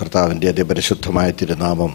കർത്താവിന്റെ അതിപരിശുദ്ധമായ തിരുനാമം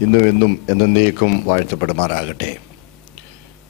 ഇന്നും എന്നും എന്നേക്കും വാഴ്ത്തപ്പെടുമാറാകട്ടെ.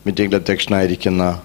മീറ്റിംഗിൽ അധ്യക്ഷനായിരിക്കുന്ന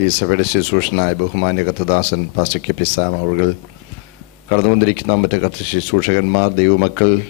ഈ സഭയുടെ ശുശ്രൂഷനായ ബഹുമാന്യ കത്തദാസൻ പാസ്റ്റർ കെ പി സാം കടന്നു വന്നിരിക്കുന്ന മറ്റ് കത്ത് ശുശ്രൂഷകന്മാർ ദൈവമക്കൾ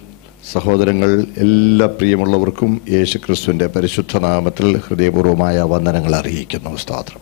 സഹോദരങ്ങൾ എല്ലാ പ്രിയമുള്ളവർക്കും യേശു ക്രിസ്തുവിന്റെ പരിശുദ്ധ നാമത്തിൽ ഹൃദയപൂർവമായ വന്ദനങ്ങൾ അറിയിക്കുന്നു. സ്തോത്രം.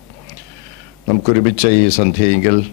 നമുക്കൊരുമിച്ച് ഈ സന്ധ്യയെങ്കിൽ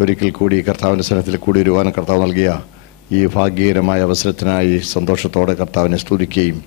ഒരിക്കൽ കൂടി കർത്താവിന്റെ സനത്തിൽ കൂടി വരുവാൻ കർത്താവ് നൽകിയ ഈ ഭാഗ്യകരമായ അവസരത്തിനായി സന്തോഷത്തോടെ കർത്താവിനെ സ്തുതിക്കുകയും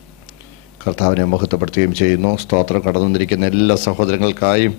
കർത്താവിനെ മഹത്വപ്പെടുത്തുകയും ചെയ്യുന്നു. സ്തോത്രം കടന്നിരിക്കുന്ന എല്ലാ സഹോദരങ്ങൾക്കായും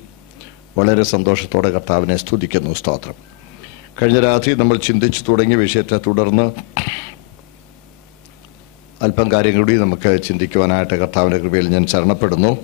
വളരെ സന്തോഷത്തോടെ കർത്താവിനെ സ്തുതിക്കുന്നു. സ്തോത്രം. കഴിഞ്ഞ രാത്രി നമ്മൾ ചിന്തിച്ചു തുടങ്ങിയ വിഷയത്തെ തുടർന്ന് അല്പം കാര്യം കൂടി നമുക്ക് ചിന്തിക്കുവാനായിട്ട് കർത്താവിന്റെ കൃപയിൽ ഞാൻ ശരണപ്പെടുന്നു.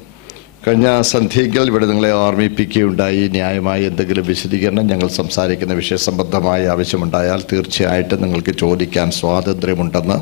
കഴിഞ്ഞ സന്ധ്യയ്ക്കൽ ഇവിടെ നിങ്ങളെ ഓർമ്മിപ്പിക്കുകയുണ്ടായി. ന്യായമായി എന്തെങ്കിലും വിശദീകരണം ഞങ്ങൾ സംസാരിക്കുന്ന വിഷയസംബന്ധമായ ആവശ്യമുണ്ടായാൽ തീർച്ചയായിട്ടും നിങ്ങൾക്ക് ചോദിക്കാൻ സ്വാതന്ത്ര്യമുണ്ടെന്ന്.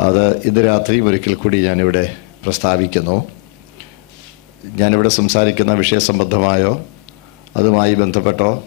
അത് ഇന്ന് രാത്രിയും ഒരിക്കൽ കൂടി ഞാനിവിടെ പ്രസ്താവിക്കുന്നു. ഞാനിവിടെ സംസാരിക്കുന്ന വിഷയസംബന്ധമായോ അതുമായി ബന്ധപ്പെട്ടോ?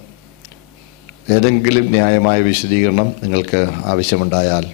ഏതെങ്കിലും ന്യായമായ വിശദീകരണം നിങ്ങൾക്ക് ആവശ്യമുണ്ടായാൽ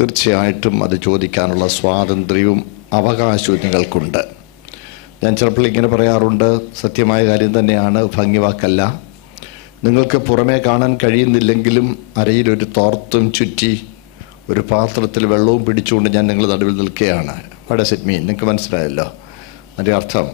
തീർച്ചയായിട്ടും അത് ചോദിക്കാനുള്ള സ്വാതന്ത്ര്യവും അവകാശവും നിങ്ങൾക്കുണ്ട്. ഞാൻ ചിലപ്പോൾ ഇങ്ങനെ പറയാറുണ്ട് സത്യമായ കാര്യം തന്നെയാണ് ഭംഗിവാക്കല്ല. നിങ്ങൾക്ക് പുറമേ കാണാൻ കഴിയുന്നില്ലെങ്കിലും അരയിലൊരു തോർത്തും ചുറ്റി ഒരു പാത്രത്തിൽ വെള്ളവും പിടിച്ചുകൊണ്ട് ഞാൻ നിങ്ങൾ നടുവിൽ നിൽക്കുകയാണ്. വട സെറ്റ് മീൻ നിങ്ങൾക്ക് മനസ്സിലായല്ലോ. അതിന്റെ അർത്ഥം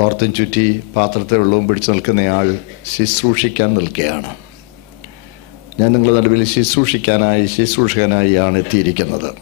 തോർത്തും ചുറ്റി പാത്രത്തിൽ വെള്ളവും പിടിച്ചു നിൽക്കുന്നയാൾ ശുശ്രൂഷിക്കാൻ നിൽക്കുകയാണ്. ഞാൻ നിങ്ങളുടെ നടുവിൽ ശുശ്രൂഷിക്കാനായി ശുശ്രൂഷകനായി ആണ് എത്തിയിരിക്കുന്നത്.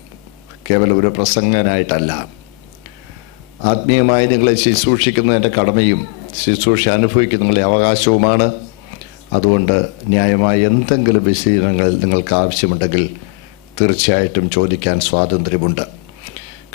കേവലം ഒരു പ്രസംഗനായിട്ടല്ല. ആത്മീയമായി നിങ്ങളെ ശുശ്രൂഷിക്കുന്ന എന്റെ കടമയും ശുശ്രൂഷ അനുഭവിക്കുന്ന നിങ്ങളുടെ അവകാശവുമാണ്. അതുകൊണ്ട് ന്യായമായ എന്തെങ്കിലും വിശദീകരണങ്ങൾ നിങ്ങൾക്ക് ആവശ്യമുണ്ടെങ്കിൽ തീർച്ചയായിട്ടും ചോദിക്കാൻ സ്വാതന്ത്ര്യമുണ്ട്.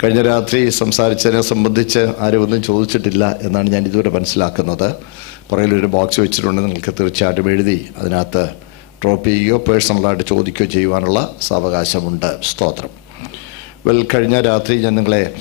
കഴിഞ്ഞ രാത്രി സംസാരിച്ചതിനെ സംബന്ധിച്ച് ആരും ഒന്നും ചോദിച്ചിട്ടില്ല എന്നാണ് ഞാൻ ഇതുവരെ മനസ്സിലാക്കുന്നത്. പുറകിലൊരു ബോക്സ് വെച്ചിട്ടുണ്ട് നിങ്ങൾക്ക് തീർച്ചയായിട്ടും എഴുതി അതിനകത്ത് ഡ്രോപ്പ് ചെയ്യുകയോ പേഴ്സണലായിട്ട് ചോദിക്കുകയോ ചെയ്യുവാനുള്ള സാവകാശമുണ്ട്. സ്തോത്രം. വെൽ കഴിഞ്ഞ രാത്രി ഞാൻ നിങ്ങളെ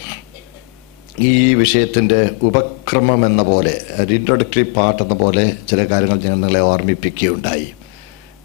ഈ വിഷയത്തിന്റെ ഉപക്രമം എന്ന പോലെ ഒരു ഇൻട്രൊഡക്ടറി പാർട്ട് എന്ന പോലെ ചില കാര്യങ്ങൾ ഞാൻ നിങ്ങളെ ഓർമ്മിപ്പിക്കുകയുണ്ടായി.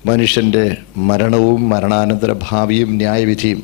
മനുഷ്യന്റെ മരണവും മരണാനന്തര ഭാവിയും ന്യായവിധിയും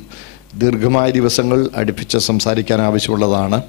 ദീർഘമായ ദിവസങ്ങൾ അടുപ്പിച്ച് സംസാരിക്കാൻ ആവശ്യമുള്ളതാണ്.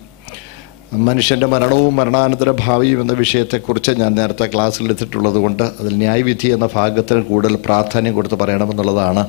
മനുഷ്യന്റെ മരണവും മരണാനന്തര ഭാവിയും എന്ന വിഷയത്തെക്കുറിച്ച് ഞാൻ നേരത്തെ ക്ലാസ്സിൽ എടുത്തിട്ടുള്ളത് കൊണ്ട് അതിൽ ന്യായവിധി എന്ന ഭാഗത്തിന് കൂടുതൽ പ്രാധാന്യം കൊടുത്ത് പറയണമെന്നുള്ളതാണ്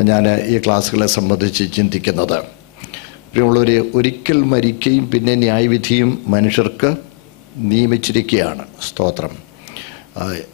ഞാൻ ഈ ക്ലാസ്സുകളെ സംബന്ധിച്ച് ചിന്തിക്കുന്നത്. പ്രിയമുള്ളവർ ഒരിക്കൽ മരിക്കുകയും പിന്നെ ന്യായവിധിയും മനുഷ്യർക്ക് നിയമിച്ചിരിക്കുകയാണ്. സ്തോത്രം.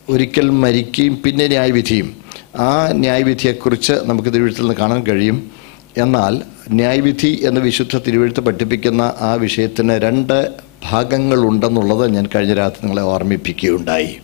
ഒരിക്കൽ മരിക്കുകയും പിന്നെ ന്യായവിധിയും. ആ ന്യായവിധിയെക്കുറിച്ച് നമുക്ക് തിരുവഴുത്തിൽ നിന്ന് കാണാൻ കഴിയും. എന്നാൽ ന്യായവിധി എന്ന വിശുദ്ധ തിരുവഴുത്ത് പഠിപ്പിക്കുന്ന ആ വിഷയത്തിന് രണ്ട് ഭാഗങ്ങളുണ്ടെന്നുള്ളത് ഞാൻ കഴിഞ്ഞ രാത്രി നിങ്ങളെ ഓർമ്മിപ്പിക്കുകയുണ്ടായി.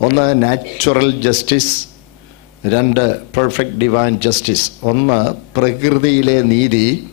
ഒന്ന് നാച്ചുറൽ ജസ്റ്റിസ്. രണ്ട് പെർഫെക്റ്റ് ഡിവൈൻ ജസ്റ്റിസ്. ഒന്ന് പ്രകൃതിയിലെ നീതി.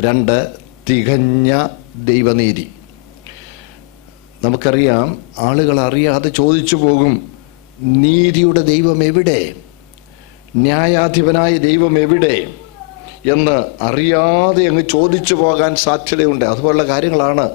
രണ്ട് തികഞ്ഞ ദൈവനീതി. നമുക്കറിയാം ആളുകൾ അറിയാതെ ചോദിച്ചു പോകും നീതിയുടെ ദൈവം എവിടെ? ന്യായാധിപനായ ദൈവം എവിടെ? എന്ന് അറിയാതെ അങ്ങ് ചോദിച്ചു പോകാൻ സാധ്യതയുണ്ട്. അതുപോലുള്ള കാര്യങ്ങളാണ്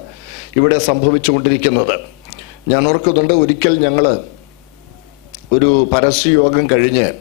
ഇവിടെ സംഭവിച്ചുകൊണ്ടിരിക്കുന്നത്. ഞാൻ ഓർക്കുന്നുണ്ട് ഒരിക്കൽ ഞങ്ങൾ ഒരു പരസ്യയോഗം കഴിഞ്ഞ്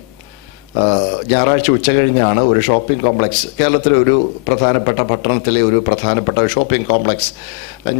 ഞായറാഴ്ച ഉച്ച കഴിഞ്ഞാണ് ഒരു ഷോപ്പിംഗ് കോംപ്ലക്സ്. കേരളത്തിലെ ഒരു പ്രധാനപ്പെട്ട പട്ടണത്തിലെ ഒരു പ്രധാനപ്പെട്ട ഷോപ്പിംഗ് കോംപ്ലക്സ്.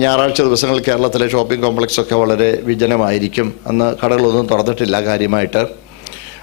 ഞായറാഴ്ച ദിവസങ്ങൾ കേരളത്തിലെ ഷോപ്പിംഗ് കോംപ്ലക്സൊക്കെ വളരെ വിജനമായിരിക്കും. അന്ന് കടകളൊന്നും തുറന്നിട്ടില്ല കാര്യമായിട്ട്.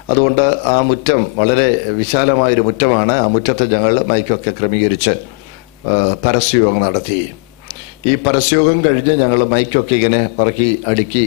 അതുകൊണ്ട് ആ മുറ്റം വളരെ വിശാലമായൊരു മുറ്റമാണ്. ആ മുറ്റത്തെ ഞങ്ങൾ മൈക്കൊക്കെ ക്രമീകരിച്ച് പരസ്യയോഗം നടത്തി. ഈ പരസ്യയോഗം കഴിഞ്ഞ് ഞങ്ങൾ മൈക്കൊക്കെ ഇങ്ങനെ പറക്കി അടുക്കി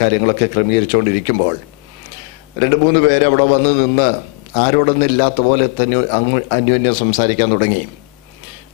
കാര്യങ്ങളൊക്കെ ക്രമീകരിച്ചുകൊണ്ടിരിക്കുമ്പോൾ രണ്ട് മൂന്ന് പേര് വന്ന് നിന്ന് ആരോടൊന്നും ഇല്ലാത്ത പോലെ തന്നെ അങ്ങ് അന്യോന്യം സംസാരിക്കാൻ തുടങ്ങി.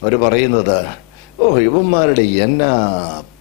അവർ പറയുന്നത് ഓ ഇവന്മാരുടെ എന്നാ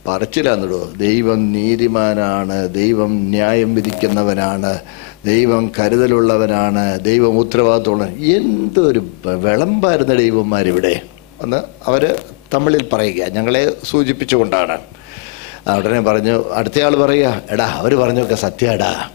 പറച്ചിലാന്നിടോ. ദൈവം നീതിമാനാണ് ദൈവം ന്യായം വിധിക്കുന്നവനാണ് ദൈവം കരുതലുള്ളവനാണ് ദൈവം ഉത്തരവാദിത്തമുള്ള എന്തൊരു വിളമ്പായിരുന്ന ദൈവന്മാരിവിടെ എന്ന് അവർ തമ്മിൽ പറയുക ഞങ്ങളെ സൂചിപ്പിച്ചുകൊണ്ടാണ്. ഉടനെ പറഞ്ഞു അടുത്തയാൾ പറയുക എടാ അവർ പറഞ്ഞൊക്കെ സത്യടാ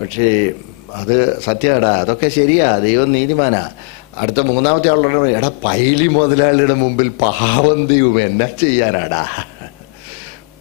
പക്ഷേ അത് സത്യടാ അതൊക്കെ ശരിയാ. ദൈവം നീതിമാനാ. അടുത്ത മൂന്നാമത്തെ ആളോട് എടാ പൈലി മുതലാളിയുടെ മുമ്പിൽ പാവം ദൈവം എന്നാ ചെയ്യാനാടാ?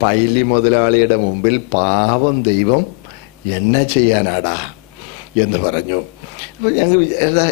പൈലി മുതലാളിയുടെ മുമ്പിൽ പാവം ദൈവം എന്നാ ചെയ്യാനാടാ എന്ന് പറഞ്ഞു. അപ്പോൾ ഞങ്ങൾ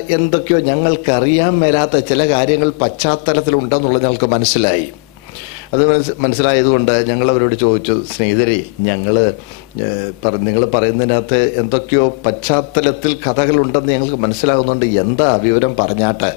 എന്തൊക്കെയോ ഞങ്ങൾക്കറിയാൻ മേലാത്ത ചില കാര്യങ്ങൾ പശ്ചാത്തലത്തിലുണ്ടെന്നുള്ളത് ഞങ്ങൾക്ക് മനസ്സിലായി. അത് മനസ്സ് മനസ്സിലായതുകൊണ്ട് ഞങ്ങൾ അവരോട് ചോദിച്ചു സ്നേഹിതരെ ഞങ്ങൾ നിങ്ങൾ പറയുന്നതിനകത്ത് എന്തൊക്കെയോ പശ്ചാത്തലത്തിൽ കഥകളുണ്ടെന്ന് ഞങ്ങൾക്ക് മനസ്സിലാകുന്നുണ്ട് എന്താ വിവരം പറഞ്ഞാട്ട്?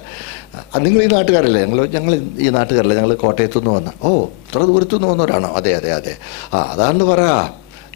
നിങ്ങൾ ഈ നാട്ടുകാരല്ലേ? ഞങ്ങൾ ഞങ്ങൾ ഈ നാട്ടുകാരല്ലേ? ഞങ്ങൾ കോട്ടയത്തു നിന്ന് വന്ന. ഓ ഇത്ര ദൂരത്തു നിന്ന് വന്നവരാണോ? അതെ അതെ അതെ. ആ അതാണെന്ന് പറ.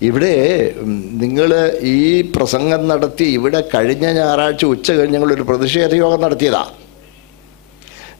ഇവിടെ നിങ്ങൾ ഈ പ്രസംഗം നടത്തി ഇവിടെ കഴിഞ്ഞ ഞായറാഴ്ച ഉച്ച കഴിഞ്ഞ് ഞങ്ങളൊരു പ്രതിഷേധ യോഗം നടത്തിയതാ.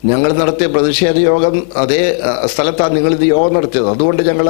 ഞങ്ങൾ നടത്തിയ പ്രതിഷേധ യോഗം അതേ സ്ഥലത്താണ് നിങ്ങളിത് യോഗം നടത്തിയത്. അതുകൊണ്ട് ഞങ്ങൾ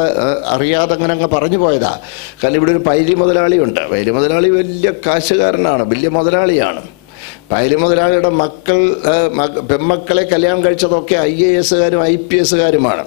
അറിയാതെ അങ്ങനെ അങ്ങ് പറഞ്ഞു പോയതാ. കാരണം ഇവിടെ ഒരു പൈലി മുതലാളിയുണ്ട്. പൈലി മുതലാളി വലിയ കാശുകാരനാണ് വലിയ മുതലാളിയാണ്. പൈലി മുതലാളിയുടെ മക്കൾ പെമ്മക്കളെ കല്യാണം കഴിച്ചതൊക്കെ ഐ എ എസുകാരും ഐ പി എസുകാരുമാണ്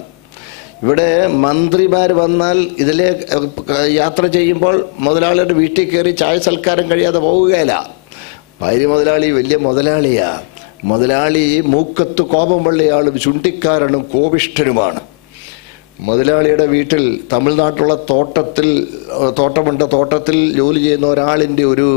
ഇവിടെ മന്ത്രിമാർ വന്നാൽ ഇതിലെ യാത്ര ചെയ്യുമ്പോൾ മുതലാളിയുടെ വീട്ടിൽ കയറി ചായ സൽക്കാരം കഴിയാതെ പോവുകയില്ല. പൈലി മുതലാളി വലിയ മുതലാളിയാ. മുതലാളി മൂക്കത്ത് കോപം പള്ളിയാളും ചുണ്ടിക്കാരനും കോപിഷ്ഠനുമാണ്. മുതലാളിയുടെ വീട്ടിൽ തമിഴ്നാട്ടിലുള്ള തോട്ടത്തിൽ തോട്ടമുണ്ട്. തോട്ടത്തിൽ ജോലി ചെയ്യുന്ന ഒരാളിന്റെ ഒരു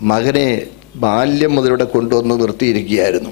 മകനെ ബാല്യം മുതലിവിടെ കൊണ്ടുവന്ന് നിർത്തിയിരിക്കുകയായിരുന്നു.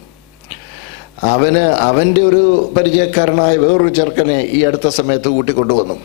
അവന് അവന്റെ ഒരു പരിചയക്കാരനായ വേറൊരു ചെറുക്കനെ ഈ അടുത്ത സമയത്ത് കൂട്ടിക്കൊണ്ടുവന്നു.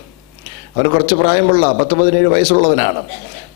അവന് കുറച്ച് പ്രായമുള്ള പത്ത് പതിനേഴ് വയസ്സുള്ളവനാണ്.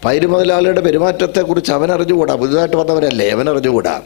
പൈര് മുതലാളിയുടെ പെരുമാറ്റത്തെക്കുറിച്ച് അവൻ അറിഞ്ഞുകൂടാ പുതുതായിട്ട് വന്നവനല്ലേ? അവൻ അറിഞ്ഞുകൂടാ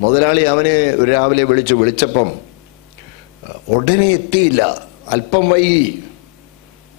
മുതലാളി അവന് രാവിലെ വിളിച്ചു വിളിച്ചപ്പം ഉടനെ എത്തിയില്ല. അല്പം വൈകി.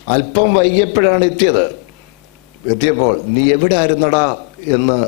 അല്പം വൈകിയപ്പോഴാണ് എത്തിയത്. എത്തിയപ്പോൾ നീ എവിടെ ആയിരുന്നടാ എന്ന്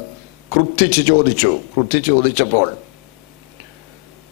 ക്രുപ്തിച്ച് ചോദിച്ചു. ക്രുപ്തിച്ച് ചോദിച്ചപ്പോൾ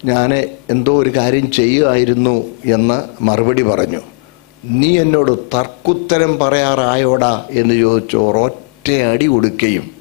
ഞാൻ എന്തോ ഒരു കാര്യം ചെയ്യുമായിരുന്നു എന്ന് മറുപടി പറഞ്ഞു. നീ എന്നോട് തർക്കുത്തരം പറയാറായോടാ? എന്ന് ചോദിച്ചു. ഒരൊറ്റ അടി കൊടുക്കുകയും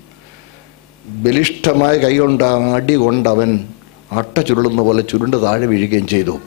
ബലിഷ്ഠമായ കൈകൊണ്ട് അടി കൊണ്ടവൻ അട്ട ചുരുളുന്ന പോലെ ചുരുണ്ട് താഴെ വീഴുകയും ചെയ്തു.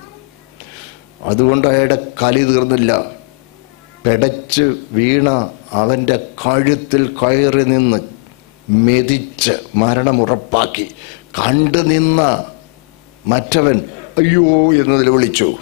അതുകൊണ്ട് അയാളുടെ കലി തീർന്നില്ല. പെടച്ച് വീണ അവന്റെ കഴുത്തിൽ കയറി നിന്ന് മെതിച്ച് മരണമുറപ്പാക്കി കണ്ടു നിന്ന മറ്റവൻ അയ്യോ എന്ന് നിലവിളിച്ചു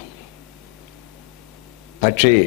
പക്ഷേ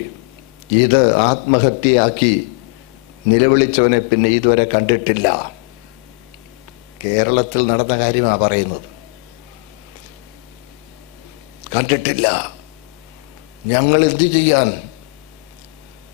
ഇത് ആത്മഹത്യയാക്കി നിലവിളിച്ചവനെ പിന്നെ ഇതുവരെ കണ്ടിട്ടില്ല. കേരളത്തിൽ നടന്ന കാര്യമാണ് പറയുന്നത്. കണ്ടിട്ടില്ല. ഞങ്ങൾ എന്ത് ചെയ്യാൻ?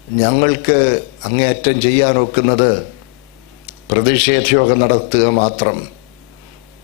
ഞങ്ങൾക്ക് അങ്ങേയറ്റം ചെയ്യാൻ ഒക്കുന്നത് പ്രതിഷേധയോഗം നടത്തുക മാത്രം.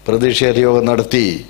പ്രതിഷേധയോഗം നടത്തി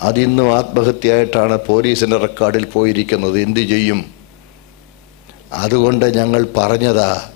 അതിന്നും ആത്മഹത്യയായിട്ടാണ് പോലീസിന്റെ റെക്കോർഡിൽ പോയിരിക്കുന്നത്. എന്തു ചെയ്യും? അതുകൊണ്ട് ഞങ്ങൾ പറഞ്ഞതാ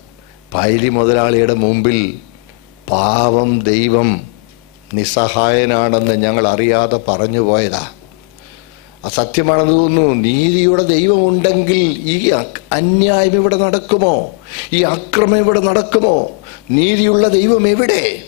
പൈലി മുതലാളിയുടെ മുമ്പിൽ പാവം ദൈവം നിസ്സഹായനാണെന്ന് ഞങ്ങൾ അറിയാതെ പറഞ്ഞു പോയതാ. അസത്യമാണെന്ന് തോന്നുന്നു നീതിയുടെ ദൈവമുണ്ടെങ്കിൽ ഈ അന്യായം ഇവിടെ നടക്കുമോ? ഈ അക്രമം ഇവിടെ നടക്കുമോ? നീതിയുള്ള ദൈവം എവിടെ?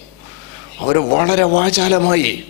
അവർ വളരെ വാചാലമായി.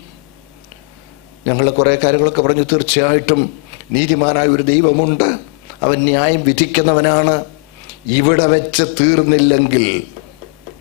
ഞങ്ങൾ കുറേ കാര്യങ്ങളൊക്കെ പറഞ്ഞു തീർച്ചയായിട്ടും നീതിമാനായ ഒരു ദൈവമുണ്ട്. അവൻ ന്യായം വിധിക്കുന്നവനാണ്. ഇവിടെ വെച്ച് തീർന്നില്ലെങ്കിൽ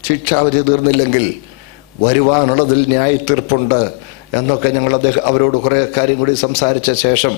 ശിക്ഷാവിധി തീർന്നില്ലെങ്കിൽ വരുവാനുള്ളതിൽ ന്യായത്തീർപ്പുണ്ട് എന്നൊക്കെ ഞങ്ങൾ അദ്ദേഹം അവരോട് കുറേ കാര്യം കൂടി സംസാരിച്ച ശേഷം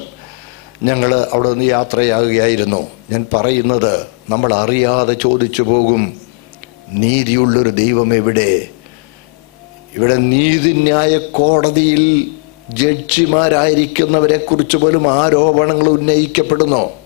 ഞങ്ങൾ അവിടെ നിന്ന് യാത്രയാകുകയായിരുന്നു ഞാൻ പറയുന്നത് നമ്മൾ അറിയാതെ ചോദിച്ചു പോകും നീതിയുള്ളൊരു ദൈവം എവിടെ? ഇവിടെ നീതിന്യായ കോടതിയിൽ ജഡ്ജിമാരായിരിക്കുന്നവരെ കുറിച്ച് പോലും ആരോപണങ്ങൾ ഉന്നയിക്കപ്പെടുന്നു.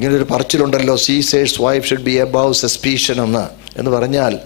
ഇങ്ങനെ ഒരു പറച്ചിലുണ്ടല്ലോ Caesar's wife should be above suspicion എന്ന്. എന്ന് പറഞ്ഞാൽ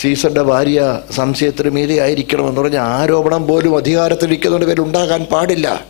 സീസറിന്റെ ഭാര്യ സംശയത്തിന് ആയിരിക്കണം എന്ന് പറഞ്ഞാൽ ആരോപണം പോലും അധികാരത്തിലിരിക്കുന്നവരുടെ പേര് ഉണ്ടാകാൻ പാടില്ല.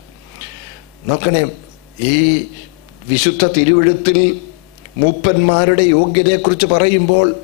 നോക്കണേ ഈ വിശുദ്ധ തിരുവഴുത്തിൽ മൂപ്പന്മാരുടെ യോഗ്യതയെക്കുറിച്ച് പറയുമ്പോൾ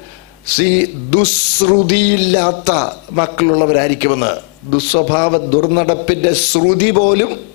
സി ദുശ്രുതിയില്ലാത്ത മക്കളുള്ളവരായിരിക്കുമെന്ന്. ദുസ്വഭാവ ദുർനടപ്പിന്റെ ശ്രുതി പോലും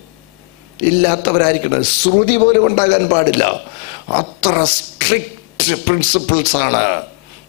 ഇല്ലാത്തവരായിരിക്കണം ശ്രുതി പോലും ഉണ്ടാകാൻ പാടില്ല. അത്ര സ്ട്രിക്റ്റ് പ്രിൻസിപ്പിൾസാണ്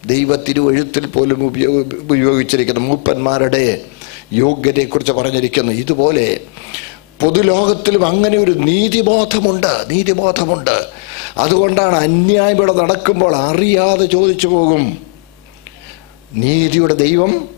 ദൈവ തിരുവഴുത്തിൽ പോലും ഉപയോഗ ഉപയോഗിച്ചിരിക്കുന്നത് മൂപ്പന്മാരുടെ യോഗ്യതയെക്കുറിച്ച് പറഞ്ഞിരിക്കുന്നു. ഇതുപോലെ പൊതുലോകത്തിലും അങ്ങനെ ഒരു നീതിബോധമുണ്ട് നീതിബോധമുണ്ട്. അതുകൊണ്ടാണ് അന്യായം ഇവിടെ നടക്കുമ്പോൾ അറിയാതെ ചോദിച്ചു പോകും. നീതിയുടെ ദൈവം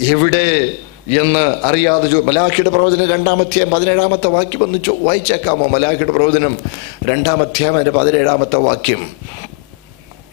എവിടെ എന്ന് അറിയാതെ ചോ മലാഖിയുടെ പ്രവചനം രണ്ടാമധ്യായം പതിനേഴാമത്തെ വാക്യം ഒന്ന് ചോ വായിച്ചേക്കാമോ? മലാഖിയുടെ പ്രവചനം രണ്ടാമധ്യായം അതിന്റെ പതിനേഴാമത്തെ വാക്യം.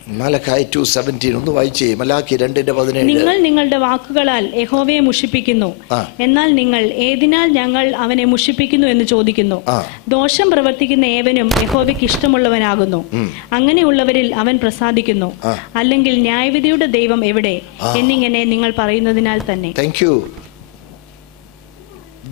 മലക്കായി ടു സെവന്റീൻ ഒന്ന് വായിച്ചേ. മലാക്കി രണ്ടിന്റെ പതിനേഴ്. നിങ്ങൾ നിങ്ങളുടെ വാക്കുകളാൽ യഹോവയെ മുഷിപ്പിക്കുന്നു. എന്നാൽ നിങ്ങൾ ഏതിനാൽ ഞങ്ങൾ അവനെ മുഷിപ്പിക്കുന്നു എന്ന് ചോദിക്കുന്നു? ദോഷം പ്രവർത്തിക്കുന്ന ഏവനും യഹോവയ്ക്ക് ഇഷ്ടമുള്ളവനാകുന്നു. അങ്ങനെയുള്ളവരിൽ അവൻ പ്രസാദിക്കുന്നു. അല്ലെങ്കിൽ ന്യായവിധിയുടെ ദൈവം എവിടെ? എന്നിങ്ങനെ നിങ്ങൾ പറയുന്നതിനാൽ തന്നെ. താങ്ക് യു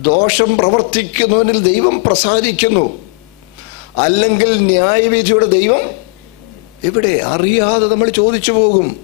ദോഷം പ്രവർത്തിക്കുന്നവനിൽ ദൈവം പ്രസാദിക്കുന്നു. അല്ലെങ്കിൽ ന്യായവിധിയുടെ ദൈവം എവിടെ? അറിയാതെ നമ്മൾ ചോദിച്ചു പോകും.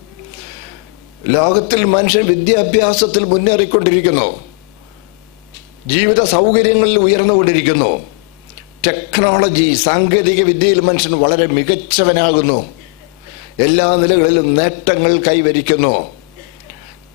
ലോകത്തിൽ മനുഷ്യൻ വിദ്യാഭ്യാസത്തിൽ മുന്നേറിക്കൊണ്ടിരിക്കുന്നു. ജീവിത സൗകര്യങ്ങളിൽ ഉയർന്നുകൊണ്ടിരിക്കുന്നു. ടെക്നോളജി സാങ്കേതിക വിദ്യയിൽ മനുഷ്യൻ വളരെ മികച്ചവനാകുന്നു. എല്ലാ നിലകളിലും നേട്ടങ്ങൾ കൈവരിക്കുന്നു.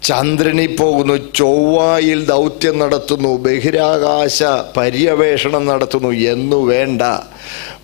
ചന്ദ്രനിൽ പോകുന്നു ചൊവ്വായിൽ ദൗത്യം നടത്തുന്നു ബഹിരാകാശ പര്യവേഷണം നടത്തുന്നു എന്നു വേണ്ട.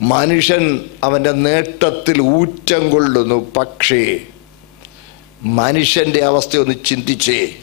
മനുഷ്യൻ അവന്റെ നേട്ടത്തിൽ ഊറ്റം കൊള്ളുന്നു. പക്ഷേ മനുഷ്യന്റെ അവസ്ഥയൊന്ന് ചിന്തിച്ചേ.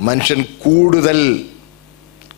മനുഷ്യൻ കൂടുതൽ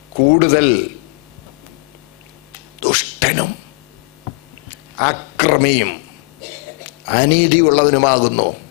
കൂടുതൽ ദുഷ്ടനും അക്രമിയും അനീതിയുള്ളവനുമാകുന്നു.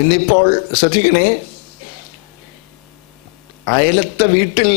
ഇന്നിപ്പോൾ ശ്രദ്ധിക്കണേ അയലത്തെ വീട്ടിൽ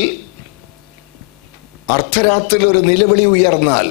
അർദ്ധരാത്രിയിൽ ഒരു നിലവിളി ഉയർന്നാൽ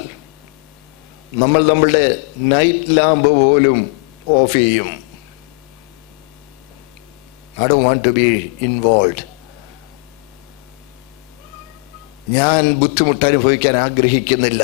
നമ്മൾ നമ്മളുടെ നൈറ്റ് ലാമ്പ് പോലും ഓഫ് ചെയ്യും. I do want to be involve ഞാൻ ബുദ്ധിമുട്ട് അനുഭവിക്കാൻ ആഗ്രഹിക്കുന്നില്ല.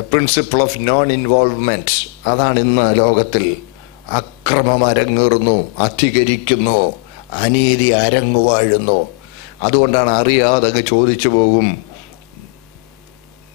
A principle of non involvement അതാണ് ഇന്ന് ലോകത്തിൽ അക്രമം അരങ്ങേറുന്നു അധികരിക്കുന്നു അനീതി അരങ്ങുവാഴുന്നു അതുകൊണ്ടാണ് അറിയാതെ അങ്ങ് ചോദിച്ചു പോകും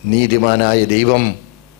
നീതിമാനായ ദൈവം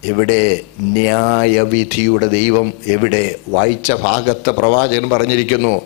എവിടെ? ന്യായവിധിയുടെ ദൈവം എവിടെ? വായിച്ച ഭാഗത്തെ പ്രവാചകൻ പറഞ്ഞിരിക്കുന്നു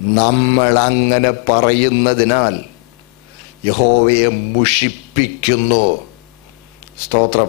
നമ്മൾ അങ്ങനെ പറയുന്നതിനാൽ യഹോവയെ മുഷിപ്പിക്കുന്നു. സ്തോത്രം.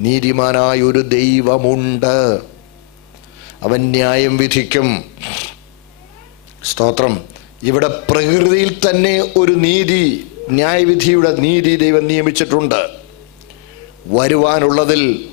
നീതിമാനായൊരു ദൈവമുണ്ട്. അവൻ ന്യായം വിധിക്കും. സ്തോത്രം. ഇവിടെ പ്രകൃതിയിൽ തന്നെ ഒരു നീതി ന്യായവിധിയുടെ നീതി ദൈവം നിയമിച്ചിട്ടുണ്ട്. വരുവാനുള്ളതിൽ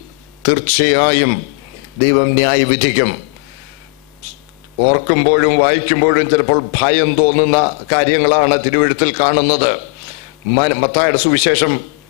തീർച്ചയായും ദൈവം ന്യായവിധിക്കും. ഓർക്കുമ്പോഴും വായിക്കുമ്പോഴും ചിലപ്പോൾ ഭയം തോന്നുന്ന കാര്യങ്ങളാണ് തിരുവഴുത്തിൽ കാണുന്നത്. മത്തായുടെ സുവിശേഷം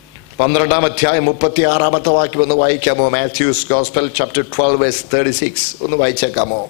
പന്ത്രണ്ടാം അധ്യായം മുപ്പത്തി ആറാമത്തെ വാക്യം ഒന്ന് വായിക്കാമോ? Matthew's gospel chapter twelve S thirty six. ഒന്ന് വായിച്ചേക്കാമോ?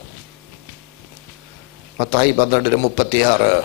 മത്തായി പന്ത്രണ്ടിന് മുപ്പത്തിയാറ്.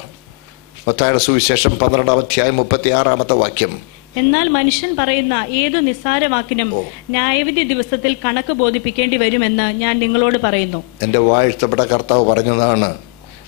മത്തായുടെ സുവിശേഷം പന്ത്രണ്ടാം അധ്യായം മുപ്പത്തി ആറാമത്തെ വാക്യം. എന്നാൽ മനുഷ്യൻ പറയുന്ന ഏതു നിസ്സാരവാക്കിനും ന്യായവിധി ദിവസത്തിൽ കണക്ക് ബോധിപ്പിക്കേണ്ടി വരുമെന്ന് ഞാൻ നിങ്ങളോട് പറയുന്നു. എന്റെ വാഴ്ത്തപ്പെട്ട കർത്താവ് പറഞ്ഞതാണ്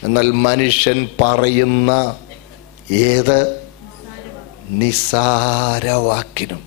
എന്നാൽ മനുഷ്യൻ പറയുന്ന ഏത് നിസാരവാക്കിനും.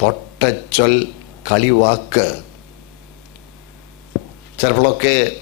പൊട്ടച്ചൊൽ കളിവാക്ക്. ചിലപ്പോഴൊക്കെ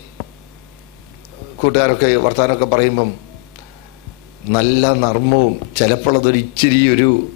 കൂട്ടുകാരൊക്കെ വർത്തമാനമൊക്കെ പറയുമ്പം നല്ല നർമ്മവും ചിലപ്പോഴതൊരു ഇച്ചിരി ഒരു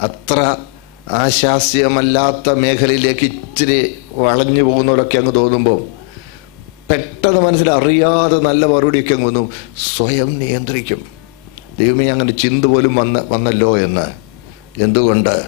അത്ര ആശാസ്യമല്ലാത്ത മേഖലയിലേക്ക് ഇച്ചിരി വളഞ്ഞു പോകുന്നവരൊക്കെ അങ്ങ് തോന്നുമ്പോൾ പെട്ടെന്ന് മനസ്സിൽ അറിയാതെ നല്ല മറുപടിയൊക്കെ അങ്ങ് വന്നു. സ്വയം നിയന്ത്രിക്കും. ദൈവമേ അങ്ങനെ ചിന്ത പോലും വന്ന വന്നല്ലോ എന്ന്. എന്തുകൊണ്ട്?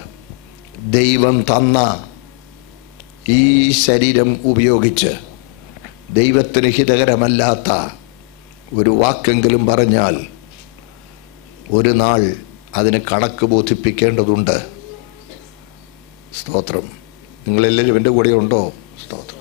ദൈവം തന്ന ഈ ശരീരം ഉപയോഗിച്ച് ദൈവത്തിന് ഹിതകരമല്ലാത്ത ഒരു വാക്കെങ്കിലും പറഞ്ഞാൽ ഒരു നാൾ അതിന് കണക്ക് ബോധിപ്പിക്കേണ്ടതുണ്ട്. സ്തോത്രം. നിങ്ങളെല്ലാവരും എന്റെ കൂടെ ഉണ്ടോ? സ്തോത്രം.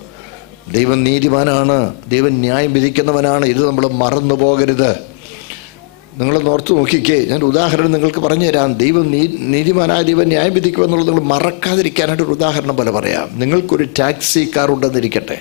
ദൈവം നീതിമാനാണ് ദൈവം ന്യായം വിധിക്കുന്നവനാണ് ഇത് നമ്മൾ മറന്നു പോകരുത് നിങ്ങളൊന്ന് നോർത്ത് നോക്കിക്കേ ഞാൻ ഉദാഹരണം നിങ്ങൾക്ക് പറഞ്ഞു തരാം. ദൈവം നീ നീതിമാനായ ദൈവം ന്യായം വിധിക്കുമെന്നുള്ളത് നിങ്ങൾ മറക്കാതിരിക്കാനായിട്ട് ഒരു ഉദാഹരണം പോലെ പറയാം. നിങ്ങൾക്കൊരു ടാക്സി കാർ ഉണ്ടെന്നിരിക്കട്ടെ.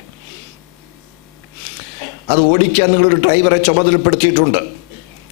അത് ഓടിക്കാൻ നിങ്ങളൊരു ഡ്രൈവറെ ചുമതലപ്പെടുത്തിയിട്ടുണ്ട്.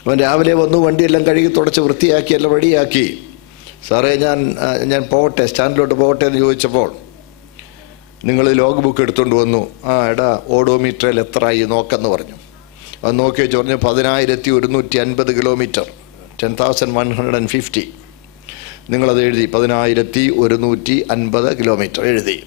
അവൻ രാവിലെ വന്നു വണ്ടിയെല്ലാം കഴുകി തുടച്ച് വൃത്തിയാക്കി എല്ലാം റെഡിയാക്കി. സാറേ ഞാൻ ഞാൻ പോകട്ടെ സ്റ്റാൻഡിലോട്ട് പോകട്ടെ എന്ന് ചോദിച്ചപ്പോൾ നിങ്ങൾ ലോഗ് ബുക്ക് എടുത്തുകൊണ്ട് വന്നു. ആ എടാ ഓഡോമീറ്ററിൽ എത്രയായി നോക്കെന്ന് പറഞ്ഞു. അത് നോക്കി വെച്ച് പറഞ്ഞു പതിനായിരത്തി ഒരുന്നൂറ്റി അൻപത് kilometre. Ten thousand one hundred and fifty. നിങ്ങളത് എഴുതി പതിനായിരത്തി ഒരുന്നൂറ്റി അൻപത് കിലോമീറ്റർ എഴുതി.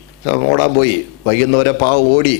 ഓടാൻ പോയി വൈകുന്നവരെ പാവം ഓടി.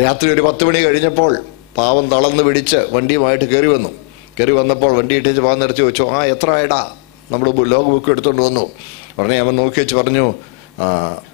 രാത്രി ഒരു പത്ത് മണി കഴിഞ്ഞപ്പോൾ പാവം തളർന്ന് പിടിച്ച് വണ്ടിയുമായിട്ട് കയറി വന്നു. കയറി വന്നപ്പോൾ വണ്ടി ഇട്ടിച്ച് പാവം നിറച്ച് വെച്ചു ആ എത്ര ആയടാ? നമ്മൾ ലോഗ് ബുക്ക് എടുത്തുകൊണ്ട് വന്നു. ഉടനെ അവൻ നോക്കി വെച്ച് പറഞ്ഞു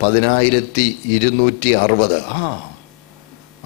പതിനായിരത്തി ഇരുന്നൂറ്റി അറുപത് ആ.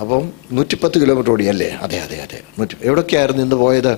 അപ്പം നൂറ്റിപ്പത്ത് കിലോമീറ്റർ ഓടിയല്ലേ? അതെ അതെ അതെ. നൂറ്റി എവിടൊക്കെയായിരുന്നു ഇന്ന് പോയത്?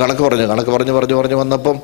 കണക്ക് പറഞ്ഞു കണക്ക് പറഞ്ഞു പറഞ്ഞു പറഞ്ഞു വന്നപ്പം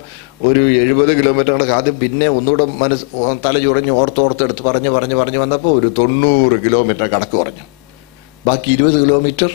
ഒരു എഴുപത് കിലോമീറ്റർ കണക്ക് ആദ്യം പിന്നെ ഒന്നുകൂടെ മനസ്സ് തല ചുറഞ്ഞ് ഓർത്തോർത്ത് എടുത്ത് പറഞ്ഞ് പറഞ്ഞ് പറഞ്ഞ് വന്നപ്പോൾ ഒരു തൊണ്ണൂറ് കിലോമീറ്റർ കണക്ക് പറഞ്ഞു. ബാക്കി ഇരുപത് കിലോമീറ്റർ?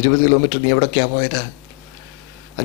ഇരുപത് കിലോമീറ്റർ നീ എവിടൊക്കെയാണ് പോയത്?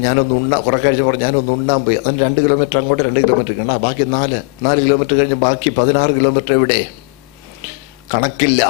ഞാനൊന്ന് ഉണ്ണാ കുറേ കഴിഞ്ഞ് പറഞ്ഞു ഞാനൊന്ന് ഉണ്ണാൻ പോയി. അതിന് രണ്ട് കിലോമീറ്റർ അങ്ങോട്ട് രണ്ട് കിലോമീറ്റർ കണ്ടാ ബാക്കി നാല് നാല് കിലോമീറ്റർ കഴിഞ്ഞ് ബാക്കി പതിനാറ് കിലോമീറ്റർ എവിടെ? കണക്കില്ല.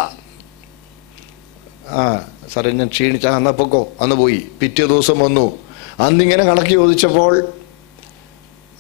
ആ സാറേ ഞാൻ ക്ഷീണിച്ച അന്ന് അന്ന് പോയി. പിറ്റേ ദിവസം വന്നു. അന്നിങ്ങനെ കണക്ക് ചോദിച്ചപ്പോൾ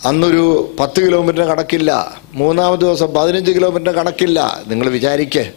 അന്നൊരു പത്ത് കിലോമീറ്റർ കണക്കില്ല. മൂന്നാമത്തെ ദിവസം പതിനഞ്ച് കിലോമീറ്റർ കണക്കില്ല. നിങ്ങൾ വിചാരിക്കേ.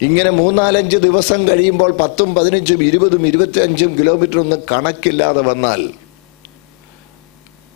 ഇങ്ങനെ മൂന്നാലഞ്ച് ദിവസം കഴിയുമ്പോൾ പത്തും പതിനഞ്ചും ഇരുപതും ഇരുപത്തി അഞ്ചും കിലോമീറ്റർ ഒന്നും കണക്കില്ലാതെ വന്നാൽ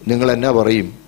നിങ്ങൾ എന്നാ പറയും?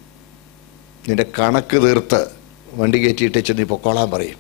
നിന്റെ കണക്ക് തീർത്ത് വണ്ടി കയറ്റിയിട്ട് ചെന്ന് പൊക്കോളാൻ പറയും.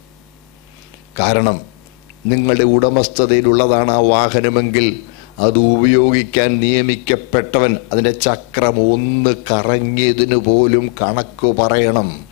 കാരണം നിങ്ങളുടെ ഉടമസ്ഥതയിലുള്ളതാണ് ആ വാഹനമെങ്കിൽ അത് ഉപയോഗിക്കാൻ നിയമിക്കപ്പെട്ടവൻ അതിന്റെ ചക്രം ഒന്ന് കറങ്ങിയതിനു പോലും കണക്ക് പറയണം.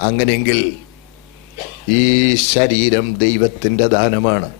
അങ്ങനെയെങ്കിൽ ഈ ശരീരം ദൈവത്തിന്റെ ദാനമാണ്.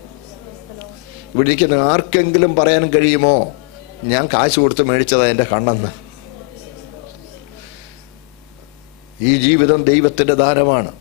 ഇവിടെ ഇരിക്കുന്ന ആർക്കെങ്കിലും പറയാൻ കഴിയുമോ? ഞാൻ കാശ് കൊടുത്ത് മേടിച്ചതാ എന്റെ കണ്ണെന്ന്. ഈ ജീവിതം ദൈവത്തിന്റെ ദാനമാണ്.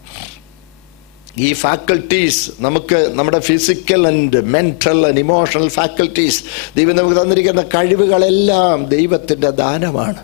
ഈ ഫാക്കൽറ്റീസ് നമുക്ക് നമ്മുടെ physical and mental and emotional faculties ദൈവം നമുക്ക് തന്നിരിക്കുന്ന കഴിവുകളെല്ലാം ദൈവത്തിന്റെ ദാനമാണ്.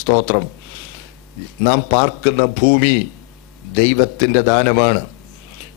സ്തോത്രം. നാം പാർക്കുന്ന ഭൂമി ദൈവത്തിന്റെ ദാനമാണ്.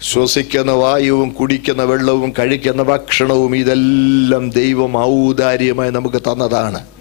ശ്വസിക്കുന്ന വായുവും കുടിക്കുന്ന വെള്ളവും കഴിക്കുന്ന ഭക്ഷണവും ഇതെല്ലാം ദൈവം ഔദാര്യമായി നമുക്ക് തന്നതാണ്.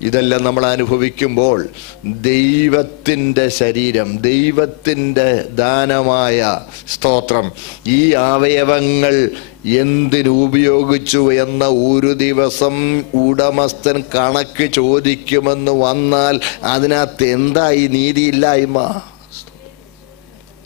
ഇതെല്ലാം നമ്മൾ അനുഭവിക്കുമ്പോൾ ദൈവത്തിന്റെ ശരീരം ദൈവത്തിന്റെ ദാനമായ സ്തോത്രം ഈ അവയവങ്ങൾ എന്തിനു ഉപയോഗിച്ചു എന്ന ഒരു ദിവസം ഉടമസ്ഥൻ കണക്ക് ചോദിക്കുമെന്ന് വന്നാൽ അതിനകത്ത് എന്തായി നീതിയില്ലായ്മ?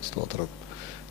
സ്തോത്രം.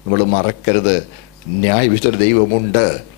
നമ്മൾ മറക്കരുത്. ന്യായവിധ ദൈവമുണ്ട്.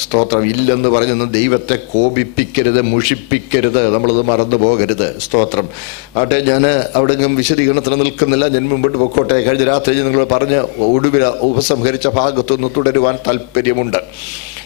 സ്തോത്രം. ഇല്ലെന്ന് പറഞ്ഞൊന്നും ദൈവത്തെ കോപിപ്പിക്കരുത് മുഷിപ്പിക്കരുത് നമ്മളത് മറന്നു പോകരുത്. സ്തോത്രം. ആട്ടെ ഞാൻ അവിടെ എങ്ങും വിശദീകരണത്തിന് നിൽക്കുന്നില്ല. ഞാൻ മുമ്പോട്ട് പൊക്കോട്ടെ. കഴിഞ്ഞ രാത്രി നിങ്ങൾ പറഞ്ഞ് ഒടുവിൽ ഉപസംഹരിച്ച ഭാഗത്തുനിന്ന് തുടരുവാൻ താല്പര്യമുണ്ട്.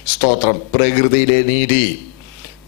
സ്തോത്രം. പ്രകൃതിയിലെ നീതി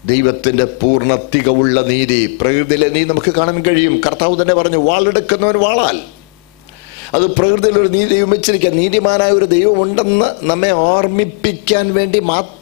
ദൈവത്തിന്റെ പൂർണ തികവുള്ള നീതി. പ്രകൃതിയിലെ നീതി നമുക്ക് കാണാൻ കഴിയും. കർത്താവ് തന്നെ പറഞ്ഞു വാളെടുക്കുന്നവൻ വാളാൽ. അത് പ്രകൃതിയിൽ ഒരു നീതി ദൈവം വെച്ചിരിക്കുക. നീതിമാനായ ഒരു ദൈവമുണ്ടെന്ന് നമ്മെ ഓർമ്മിപ്പിക്കാൻ വേണ്ടി മാത്രം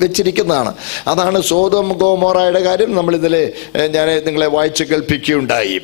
വെച്ചിരിക്കുന്നതാണ്. അതാണ് സോതോം ഗോമോറയുടെ കാര്യം. നമ്മൾ ഇതിലെ ഞാൻ നിങ്ങളെ വായിച്ച് കേൾപ്പിക്കുകയുണ്ടായി.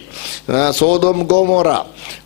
സോതോം ഗോമോറ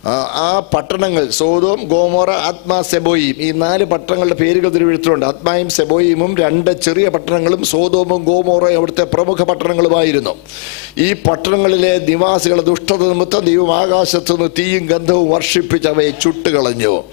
ആ, പട്ടണങ്ങൾ സോതോം ഗോമോറ ആത്മാ സെബോയിം ഈ നാല് പട്ടണങ്ങളുടെ പേരുകൾ തിരുവഴുത്തിലുണ്ട് ആത്മായും സെബോയിമും രണ്ട് ചെറിയ പട്ടണങ്ങളും സോതോമും ഗോമോറയും അവിടുത്തെ പ്രമുഖ പട്ടണങ്ങളുമായിരുന്നു. ഈ പട്ടണങ്ങളിലെ നിവാസികളെ ദുഷ്ടത നിമിത്തം ദൈവം ആകാശത്തു നിന്ന് തീയും ഗന്ധവും വർഷിപ്പിച്ച് അവയെ ചുട്ടുകളഞ്ഞു.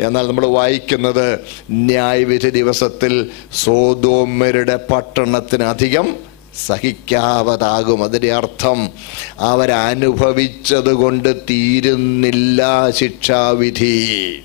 എന്നാൽ നമ്മൾ വായിക്കുന്നത് ന്യായവിധി ദിവസത്തിൽ സോതോമരുടെ പട്ടണത്തിനധികം സഹിക്കാവതാകും. അതിന്റെ അർത്ഥം അവരനുഭവിച്ചത് കൊണ്ട് തീരുന്നില്ല ശിക്ഷാവിധി.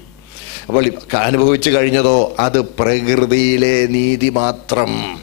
അപ്പോൾ അനുഭവിച്ചു കഴിഞ്ഞതോ? അത് പ്രകൃതിയിലെ നീതി മാത്രം.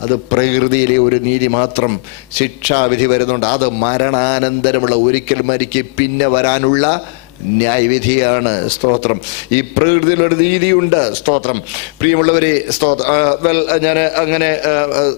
അത് പ്രകൃതിയിലെ ഒരു നീതി മാത്രം ശിക്ഷാവിധി വരുന്നുണ്ട്. അത് മരണാനന്തരമുള്ള ഒരിക്കൽ മരിക്ക് പിന്നെ വരാനുള്ള ന്യായവിധിയാണ് സ്തോത്രം. ഈ പ്രകൃതിയിലൊരു നീതിയുണ്ട് സ്തോത്രം. പ്രിയമുള്ളവരെ സ്തോത്ര വെൽ ഞാൻ അങ്ങനെ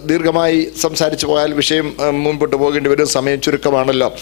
ദീർഘമായി സംസാരിച്ചു പോയാൽ വിഷയം മുൻപോട്ട് പോകേണ്ടി വരും. സമയം ചുരുക്കമാണല്ലോ.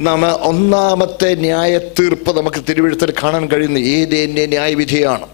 നാം ഒന്നാമത്തെ ന്യായ തീർപ്പ് നമുക്ക് തിരുവഴുത്തിൽ കാണാൻ കഴിയുന്ന. ഏതേന്റെ ന്യായവിധിയാണ്?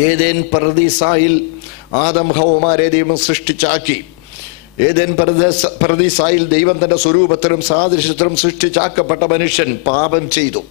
ഏതേൻ പ്രതിസായിൽ ആദം ഹൗമാരെ ദൈവം സൃഷ്ടിച്ചാക്കി. ഏതേൻ പ്രദേശ പ്രതിസായിൽ ദൈവം തന്റെ സ്വരൂപത്തിലും സാദൃശ്യത്തിലും സൃഷ്ടിച്ചാക്കപ്പെട്ട മനുഷ്യൻ പാപം ചെയ്തു.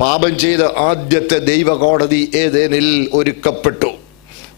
പാപം ചെയ്ത ആദ്യത്തെ ദൈവകോടതി ഏതേനിൽ ഒരുക്കപ്പെട്ടു.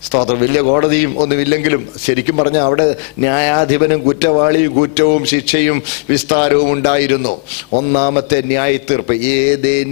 സ്തോത്രം. വലിയ കോടതിയും ഒന്നുമില്ലെങ്കിലും ശരിക്കും പറഞ്ഞാൽ അവിടെ ന്യായാധിപനും കുറ്റവാളിയും കുറ്റവും ശിക്ഷയും വിസ്താരവും ഉണ്ടായിരുന്നു. ഒന്നാമത്തെ ന്യായത്തീർപ്പ്. ഏതേ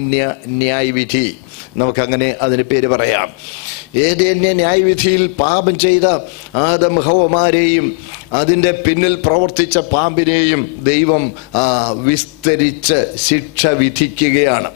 ന്യായവിധി? നമുക്കങ്ങനെ അതിന് പേര് പറയാം. ഏതേന്യ ന്യായവിധിയിൽ പാപം ചെയ്ത ആദം ഹവമാരെയും അതിന്റെ പിന്നിൽ പ്രവർത്തിച്ച പാമ്പിനെയും ദൈവം വിസ്തരിച്ച് ശിക്ഷ വിധിക്കുകയാണ്.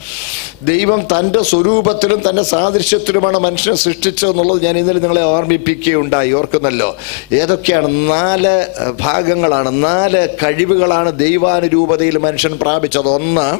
ദൈവം തന്റെ സ്വരൂപത്തിലും തന്റെ സാദൃശ്യത്തിലുമാണ് മനുഷ്യനെ സൃഷ്ടിച്ചതെന്നുള്ളത് ഞാൻ ഇന്നലെ നിങ്ങളെ ഓർമ്മിപ്പിക്കുകയുണ്ടായി. ഓർക്കുന്നല്ലോ? ഏതൊക്കെയാണ്? നാല് ഭാഗങ്ങളാണ്. നാല് കഴിവുകളാണ് ദൈവാനുരൂപതയിൽ മനുഷ്യൻ പ്രാപിച്ചത്. ഒന്ന്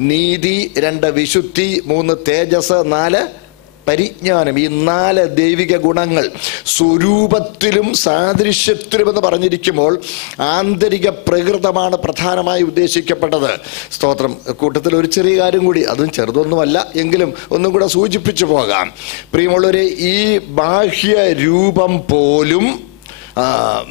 നീതി രണ്ട് വിശുദ്ധി മൂന്ന് തേജസ് നാല് പരിജ്ഞാനം ഈ നാല് ദൈവിക ഗുണങ്ങൾ സ്വരൂപത്തിലും സാദൃശ്യത്തിലും എന്ന് പറഞ്ഞിരിക്കുമ്പോൾ ആന്തരിക പ്രകൃതമാണ് പ്രധാനമായി ഉദ്ദേശിക്കപ്പെട്ടത്. സ്തോത്രം. കൂട്ടത്തിൽ ഒരു ചെറിയ കാര്യം കൂടി അതും ചെറുതൊന്നുമല്ല എങ്കിലും ഒന്നും കൂടെ സൂചിപ്പിച്ചു പോകാം. പ്രിയമുള്ളവരെ ഈ ബാഹ്യ രൂപം പോലും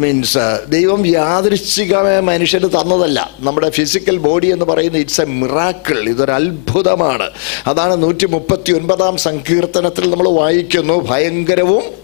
മീൻസ് ദൈവം യാദൃശ്ചികമായ മനുഷ്യന് തന്നതല്ല. നമ്മുടെ ഫിസിക്കൽ ബോഡി എന്ന് പറയുന്നത് ഇറ്റ്സ് എ മിറാക്കിൾ ഇതൊരു അത്ഭുതമാണ്. അതാണ് നൂറ്റി മുപ്പത്തി ഒൻപതാം സങ്കീർത്തനത്തിൽ നമ്മൾ വായിക്കുന്നു. ഭയങ്കരവും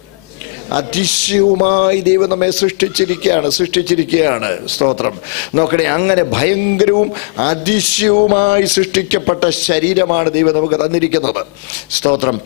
അതിശയവുമായി ദൈവം നമ്മെ സൃഷ്ടിച്ചിരിക്കുകയാണ് സൃഷ്ടിച്ചിരിക്കുകയാണ്. സ്തോത്രം. നോക്കണേ അങ്ങനെ ഭയങ്കരവും അതിശയവുമായി സൃഷ്ടിക്കപ്പെട്ട ശരീരമാണ് ദൈവം നമുക്ക് തന്നിരിക്കുന്നത്. സ്തോത്രം.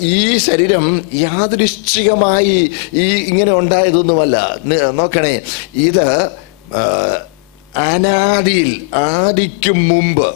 ഈ ശരീരം യാദൃശ്ചികമായി ഈ ഇങ്ങനെ ഉണ്ടായതൊന്നുമല്ല. നോക്കണേ ഇത് അനാദിയിൽ ആദിക്കും മുമ്പ്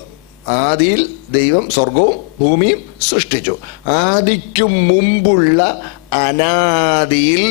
ആദിയിൽ ദൈവം സ്വർഗവും ഭൂമിയും സൃഷ്ടിച്ചു. ആദിക്കും മുമ്പുള്ള അനാദിയിൽ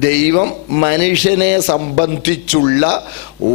ദൈവം മനുഷ്യനെ സംബന്ധിച്ചുള്ള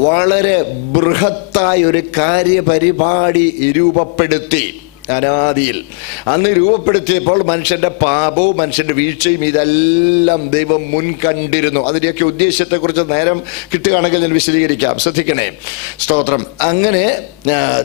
വളരെ ബൃഹത്തായ ഒരു കാര്യപരിപാടി രൂപപ്പെടുത്തി. അനാദിയിൽ. അന്ന് രൂപപ്പെടുത്തിയപ്പോൾ മനുഷ്യന്റെ പാപവും മനുഷ്യന്റെ വീഴ്ചയും ഇതെല്ലാം ദൈവം മുൻകണ്ടിരുന്നു അതിന്റെയൊക്കെ ഉദ്ദേശത്തെക്കുറിച്ച് നേരം കിട്ടുകയാണെങ്കിൽ ഞാൻ വിശദീകരിക്കാം. ശ്രദ്ധിക്കണേ. സ്തോത്രം. അങ്ങനെ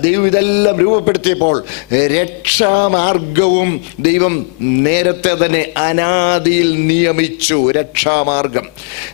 ദൈവം ഇതെല്ലാം രൂപപ്പെടുത്തിയപ്പോൾ രക്ഷാമാർഗവും ദൈവം നേരത്തെ തന്നെ അനാദിയിൽ നിയമിച്ചു. രക്ഷാമാർഗം.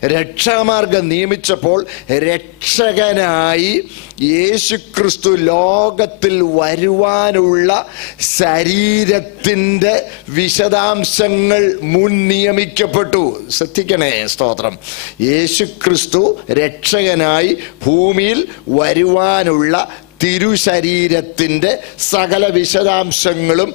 രക്ഷാമാർഗം നിയമിച്ചപ്പോൾ രക്ഷകനായി യേശുക്രിസ്തു ലോകത്തിൽ വരുവാനുള്ള ശരീരത്തിന്റെ വിശദാംശങ്ങൾ മുൻ നിയമിക്കപ്പെട്ടു. ശ്രദ്ധിക്കണേ സ്തോത്രം. യേശുക്രിസ്തു രക്ഷകനായി ഭൂമിയിൽ വരുവാനുള്ള തിരുശരീരത്തിന്റെ സകല വിശദാംശങ്ങളും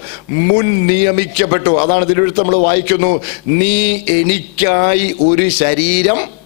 മുൻ നിയമിക്കപ്പെട്ടു. അതാണ് ഇതിലെടുത്ത് നമ്മൾ വായിക്കുന്നു. നീ എനിക്കായി ഒരു ശരീരം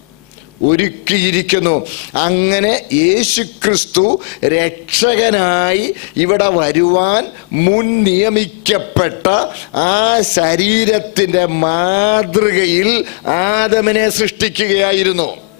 ഒരുക്കിയിരിക്കുന്നു. അങ്ങനെ യേശു ക്രിസ്തു രക്ഷകനായി ഇവിടെ വരുവാൻ മുൻ നിയമിക്കപ്പെട്ട ആ ശരീരത്തിന്റെ മാതൃകയിൽ ആദമിനെ സൃഷ്ടിക്കുകയായിരുന്നു.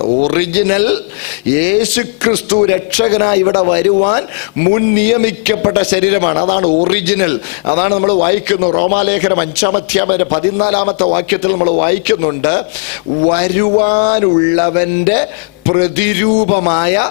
ഒറിജിനൽ യേശു ക്രിസ്തു രക്ഷകനായി ഇവിടെ വരുവാൻ മുൻ നിയമിക്കപ്പെട്ട ശരീരമാണ്. അതാണ് ഒറിജിനൽ അതാണ് നമ്മൾ വായിക്കുന്നു. റോമാലേഖനം അഞ്ചാമധ്യാപന പതിനാലാമത്തെ വാക്യത്തിൽ നമ്മൾ വായിക്കുന്നുണ്ട്. വരുവാനുള്ളവന്റെ പ്രതിരൂപമായ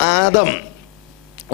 ആദം.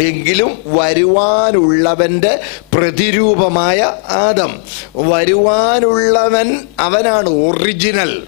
എങ്കിലും വരുവാനുള്ളവന്റെ പ്രതിരൂപമായ ആദം. വരുവാനുള്ളവൻ അവനാണ് ഒറിജിനൽ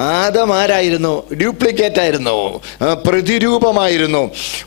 ആദം ആരായിരുന്നു ഡ്യൂപ്ലിക്കേറ്റ് ആയിരുന്നു പ്രതിരൂപമായിരുന്നു.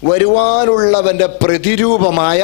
വരുവാനുള്ളവന്റെ പ്രതിരൂപമായ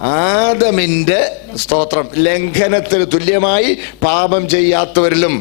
ആദമിന്റെ സ്തോത്രം. ലംഘനത്തിന് തുല്യമായി പാപം ചെയ്യാത്തവരിലും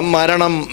മരണം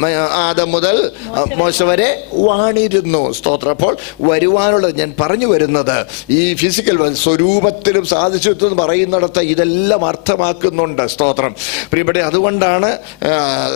ആദം മുതൽ മോശവരെ വാണിരുന്നു സ്തോത്രം. അപ്പോൾ വരുവാനുള്ളത് ഞാൻ പറഞ്ഞു വരുന്നത് ഈ ഫിസിക്കൽ സ്വരൂപത്തിലും സാധിച്ചിട്ടും പറയുന്നിടത്ത് ഇതെല്ലാം അർത്ഥമാക്കുന്നുണ്ട് സ്തോത്രം. പ്രിയപ്പെട്ട അതുകൊണ്ടാണ്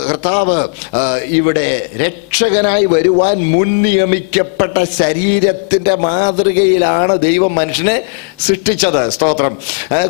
കർത്താവ് ഇവിടെ രക്ഷകനായി വരുവാൻ മുൻ നിയമിക്കപ്പെട്ട ശരീരത്തിന്റെ മാതൃകയിലാണ് ദൈവം മനുഷ്യനെ സൃഷ്ടിച്ചത്. സ്തോത്രം.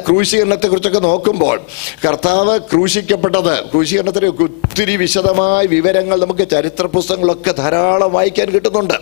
ക്രൂശീകരണത്തെ കുറിച്ചൊക്കെ നോക്കുമ്പോൾ കർത്താവ് ക്രൂശിക്കപ്പെട്ടത് ക്രൂശീകരണത്തിന് ഒത്തിരി വിശദമായ വിവരങ്ങൾ നമുക്ക് ചരിത്ര പുസ്തകങ്ങളൊക്കെ ധാരാളം വായിക്കാൻ കിട്ടുന്നുണ്ട്.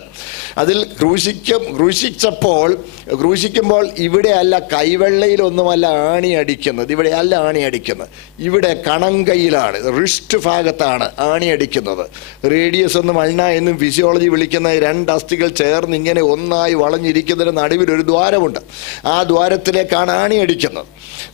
അതിൽ ക്രൂശിക്കും ക്രൂശിച്ചപ്പോൾ ക്രൂശിക്കുമ്പോൾ ഇവിടെ അല്ല കൈവെള്ളയിലൊന്നുമല്ല ആണി അടിക്കുന്നത് ഇവിടെ അല്ല ആണി അടിക്കുന്നത്. ഇവിടെ കണങ്കയിലാണ് റിസ്റ്റ് ഭാഗത്താണ് ആണി അടിക്കുന്നത്. റേഡിയസ് എന്നും അൾന എന്നും ഫിസിയോളജി വിളിക്കുന്ന രണ്ട് അസ്ഥികൾ ചേർന്ന് ഇങ്ങനെ ഒന്നായി വളഞ്ഞിരിക്കുന്നതിന് നടുവിൽ ഒരു ദ്വാരമുണ്ട്. ആ ദ്വാരത്തിലേക്കാണ് ആണി അടിക്കുന്നത്.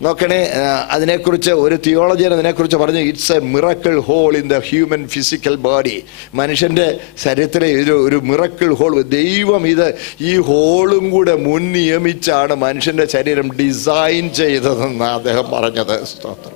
നോക്കണേ അതിനെക്കുറിച്ച് ഒരു തിയോളജിയൻ അതിനെക്കുറിച്ച് പറഞ്ഞു it's a miracle hole in the human physical body മനുഷ്യന്റെ ശരീരത്തിലെ ഒരു ഒരു മിറക്കിൾ ഹോൾ ദൈവം ഇത് ഈ ഹോളും കൂടെ മുൻ നിയമിച്ചാണ് മനുഷ്യന്റെ ശരീരം ഡിസൈൻ ചെയ്തതെന്ന് അദ്ദേഹം പറഞ്ഞത്. സ്തോത്രം.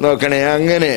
നോക്കണേ അങ്ങനെ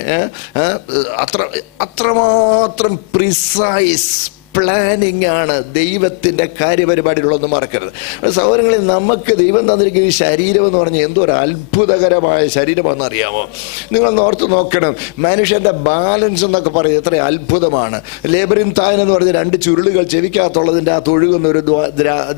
അത്ര അത്രമാത്രം പ്രിസൈസ് പ്ലാനിങ് ആണ് ദൈവത്തിന്റെ കാര്യപരിപാടികളൊന്നും മറക്കരുത്. സൗകര്യങ്ങളിൽ നമുക്ക് ദൈവം തന്നിരിക്കുന്ന ഈ ശരീരം എന്ന് പറഞ്ഞാൽ എന്തോ ഒരു അത്ഭുതകരമായ ശരീരമാണെന്ന് അറിയാമോ? നിങ്ങൾ ഓർത്ത് നോക്കണം. മനുഷ്യന്റെ ബാലൻസ് എന്നൊക്കെ പറയുന്നത് എത്ര അത്ഭുതമാണ്. ലേബറിൻ താൻ എന്ന് പറഞ്ഞ രണ്ട് ചുരുളുകൾ ചെവിക്കകത്തുള്ളതിന്റെ ആ തൊഴുകുന്ന ഒരു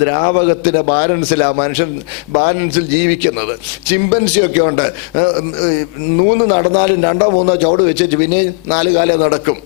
ദ്രാവകത്തിന്റെ ബാലൻസിലാണ് മനുഷ്യൻ ബാലൻസിൽ ജീവിക്കുന്നത്. ചിമ്പൻസിയൊക്കെ ഉണ്ട്. മൂന്ന് നടന്നാലും രണ്ടോ മൂന്നോ ചവിട് വെച്ചിട്ട് പിന്നെ നാല് കാലം നടക്കും.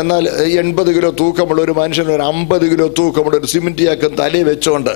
എന്നാൽ എൺപത് കിലോ തൂക്കമുള്ള ഒരു മനുഷ്യൻ ഒരു അമ്പത് കിലോ തൂക്കമുള്ള ഒരു സിമെന്റിയാക്കും തലയിൽ വെച്ചുകൊണ്ട്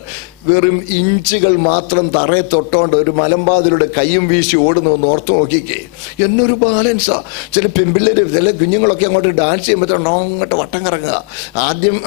വെറും ഇഞ്ചുകൾ മാത്രം തറയെ തൊട്ടുകൊണ്ട് ഒരു മലമ്പാതിലൂടെ കൈയും വീശി ഓടുന്നു എന്ന് ഓർത്ത് നോക്കിക്കേ. എന്നൊരു ബാലൻസാ. ചില പെമ്പിള്ളേർ ചില കുഞ്ഞുങ്ങളൊക്കെ അങ്ങോട്ട് ഡാൻസ് ചെയ്യുമ്പോഴത്തേ അങ്ങോട്ട് വട്ടം കറങ്ങുക. ആദ്യം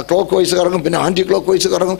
ക്ലോക്ക് വൈസ് കറങ്ങും പിന്നെ ആന്റി ക്ലോക്ക് വൈസ് കറങ്ങും.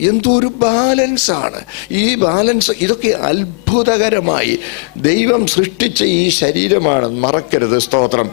എന്തോ ഒരു ബാലൻസാണ്. ഈ ബാലൻസ് ഇതൊക്കെ അത്ഭുതകരമായി ദൈവം സൃഷ്ടിച്ച ഈ ശരീരമാണ്. മറക്കരുത് സ്തോത്രം.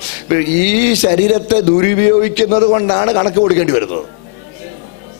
ഈ ശരീരത്തെ ദുരുപയോഗിക്കുന്നത് കൊണ്ടാണ് കണക്ക് കൊടുക്കേണ്ടി വരുന്നത്.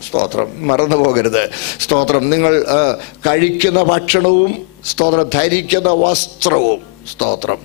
സ്തോത്രം മറന്നു പോകരുത്. സ്തോത്രം നിങ്ങൾ കഴിക്കുന്ന ഭക്ഷണവും സ്തോത്രം ധരിക്കുന്ന വസ്ത്രവും സ്തോത്രം.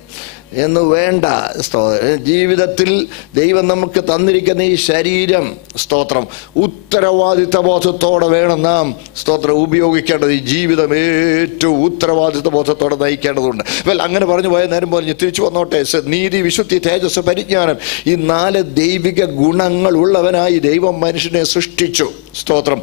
എന്ന് വേണ്ട സ്തോത്രം ജീവിതത്തിൽ ദൈവം നമുക്ക് തന്നിരിക്കുന്ന ഈ ശരീരം സ്തോത്രം ഉത്തരവാദിത്ത ബോധത്തോടെ വേണം നാം സ്തോത്രം ഉപയോഗിക്കേണ്ടത്. ഈ ജീവിതം ഏറ്റവും ഉത്തരവാദിത്ത ബോധത്തോടെ നയിക്കേണ്ടതുണ്ട്. വെൽ അങ്ങനെ പറഞ്ഞു പോയ നേരം പറഞ്ഞു തിരിച്ചു വന്നോട്ടെ. നീതി വിശുദ്ധി തേജസ് പരിജ്ഞാനം ഈ നാല് ദൈവിക ഗുണങ്ങൾ ഉള്ളവനായി ദൈവം മനുഷ്യനെ സൃഷ്ടിച്ചു. സ്തോത്രം.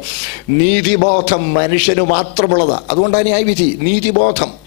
നീതിബോധം മനുഷ്യന് മാത്രമുള്ളതാണ് അതുകൊണ്ടാണ് ന്യായവിധി നീതിബോധം.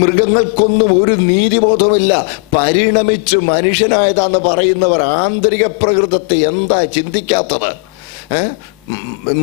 മൃഗങ്ങൾക്കൊന്നും ഒരു നീതിബോധമില്ല പരിണമിച്ച് മനുഷ്യനായതാന്ന് പറയുന്നവർ ആന്തരിക പ്രകൃതത്തെ എന്താ ചിന്തിക്കാത്തത്?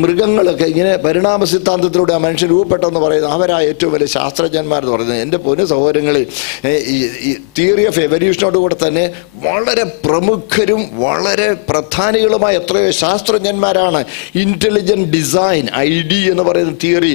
മൃഗങ്ങളൊക്കെ ഇങ്ങനെ പരിണാമ സിദ്ധാന്തത്തിലൂടെ ആ മനുഷ്യൻ രൂപപ്പെട്ടെന്ന് പറയുന്നത് അവരാ ഏറ്റവും വലിയ ശാസ്ത്രജ്ഞന്മാരെന്ന് പറയുന്നത്. എന്റെ പൊന്നു സഹോദരങ്ങളിൽ ഈ തിയറി ഓഫ് എവല്യൂഷനോട് കൂടെ തന്നെ വളരെ പ്രമുഖരും വളരെ പ്രധാനികളുമായ എത്രയോ ശാസ്ത്രജ്ഞന്മാരാണ്. ഇന്റലിജന്റ് ഡിസൈൻ ഐ ഡി എന്ന് പറയുന്ന തിയറി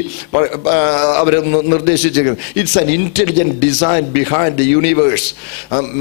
അവർ നിർദ്ദേശിച്ചിരിക്കുന്നത്. It's an intelligent design behind the universe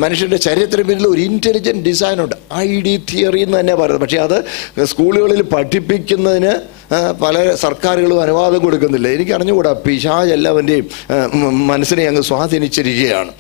മനുഷ്യന്റെ ചരിത്രം പിന്നിൽ ഒരു ഇന്റലിജന്റ് ഡിസൈൻ ഉണ്ട്. ഐ ഡി തിയറി എന്ന് തന്നെ പറയുന്നത്. പക്ഷേ അത് സ്കൂളുകളിൽ പഠിപ്പിക്കുന്നതിന് ആ, പല സർക്കാരുകളും അനുവാദം കൊടുക്കുന്നില്ല. എനിക്ക് അറിഞ്ഞുകൂടാ പിശാജ് എല്ലാവന്റെയും മനസ്സിനെ അങ്ങ് സ്വാധീനിച്ചിരിക്കുകയാണ്.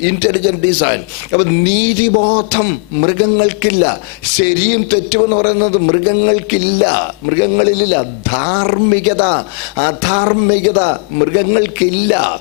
ഇന്റലിജന്റ് ഡിസൈൻ അപ്പം നീതിബോധം മൃഗങ്ങൾക്കില്ല. ശരിയും തെറ്റുമെന്ന് പറയുന്നത് മൃഗങ്ങൾക്കില്ല. മൃഗങ്ങളിലില്ല. ധാർമ്മികത അധാർമ്മികത മൃഗങ്ങൾക്കില്ല.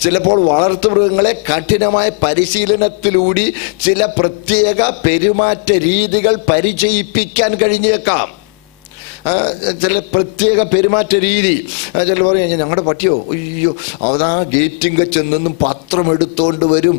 ചിലപ്പോൾ വളർത്തു മൃഗങ്ങളെ കഠിനമായ പരിശീലനത്തിലൂടി ചില പ്രത്യേക പെരുമാറ്റ രീതികൾ പരിചയിപ്പിക്കാൻ കഴിഞ്ഞേക്കാം. ചില പ്രത്യേക പെരുമാറ്റ രീതി. ചില പറയും ഞങ്ങളുടെ പട്ടിയോ? അയ്യോ അവതാ ഗേറ്റിങ്ക ചെന്നും പത്രം എടുത്തുകൊണ്ട് വരും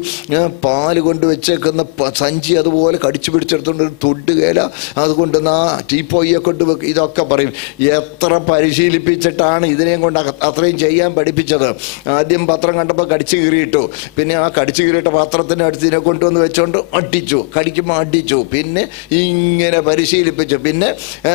പാൽ കൊണ്ട് വെച്ചേക്കുന്ന സഞ്ചി അതുപോലെ കടിച്ചു പിടിച്ചെടുത്തോണ്ട് തൊട്ടുകേല അതുകൊണ്ട് ആ ടീപ്പോയിയെ കൊണ്ട് ഇതൊക്കെ പറയും. എത്ര പരിശീലിപ്പിച്ചിട്ടാണ് ഇതിനെയും കൊണ്ട് അത്രയും ചെയ്യാൻ പഠിപ്പിച്ചത്? ആദ്യം പത്രം കണ്ടപ്പോൾ കടിച്ചു കീറിയിട്ടു. പിന്നെ ആ കടിച്ചു കീറിയിട്ട പാത്രത്തിന്റെ അടുത്ത് ഇതിനെ കൊണ്ടുവന്ന് വെച്ചുകൊണ്ട് അടിച്ചു. കടിക്കുമ്പോൾ അടിച്ചു. പിന്നെ ഇങ്ങനെ പരിശീലിപ്പിച്ചു. പിന്നെ ഏ,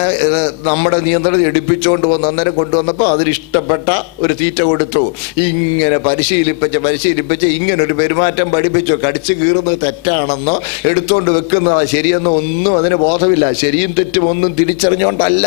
നമ്മുടെ നിയന്ത്രണം എടുപ്പിച്ചുകൊണ്ട് വന്ന് അന്നേരം കൊണ്ടുവന്നപ്പോൾ അതിലിഷ്ടപ്പെട്ട ഒരു തീറ്റ കൊടുത്തു. ഇങ്ങനെ പരിശീലിപ്പിച്ച് പരിശീലിപ്പിച്ച് ഇങ്ങനെ ഒരു പെരുമാറ്റം പഠിപ്പിച്ചു. കടിച്ചു കീറുന്നത് തെറ്റാണെന്നോ എടുത്തുകൊണ്ട് വെക്കുന്നത് ശരിയെന്നോ ഒന്നും അതിന് ബോധമില്ല. ശരിയും തെറ്റും ഒന്നും തിരിച്ചറിഞ്ഞുകൊണ്ടല്ല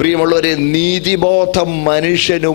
പ്രിയമുള്ളവരെ നീതിബോധം മനുഷ്യനു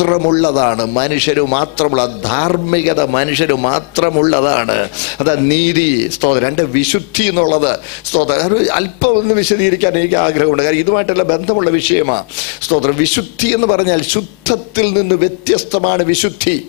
മാത്രമുള്ളതാണ്. മനുഷ്യരു മാത്രമുള്ള ധാർമ്മികത മനുഷ്യരു മാത്രമുള്ളതാണ്. അത് നീതി സ്തോത്രം. എന്റെ വിശുദ്ധി എന്നുള്ളത് സ്തോത്രം. ഒരു അല്പം ഒന്ന് വിശദീകരിക്കാൻ എനിക്ക് ആഗ്രഹമുണ്ട്. കാരണം ഇതുമായിട്ടുള്ള ബന്ധമുള്ള വിഷയമാണ് സ്തോത്രം. വിശുദ്ധി എന്ന് പറഞ്ഞാൽ ശുദ്ധത്തിൽ നിന്ന് വ്യത്യസ്തമാണ് വിശുദ്ധി.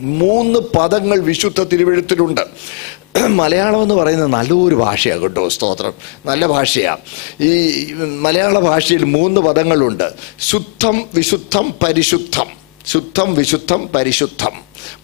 മൂന്ന് പദങ്ങൾ വിശുദ്ധ തിരുവഴുത്തിലുണ്ട്. മലയാളം എന്ന് പറയുന്നത് നല്ലൊരു ഭാഷയാണ് കേട്ടോ സ്തോത്രം. നല്ല ഭാഷയാണ് ഈ മലയാള ഭാഷയിൽ മൂന്ന് പദങ്ങളുണ്ട്. ശുദ്ധം വിശുദ്ധം പരിശുദ്ധം. ശുദ്ധം വിശുദ്ധം പരിശുദ്ധം.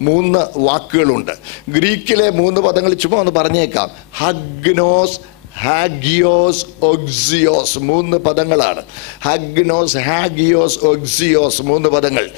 മൂന്ന് വാക്കുകളുണ്ട്. ഗ്രീക്കിലെ മൂന്ന് പദങ്ങൾ ചുമ്മാ ഒന്ന് പറഞ്ഞേക്കാം. ഹഗ്നോസ് ഹാഗിയോസ് ഒക്സിയോസ് മൂന്ന് പദങ്ങളാണ്. ഹഗ്നോസ് ഹാഗിയോസ് ഒക്സിയോസ് മൂന്ന് പദങ്ങൾ.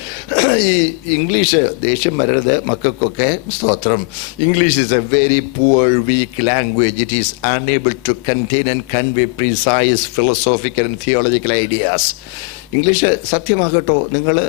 ഈ ഇംഗ്ലീഷ് ദേഷ്യം വരരുത് മക്കൾക്കൊക്കെ സ്തോത്രം. English is a very poor weak language it is unable to contain and convey precise philosophical and theological ideas English സത്യമാകട്ടോ? നിങ്ങൾ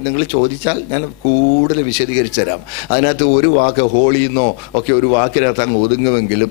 നിങ്ങൾ ചോദിച്ചാൽ ഞാൻ കൂടുതൽ വിശദീകരിച്ചു തരാം അതിനകത്ത് ഒരു വാക്ക് ഹോളിന്നോ ഒക്കെ ഒരു വാക്കിനകത്ത് അങ്ങ് ഒതുങ്ങുമെങ്കിലും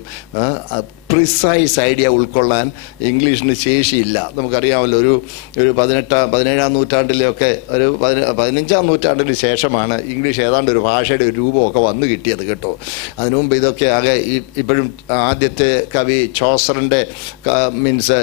പ്രിസൈസ് ഐഡിയ ഉൾക്കൊള്ളാൻ ഇംഗ്ലീഷിന് ശേഷിയില്ല. നമുക്കറിയാമല്ലോ ഒരു ഒരു പതിനെട്ടാം പതിനേഴാം നൂറ്റാണ്ടിലൊക്കെ ഒരു പതിന പതിനഞ്ചാം നൂറ്റാണ്ടിന് ശേഷമാണ് ഇംഗ്ലീഷ് ഏതാണ്ട് ഒരു ഭാഷയുടെ ഒരു രൂപമൊക്കെ വന്നു കിട്ടിയത് കേട്ടോ. അതിനു മുമ്പ് ഇതൊക്കെ ആകെ ഈ- ഇപ്പോഴും ആദ്യത്തെ കവി ചോസറിന്റെ മീൻസ്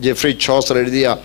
ജെഫ്രി ചോസർ എഴുതിയ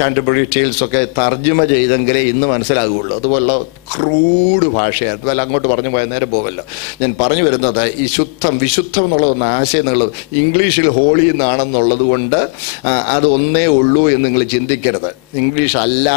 കാന്റബറി ടീൽസൊക്കെ തർജമ ചെയ്തെങ്കിലേ ഇന്ന് മനസ്സിലാകുള്ളൂ അതുപോലുള്ള ക്രൂഡ് ഭാഷയായിരുന്നു. അല്ല അങ്ങോട്ട് പറഞ്ഞു പോയാൽ നേരെ പോകല്ലോ ഞാൻ പറഞ്ഞു വരുന്നത് ഈ ശുദ്ധം വിശുദ്ധം എന്നുള്ള ഒന്ന് ആശയം എന്നുള്ളത് ഇംഗ്ലീഷിൽ ഹോളി എന്നാണെന്നുള്ളത് കൊണ്ട് അത് ഒന്നേ ഉള്ളൂ എന്ന് നിങ്ങൾ ചിന്തിക്കരുത്. ഇംഗ്ലീഷ് അല്ല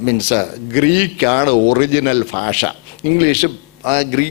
മീൻസ് ഗ്രീക്കാണ് ഒറിജിനൽ ഭാഷ. ഇംഗ്ലീഷ് ഗ്രീ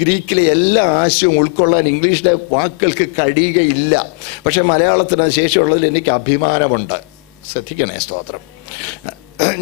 ഗ്രീക്കിലെ എല്ലാ ആശയവും ഉൾക്കൊള്ളാൻ ഇംഗ്ലീഷിലെ വാക്കുകൾക്ക് കഴിയുകയില്ല. പക്ഷേ മലയാളത്തിന് ശേഷിയുള്ളതിൽ എനിക്ക് അഭിമാനമുണ്ട്. ശ്രദ്ധിക്കണേ സ്തോത്രം.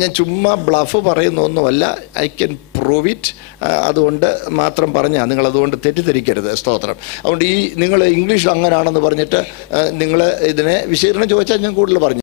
ഞാൻ ചുമ്മാ ബ്ലഫ് പറയുന്നൊന്നുമല്ല. ഐ ക്യാൻ പ്രൂവ് ഇറ്റ് അതുകൊണ്ട് മാത്രം പറഞ്ഞാൽ നിങ്ങൾ അതുകൊണ്ട് തെറ്റിദ്ധരിക്കരുത്. സ്തോത്രം. അതുകൊണ്ട് ഈ നിങ്ങൾ ഇംഗ്ലീഷിൽ അങ്ങനെയാണെന്ന് പറഞ്ഞിട്ട് നിങ്ങൾ ഇതിനെ വിശീർണം ചോദിച്ചാൽ ഞാൻ കൂടുതൽ പറഞ്ഞു.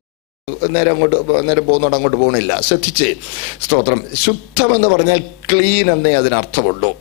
നേരെ അങ്ങോട്ട് നേരെ പോകുന്നോണ്ട് അങ്ങോട്ട് പോകണില്ല ശ്രദ്ധിച്ചേ. സ്തോത്രം. ശുദ്ധമെന്ന് പറഞ്ഞാൽ ക്ലീൻ എന്നേ അതിനർത്ഥമുള്ളൂ.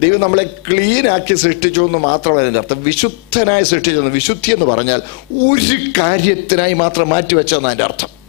ദൈവം നമ്മളെ ക്ലീൻ ആക്കി സൃഷ്ടിച്ചു എന്ന് മാത്രമല്ല അതിന്റെ അർത്ഥം. വിശുദ്ധനായി സൃഷ്ടിച്ചു വിശുദ്ധി എന്ന് പറഞ്ഞാൽ ഒരു കാര്യത്തിനായി മാത്രം മാറ്റിവെച്ചെന്ന് എന്റെ അർത്ഥം.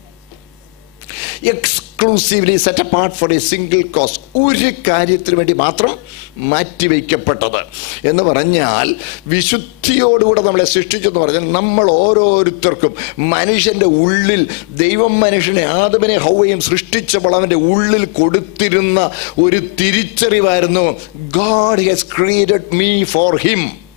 Exclusively set apart for a single cause ഒരു കാര്യത്തിന് വേണ്ടി മാത്രം മാറ്റിവെക്കപ്പെട്ടത് എന്ന് പറഞ്ഞാൽ വിശുദ്ധിയോടുകൂടെ നമ്മളെ സൃഷ്ടിച്ചെന്ന് പറഞ്ഞാൽ നമ്മൾ ഓരോരുത്തർക്കും മനുഷ്യന്റെ ഉള്ളിൽ ദൈവം മനുഷ്യനെ ആദമനെ ഹൗവയും സൃഷ്ടിച്ചപ്പോൾ അവന്റെ ഉള്ളിൽ കൊടുത്തിരുന്ന ഒരു തിരിച്ചറിവായിരുന്നു. God has created me for him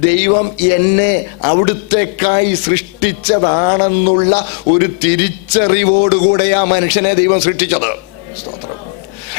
ദൈവം എന്നെ അവിടുത്തേക്കായി സൃഷ്ടിച്ചതാണെന്നുള്ള ഒരു തിരിച്ചറിവോടുകൂടെ ആ മനുഷ്യനെ ദൈവം സൃഷ്ടിച്ചത്. സ്തോത്രം.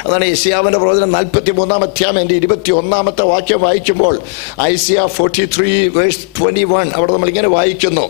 അതാണ് ഏഷ്യാവിന്റെ പ്രവചനം നാൽപ്പത്തി മൂന്നാം അധ്യായം എന്റെ ഇരുപത്തി ഒന്നാമത്തെ വാക്യം വായിക്കുമ്പോൾ Isaiah forty three verse twenty one അവിടെ നമ്മളിങ്ങനെ വായിക്കുന്നു.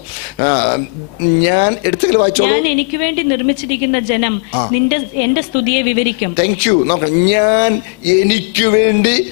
ഞാൻ എടുത്തെങ്കിലും വായിച്ചു ഞാൻ എനിക്ക് വേണ്ടി നിർമ്മിച്ചിരിക്കുന്ന ജനം നിന്റെ എന്റെ സ്തുതിയെ വിവരിക്കും. താങ്ക് യു നോക്കാം ഞാൻ എനിക്ക് വേണ്ടി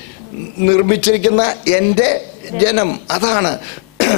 നിർമ്മിച്ചിരിക്കുന്ന എന്റെ ജനം അതാണ്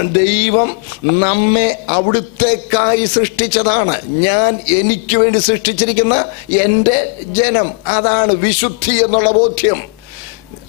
ദൈവം നമ്മെ അവിടുത്തേക്കായി സൃഷ്ടിച്ചതാണ്. ഞാൻ എനിക്ക് വേണ്ടി സൃഷ്ടിച്ചിരിക്കുന്ന എന്റെ ജനം അതാണ് വിശുദ്ധി എന്നുള്ള ബോധ്യം.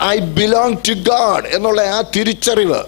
ഐ ബിലോങ് ടു ഗാഡ് എന്നുള്ള ആ തിരിച്ചറിവ്.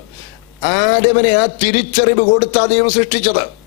ആദമനെ ആ തിരിച്ചറിവ് കൊടുത്താ ദൈവം സൃഷ്ടിച്ചത്.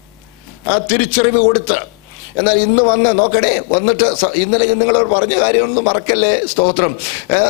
ആ തിരിച്ചറിവ് കൊടുത്ത് എന്നാൽ ഇന്ന് വന്ന് നോക്കണേ വന്നിട്ട് ഇന്നലെ നിങ്ങളോട് പറഞ്ഞ കാര്യമൊന്നും മറക്കല്ലേ സ്തോത്രം.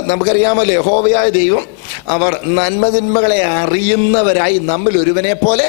നമുക്കറിയാമല്ലേ യഹോവയായ ദൈവം അവർ നന്മതിന്മകളെ അറിയുന്നവരായി നമ്മിൽ ഒരുവനെ പോലെ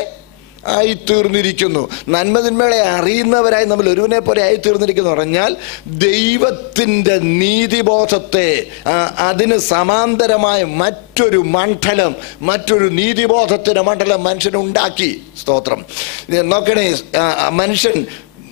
ആയി തീർന്നിരിക്കുന്നു നന്മതിന്മകളെ അറിയുന്നവരായി നമ്മൾ ഒരുവനെ പോലെ ആയിത്തീർന്നിരിക്കുന്നു. പറഞ്ഞാൽ ദൈവത്തിന്റെ നീതിബോധത്തെ അതിന് സമാന്തരമായ മറ്റൊരു മണ്ഡലം മറ്റൊരു നീതിബോധത്തിന്റെ മണ്ഡലം മനുഷ്യനുണ്ടാക്കി. സ്തോത്രം. നോക്കണേ മനുഷ്യൻ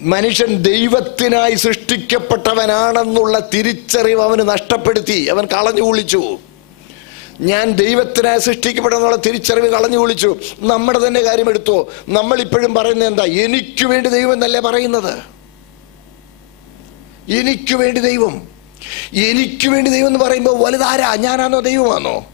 മനുഷ്യൻ ദൈവത്തിനായി സൃഷ്ടിക്കപ്പെട്ടവനാണെന്നുള്ള തിരിച്ചറിവ് അവന് നഷ്ടപ്പെടുത്തി. അവൻ കളഞ്ഞു കുളിച്ചു. ഞാൻ ദൈവത്തിനായി സൃഷ്ടിക്കപ്പെടുന്നുള്ള തിരിച്ചറിവ് കളഞ്ഞു കുളിച്ചു. നമ്മുടെ തന്നെ കാര്യം എടുത്തോ നമ്മൾ ഇപ്പോഴും പറയുന്നത് എന്താ? എനിക്ക് വേണ്ടി ദൈവം എന്നല്ലേ പറയുന്നത്? എനിക്ക് വേണ്ടി ദൈവം. എനിക്ക് വേണ്ടി ദൈവം എന്ന് പറയുമ്പോൾ വലുതാരാ? ഞാനാണോ ദൈവമാണോ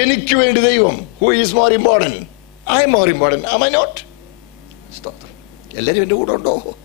എനിക്ക് വേണ്ടി ദൈവം. Who is more important I am more important am I not സ്തോത്രം. എല്ലാവരും എന്റെ കൂടെ ഉണ്ടോ?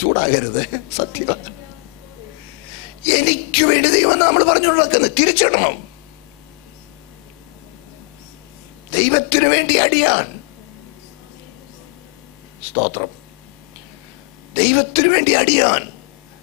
ചൂടാകരുത് സത്യം എനിക്ക് വേണ്ടി ദൈവം നമ്മൾ പറഞ്ഞു നടക്കുന്നത്? തിരിച്ചിടണം. ദൈവത്തിന് വേണ്ടി അടിയാൻ. സ്തോത്രം. ദൈവത്തിന് വേണ്ടി അടിയാൻ.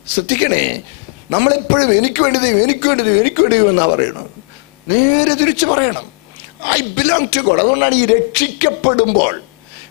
ശ്രദ്ധിക്കണേ നമ്മളെപ്പോഴും എനിക്ക് വേണ്ടി ദൈവം എനിക്ക് വേണ്ടി ദൈവം എനിക്ക് വേണ്ടി ദൈവം എന്നാ പറയണം. നേരെ തിരിച്ചു പറയണം. ഐ ബിലോങ് ടു ഗോഡ് അതുകൊണ്ടാണ് ഈ രക്ഷിക്കപ്പെടുമ്പോൾ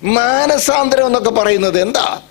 മാനസാന്തരം എന്നൊക്കെ പറയുന്നത് എന്താ?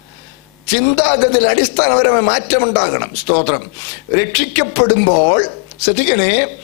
ചിന്താഗതിയിൽ അടിസ്ഥാനപരമായ മാറ്റമുണ്ടാകണം. സ്തോത്രം. രക്ഷിക്കപ്പെടുമ്പോൾ ശ്രദ്ധിക്കണേ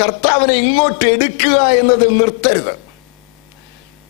കർത്താവിനെ ഇങ്ങോട്ട് എടുക്കുക എന്നത് നിർത്തരുത്.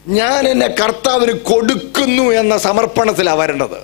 ഞാൻ എന്നെ കർത്താവിന് കൊടുക്കുന്നു എന്ന സമർപ്പണത്തിലാണ് വരേണ്ടത്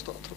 സ്തോത്രം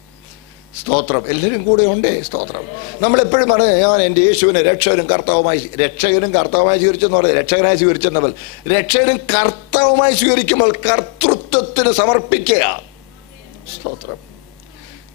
സ്തോത്രം. എല്ലാവരും കൂടെ ഉണ്ടേ സ്തോത്രം. നമ്മളെപ്പോഴും പറഞ്ഞു ഞാൻ എന്റെ യേശുവിനെ രക്ഷകനും കർത്താവുമായി രക്ഷകനും കർത്താവുമായി സ്വീകരിച്ചെന്ന് പറയുന്നത് രക്ഷകനായി സ്വീകരിച്ചെന്നവൽ രക്ഷകനും കർത്താവുമായി സ്വീകരിക്കുമ്പോൾ കർത്തൃത്വത്തിന് സമർപ്പിക്കുക. സ്തോത്രം.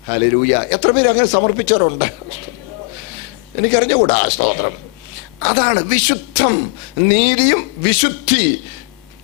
ഹലരൂയ എത്ര പേര് അങ്ങനെ സമർപ്പിച്ചവരുണ്ട്? എനിക്കറിഞ്ഞുകൂടാ സ്തോത്രം. അതാണ് വിശുദ്ധം നീതിയും വിശുദ്ധി.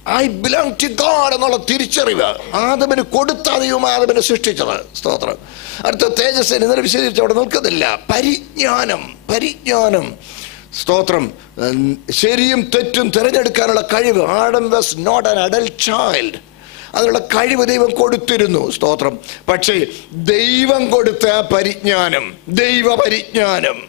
ഐ ബിലോങ് ടു ഗോഡ് എന്നുള്ള തിരിച്ചറിവ്. ആദമിന് കൊടുത്ത ദൈവം ആദമിനെ സൃഷ്ടിച്ചത്. സ്തോത്രം. അടുത്ത തേജസ് ഇന്നലെ വിശദീകരിച്ച് അവിടെ നിൽക്കുന്നില്ല. പരിജ്ഞാനം പരിജ്ഞാനം. സ്തോത്രം. ശരിയും തെറ്റും തിരഞ്ഞെടുക്കാനുള്ള കഴിവ്. Adam was not an adult child അതിനുള്ള കഴിവ് ദൈവം കൊടുത്തിരുന്നു. സ്തോത്രം. പക്ഷേ ദൈവം കൊടുത്ത പരിജ്ഞാനം ദൈവ പരിജ്ഞാനം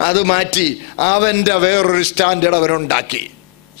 അത് മാറ്റി അവന്റെ വേറൊരു സ്റ്റാൻഡേർഡ് അവനുണ്ടാക്കി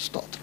സ്തോത്രം.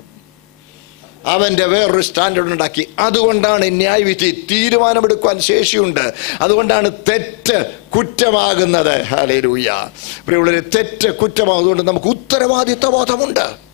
അവന്റെ വേറൊരു സ്റ്റാൻഡേർഡ് ഉണ്ടാക്കി. അതുകൊണ്ടാണ് ന്യായവിധി തീരുമാനമെടുക്കുവാൻ ശേഷിയുണ്ട്. അതുകൊണ്ടാണ് തെറ്റ് കുറ്റമാകുന്നത്. ഹലേലൂയ പ്രിയമുള്ളവരെ തെറ്റ് കുറ്റമാകുന്നതുകൊണ്ട് നമുക്ക് ഉത്തരവാദിത്വ ബോധമുണ്ട്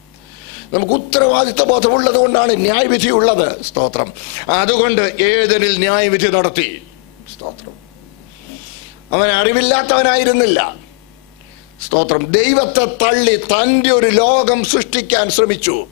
നമുക്ക് ഉത്തരവാദിത്വ ബോധമുള്ളത് കൊണ്ടാണ് ന്യായവിധി ഉള്ളത്. സ്തോത്രം. അതുകൊണ്ട് ഏതിനിൽ ന്യായവിധി നടത്തി? സ്തോത്രം. അവൻ അറിവില്ലാത്തവനായിരുന്നില്ല. സ്തോത്രം. ദൈവത്തെ തള്ളി തന്റെ ഒരു ലോകം സൃഷ്ടിക്കാൻ ശ്രമിച്ചു.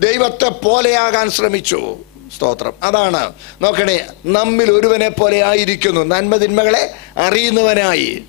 ദൈവത്തെ പോലെയാകാൻ ശ്രമിച്ചു. സ്തോത്രം. അതാണ്. നോക്കണേ നമ്മിൽ ഒരുവനെ പോലെ ആയിരിക്കുന്നു. നന്മ നന്മതിന്മകളെ അറിയുന്നവനായി.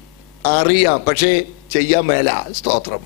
അറിയാം പക്ഷേ ചെയ്യാൻ മേല. സ്തോത്രം.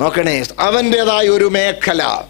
നോക്കണേ അവന്റെതായ ഒരു മേഖല.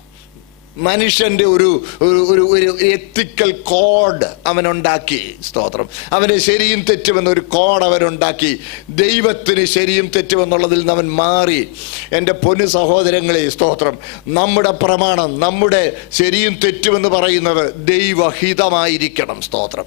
മനുഷ്യന്റെ ഒരു ഒരു ഒരു എത്തിക്കൽ കോഡ് അവനുണ്ടാക്കി. സ്തോത്രം. അവന് ശരിയും തെറ്റുമെന്നൊരു കോഡ് അവനുണ്ടാക്കി. ദൈവത്തിന് ശരിയും തെറ്റുമെന്നുള്ളതിൽ നിന്ന് അവൻ മാറി. എന്റെ പൊന്നു സഹോദരങ്ങളെ സ്തോത്രം. നമ്മുടെ പ്രമാണം നമ്മുടെ ശരിയും തെറ്റുമെന്ന് പറയുന്നത് ദൈവഹിതമായിരിക്കണം. സ്തോത്രം.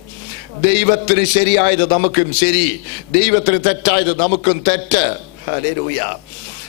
ദൈവത്തിന് ശരിയായത് നമുക്കും ശരി. ദൈവത്തിന് തെറ്റായത് നമുക്കും തെറ്റ്. ഹല്ലേലൂയ.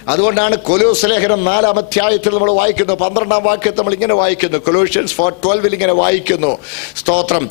അതുകൊണ്ടാണ് കൊലോസ് ലേഖനം നാലാം അധ്യായത്തിൽ നമ്മൾ വായിക്കുന്നു. പന്ത്രണ്ടാം വാക്യത്തിൽ നമ്മൾ ഇങ്ങനെ വായിക്കുന്നു. കൊലോഷ്യൻസ് ഫോർ ട്വൽവിൽ ഇങ്ങനെ വായിക്കുന്നു. സ്തോത്രം.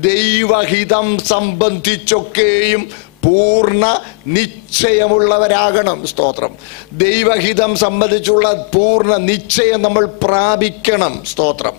ദൈവഹിതം സംബന്ധിച്ചൊക്കെയും പൂർണ നിശ്ചയമുള്ളവരാകണം. സ്തോത്രം. ദൈവഹിതം സംബന്ധിച്ചുള്ള പൂർണ നിശ്ചയം നമ്മൾ പ്രാപിക്കണം. സ്തോത്രം.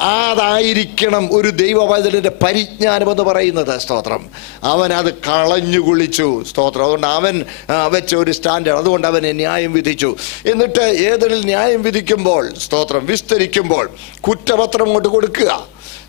അതായിരിക്കണം ഒരു ദൈവവചനന്റെ പരിജ്ഞാനം എന്ന് പറയുന്നത് സ്തോത്രം. അവൻ അത് കളഞ്ഞു കുളിച്ചു. സ്തോത്രം. അതുകൊണ്ട് അവൻ വെച്ച ഒരു സ്റ്റാൻഡേർഡ്. അതുകൊണ്ട് അവനെ ന്യായം വിധിച്ചു. എന്നിട്ട് ഏതൊരു ന്യായം വിധിക്കുമ്പോൾ സ്തോത്രം വിസ്തരിക്കുമ്പോൾ കുറ്റപത്രം കൊണ്ട് കൊടുക്കുക.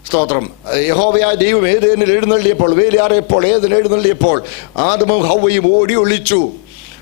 സ്തോത്രം. യഹോവയായ ദൈവം ഏതേനിൽ എഴുന്നള്ളിയപ്പോൾ വേലിയാറിയപ്പോൾ ഏതിന് എഴുന്നള്ളിയപ്പോൾ ആദമും ഹൗവയും ഓടി ഒളിച്ചു.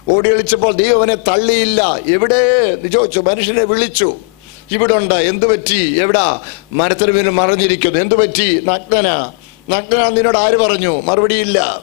ഓടി ഒളിച്ചപ്പോൾ ദൈവം അവനെ തള്ളിയില്ല. എവിടെ? ചോദിച്ചു. മനുഷ്യനെ വിളിച്ചു. ഇവിടെ ഉണ്ട് എന്ത് പറ്റി? എവിടാ? മരത്തിന് പിന്നെ മറിഞ്ഞിരിക്കുന്നു. എന്ത് പറ്റി? നഗ്നനാ. നഗ്നനാ നിന്നോട് ആര് പറഞ്ഞു? മറുപടിയില്ല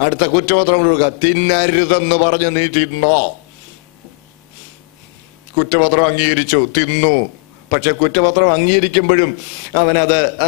അടുത്ത കുറ്റപത്രം കൊടുക്കുക. തിന്നരുതെന്ന് പറഞ്ഞു നീ തിന്നോ? കുറ്റപത്രം അംഗീകരിച്ചു. തിന്നു. പക്ഷെ കുറ്റപത്രം അംഗീകരിക്കുമ്പോഴും അവനത്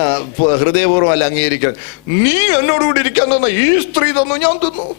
ഹൃദയപൂർവം അല്ല അംഗീകരിക്കാൻ. നീ എന്നോടുകൂടി ഇരിക്കാൻ തന്ന ഈ സ്ത്രീ തന്നു ഞാൻ തിന്നു.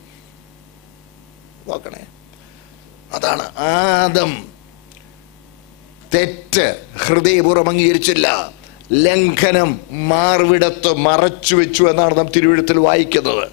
നോക്കണേ. അതാണ് ആദം. തെറ്റ് ഹൃദയപൂർവം അംഗീകരിച്ചില്ല. ലംഘനം മാർവിടത്ത് മറച്ചു വെച്ചു എന്നാണ് നാം തിരുവഴുത്തിൽ വായിക്കുന്നത്.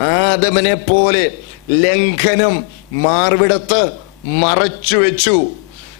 ആദമനെ പോലെ ലംഘനം മാർവിടത്ത് മറച്ചു വെച്ചു.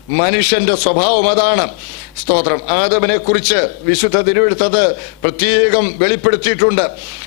മനുഷ്യന്റെ സ്വഭാവം അതാണ്. സ്തോത്രം. ആദമിനെ കുറിച്ച് വിശുദ്ധ തിരുവെടുത്തത് പ്രത്യേകം വെളിപ്പെടുത്തിയിട്ടുണ്ട്.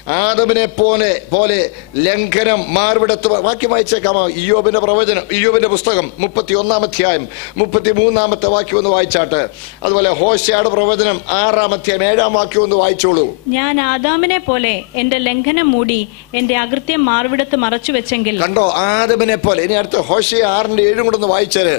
ആദമിനെ പോലെ പോലെ ലംഘനം മാർവിടത്ത് വാക്യം വായിച്ചേക്കാമോ? ഇയ്യോബിന്റെ പ്രവചനം ഇയ്യോബിന്റെ പുസ്തകം മുപ്പത്തി ഒന്നാം അധ്യായം മുപ്പത്തി മൂന്നാമത്തെ വാക്യം ഒന്ന് വായിച്ചാട്ട്. അതുപോലെ ഹോശയുടെ പ്രവചനം ആറാം അധ്യായം ഏഴാം വാക്യം ഒന്ന് വായിച്ചോളൂ. ഞാൻ ആദാമിനെ പോലെ എന്റെ ലംഘനം മൂടി എന്റെ അകൃത്യം മാർവിടത്ത് മറച്ചു വെച്ചെങ്കിൽ കണ്ടോ? ആദമിനെ പോലെ. ഇനി അടുത്ത ഹോശയ ആറിന്റെ ഏഴും കൂടെ ഒന്ന് വായിച്ചാൽ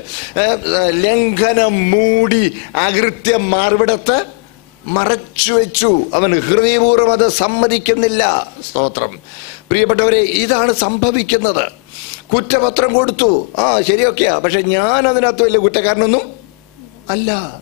ലംഘനം മൂടി അകൃത്യം മാർവിടത്ത് മറച്ചു വെച്ചു. അവൻ ഹൃദയപൂർവം അത് സമ്മതിക്കുന്നില്ല. സ്തോത്രം. പ്രിയപ്പെട്ടവരെ ഇതാണ് സംഭവിക്കുന്നത്. കുറ്റപത്രം കൊടുത്തു. ആ ശരിയൊക്കെയാ. പക്ഷെ ഞാൻ അതിനകത്ത് വലിയ കുറ്റക്കാരനൊന്നും അല്ല.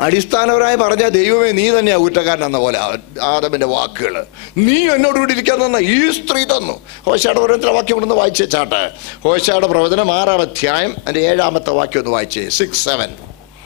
അടിസ്ഥാനപരമായി പറഞ്ഞ ദൈവമേ നീ തന്നെയാ കുറ്റക്കാരനെന്ന പോലെ ആദമിന്റെ വാക്കുകൾ നീ എന്നോട് കൂടി ഇരിക്കാൻ തന്ന ഈ സ്ത്രീ തന്നു. ഹോശയുടെ പ്രവചനത്തിലെ വാക്യം കൊണ്ടൊന്ന് വായിച്ചേ ചാട്ടെ. ഹോശയുടെ പ്രവചനം ആറാം അധ്യായം അതിന്റെ ഏഴാമത്തെ വാക്യം ഒന്ന് വായിച്ചേ. സിക്സ് സെവൻ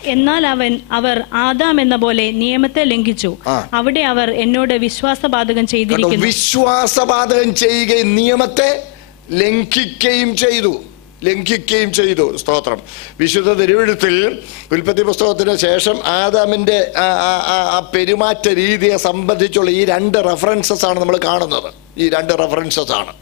എന്നാൽ അവൻ അവർ ആദാം എന്ന പോലെ നിയമത്തെ ലംഘിച്ചു. അവിടെ അവർ എന്നോട് വിശ്വാസപാതകം ചെയ്തിരിക്കുന്നു. വിശ്വാസപാതകം ചെയ്യുകയും നിയമത്തെ ലംഘിക്കുകയും ചെയ്തു. ലംഘിക്കുകയും ചെയ്തു. സ്തോത്രം. വിശുദ്ധ തിരുവഴുത്തിൽ ഉൽപ്പത്തി പുസ്തകത്തിന് ശേഷം ആദാമിന്റെ ആ, പെരുമാറ്റ രീതിയെ സംബന്ധിച്ചുള്ള ഈ രണ്ട് റെഫറൻസസ് ആണ് നമ്മൾ കാണുന്നത്. ഈ രണ്ട് റെഫറൻസസ് ആണ്.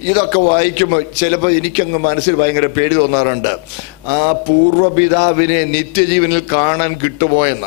ഇതൊക്കെ വായിക്കുമ്പോൾ ചിലപ്പോൾ എനിക്കങ്ങ് മനസ്സിൽ ഭയങ്കര പേടി തോന്നാറുണ്ട്. ആ പൂർവപിതാവിനെ നിത്യജീവനിൽ കാണാൻ കിട്ടുമോ എന്ന്.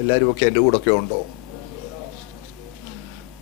എല്ലാവരും ഒക്കെ എന്റെ കൂടെ ഒക്കെ ഉണ്ടോ?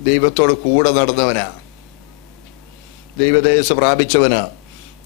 ദൈവത്തോട് കൂടെ നടന്നവനാ. ദൈവദേശം പ്രാപിച്ചവനാ.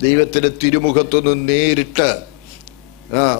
ദൈവത്തിന്റെ തിരുമുഖത്തുനിന്ന് നേരിട്ട്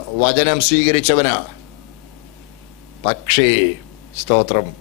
വചനം സ്വീകരിച്ചവന്. പക്ഷേ സ്തോത്രം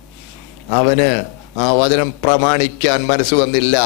അവന് ആ വചനം പ്രമാണിക്കാൻ മനസ്സ് വന്നില്ല.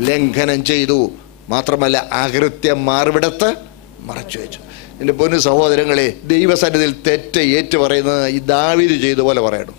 ലംഘനം ചെയ്തു. മാത്രമല്ല അകൃത്യം മാറിവിടത്ത് മറച്ചു വെച്ചു. എന്റെ പൊന്നു സഹോദരങ്ങളെ ദൈവസന്നിധിയിൽ തെറ്റ് ഏറ്റു പറയുന്നത് ഈ ദാവിദ് ചെയ്ത പോലെ പറയണം.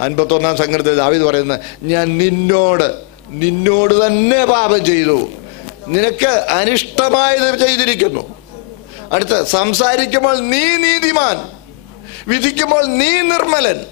അൻപത്തൊന്നാം സംഘത്തിൽ ദാവിദ് പറയുന്നത് ഞാൻ നിന്നോട് നിന്നോട് തന്നെ പാപം ചെയ്തു. നിനക്ക് അനിഷ്ടമായത് ചെയ്തിരിക്കുന്നു. അടുത്ത് സംസാരിക്കുമ്പോൾ നീ നീതിമാൻ. വിധിക്കുമ്പോൾ നീ നിർമ്മലൻ.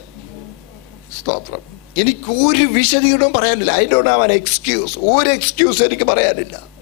സ്തോത്രം. എനിക്കൊരു വിശദീകരണവും പറയാനില്ല. ഐ ഡോണ്ട് ഹാവ് എക്സ്ക്യൂസ് ഒരു എക്സ്ക്യൂസ് എനിക്ക് പറയാനില്ല.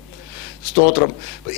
സ്തോത്രം.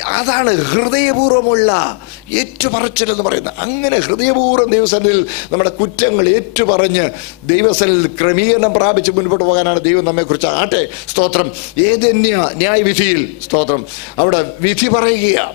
അതാണ് ഹൃദയപൂർവമുള്ള ഏറ്റുപറച്ചിൽ എന്ന് പറയുന്നത്. അങ്ങനെ ഹൃദയപൂർവം ദൈവസനിൽ നമ്മുടെ കുറ്റങ്ങൾ ഏറ്റുപറഞ്ഞ് ദൈവസനിൽ ക്രമീകരണം പ്രാപിച്ച് മുൻപോട്ട് പോകാനാണ് ദൈവം നമ്മെക്കുറിച്ച് ആട്ടെ. സ്തോത്രം. ഏതന്യ ന്യായവിധിയിൽ? സ്തോത്രം. അവിടെ വിധി പറയുകയാണ്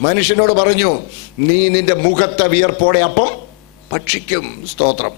മനുഷ്യനോട് പറഞ്ഞു നീ നിന്റെ മുഖത്തെ വിയർപ്പോടെ അപ്പം ഭക്ഷിക്കും. സ്തോത്രം.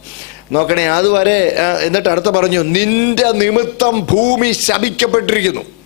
നോക്കണേ അതുവരെ എന്നിട്ട് അടുത്ത പറഞ്ഞു നിന്റെ നിമിത്തം ഭൂമി ശപിക്കപ്പെട്ടിരിക്കുന്നു.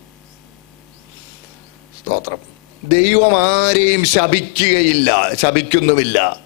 സ്തോത്രം. ദൈവം ആരെയും ശപിക്കുകയില്ല ശപിക്കുന്നുമില്ല.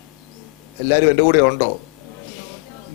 എല്ലാവരും എന്റെ കൂടെ ഉണ്ടോ?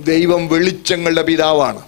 ദൈവം വെളിച്ചങ്ങളുടെ പിതാവാണ്.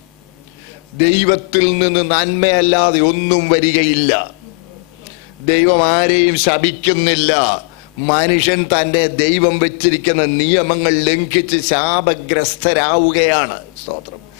ദൈവത്തിൽ നിന്ന് നന്മയല്ലാതെ ഒന്നും വരികയില്ല. ദൈവം ആരെയും ശപിക്കുന്നില്ല. മനുഷ്യൻ തന്റെ ദൈവം വെച്ചിരിക്കുന്ന നിയമങ്ങൾ ലംഘിച്ച് ശാപഗ്രസ്തരാവുകയാണ്. സ്തോത്രം.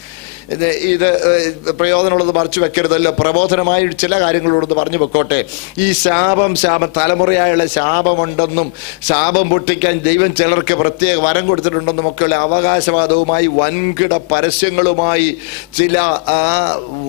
ഇത് പ്രയോജനമുള്ളത് മറിച്ചു വെക്കരുതല്ലോ. പ്രബോധനമായി ചില കാര്യങ്ങളോട് പറഞ്ഞു വെക്കോട്ടെ. ഈ ശാപം ശാപം തലമുറയായുള്ള ശാപമുണ്ടെന്നും ശാപം പൊട്ടിക്കാൻ ദൈവം ചിലർക്ക് പ്രത്യേക വരം കൊടുത്തിട്ടുണ്ടെന്നും ഒക്കെയുള്ള അവകാശവാദവുമായി വൻകിട പരസ്യങ്ങളുമായി ചില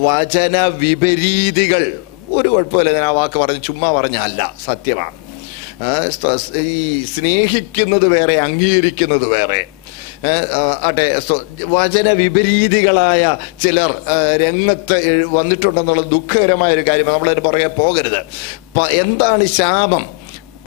വചന വിപരീതികൾ. ഒരു കുഴപ്പമില്ല ഞാൻ ആ വാക്ക് പറഞ്ഞ് ചുമ്മാ പറഞ്ഞല്ല സത്യമാണ്. ഈ സ്നേഹിക്കുന്നത് വേറെ അംഗീകരിക്കുന്നത് വേറെ. ആട്ടെ വചന വിപരീതികളായ ചിലർ രംഗത്ത് വന്നിട്ടുണ്ടെന്നുള്ള ദുഃഖകരമായ ഒരു കാര്യമാണ് നമ്മളതിന് പുറകെ പോകരുത്. എന്താണ് ശാപം?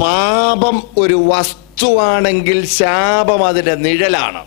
പാപം ഒരു വസ്തുവാണെങ്കിൽ ശാപം അതിന്റെ നിഴലാണ്.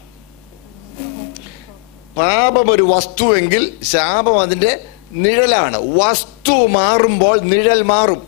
പാപം ഒരു വസ്തുവെങ്കിൽ ശാപം അതിന്റെ നിഴലാണ്. വസ്തു മാറുമ്പോൾ നിഴൽ മാറും.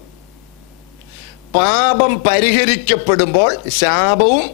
പാപം പരിഹരിക്കപ്പെടുമ്പോൾ ശാപവും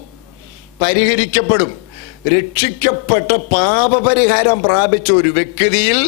പരിഹരിക്കപ്പെടും. രക്ഷിക്കപ്പെട്ട പാപപരിഹാരം പ്രാപിച്ച ഒരു വ്യക്തിയിൽ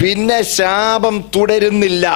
പിന്നെ ശാപം തുടരുന്നില്ല.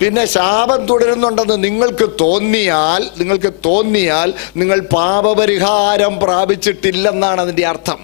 പിന്നെ ശാപം തുടരുന്നുണ്ടെന്ന് നിങ്ങൾക്ക് തോന്നിയാൽ നിങ്ങൾക്ക് തോന്നിയാൽ നിങ്ങൾ പാപപരിഹാരം പ്രാപിച്ചിട്ടില്ലെന്നാണ് അതിന്റെ അർത്ഥം.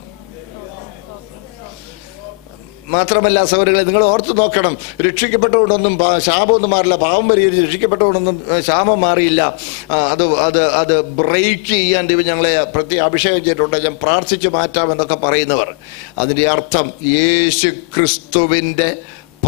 മാത്രമല്ല സൗകര്യങ്ങളെ നിങ്ങൾ ഓർത്ത് നോക്കണം. രക്ഷിക്കപ്പെട്ടതുകൊണ്ടൊന്നും പാ- ശാപമൊന്നും മാറില്ല. പാവം പരിഹരിച്ച് രക്ഷിക്കപ്പെട്ടതുകൊണ്ടൊന്നും ശാപം മാറിയില്ല. അത് അത് അത് ബ്രേക്ക് ചെയ്യാൻ ദൈവം ഞങ്ങളെ പ്രത്യേക അഭിഷേകം ചെയ്തിട്ടുണ്ട്. ഞാൻ പ്രാർത്ഥിച്ച് മാറ്റാമെന്നൊക്കെ പറയുന്നവർ. അതിന്റെ അർത്ഥം യേശു ക്രിസ്തുവിന്റെ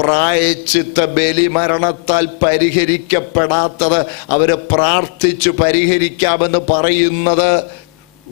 പ്രായച്ചിത്ത ബലി മരണത്താൽ പരിഹരിക്കപ്പെടാത്തത് അവർ പ്രാർത്ഥിച്ചു പരിഹരിക്കാമെന്ന് പറയുന്നത്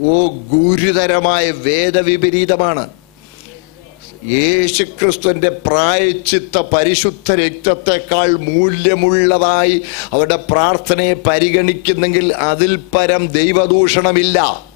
ഓ ഗുരുതരമായ വേദവിപരീതമാണ്. യേശുക്രിസ്തുവിന്റെ പ്രായച്ചിത്ത പരിശുദ്ധ രക്തത്തെക്കാൾ മൂല്യമുള്ളതായി അവരുടെ പ്രാർത്ഥനയെ പരിഗണിക്കുന്നെങ്കിൽ അതിൽ പരം ദൈവദൂഷണമില്ല.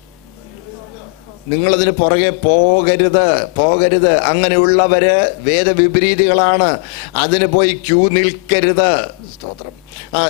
നിങ്ങളതിന് പുറകെ പോകരുത് പോകരുത്. അങ്ങനെയുള്ളവര് വേദവിപരീതികളാണ്. അതിന് പോയി ക്യൂ നിൽക്കരുത്. സ്തോത്രം.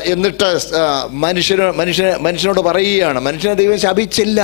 എന്നിട്ട് മനുഷ്യന് മനുഷ്യന് മനുഷ്യനോട് പറയുകയാണ് മനുഷ്യനെ ദൈവം ശപിച്ചില്ല.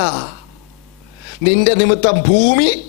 നിന്റെ നിമിത്തം ഭൂമി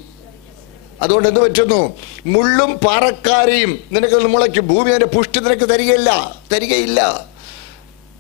അതുകൊണ്ട് എന്ത് പറ്റുന്നു? മുള്ളും പാറക്കാരയും നിനക്ക് മുളയ്ക്കും ഭൂമി അതിന്റെ പുഷ്ടി നിനക്ക് തരികയില്ല തരികയില്ല.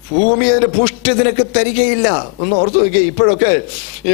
ഭൂമി അതിന്റെ പുഷ്ടി നിനക്ക് തരികയില്ല. ഒന്ന് ഓർത്ത് നോക്കിയേ ഇപ്പോഴൊക്കെ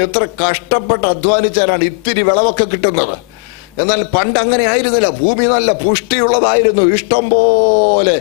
എത്ര കഷ്ടപ്പെട്ട് അധ്വാനിച്ചാലാണ് ഇത്തിരി വിളവൊക്കെ കിട്ടുന്നത്. എന്നാൽ പണ്ട് അങ്ങനെ ആയിരുന്നില്ല. ഭൂമി നല്ല പുഷ്ടിയുള്ളതായിരുന്നു. ഇഷ്ടം പോലെ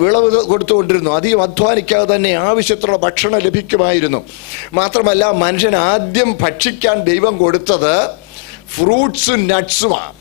വിളവ് കൊടുത്തുകൊണ്ടിരുന്നു. അധികം അധ്വാനിക്കാതെ തന്നെ ആവശ്യത്തിലുള്ള ഭക്ഷണം ലഭിക്കുമായിരുന്നു. മാത്രമല്ല മനുഷ്യൻ ആദ്യം ഭക്ഷിക്കാൻ ദൈവം കൊടുത്തത് ഫ്രൂട്ട്സും നട്ട്സുമാണ്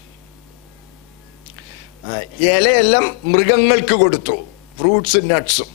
ഇലയെല്ലാം മൃഗങ്ങൾക്ക് കൊടുത്തു ഫ്രൂട്ട്സും നട്ട്സും.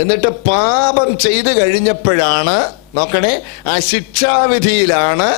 എന്നിട്ട് പാപം ചെയ്തു കഴിഞ്ഞപ്പോഴാണ് നോക്കണേ ആ ശിക്ഷാവിധിയിലാണ്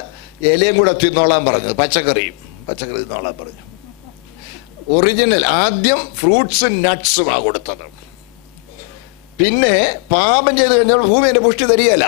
ഇലയും കൂടെ തിന്നോളാൻ പറഞ്ഞത്. പച്ചക്കറിയും പച്ചക്കറി തിന്നോളാൻ പറഞ്ഞു. ഒറിജിനൽ ആദ്യം ഫ്രൂട്ട്സും നട്ട്സുമാണ് കൊടുത്തത്. പിന്നെ പാപം ചെയ്ത് കഴിഞ്ഞാൽ ഭൂമി എന്റെ പുഷ്ടി തരികയല്ല.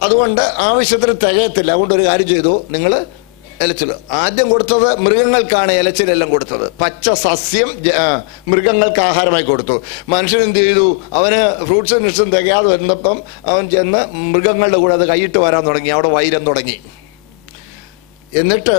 അതുകൊണ്ട് ആവശ്യത്തിന് തികയത്തില്ല. അതുകൊണ്ട് ഒരു കാര്യം ചെയ്തു. നിങ്ങൾ ഇലച്ചിൽ ആദ്യം കൊടുത്തത് മൃഗങ്ങൾക്കാണ് ഇലച്ചിലെല്ലാം കൊടുത്തത്. പച്ച സസ്യം മൃഗങ്ങൾക്ക് ആഹാരമായി കൊടുത്തു. മനുഷ്യൻ എന്ത് ചെയ്തു? അവന് ഫ്രൂട്ട്സും നട്ട്സും തികയാതെ വരുന്നപ്പം അവൻ ചെന്ന് മൃഗങ്ങളുടെ കൂടെ അത് കൈയിട്ട് വരാൻ തുടങ്ങി. അവിടെ വൈരം തുടങ്ങി. എന്നിട്ട്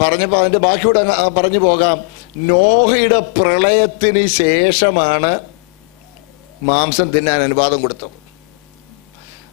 പറഞ്ഞപ്പോൾ അതിന്റെ ബാക്കിയൂടെ പറഞ്ഞു പോകാം. നോഹയുടെ പ്രളയത്തിന് ശേഷമാണ് മാംസം തിന്നാൻ അനുവാദം കൊടുത്തു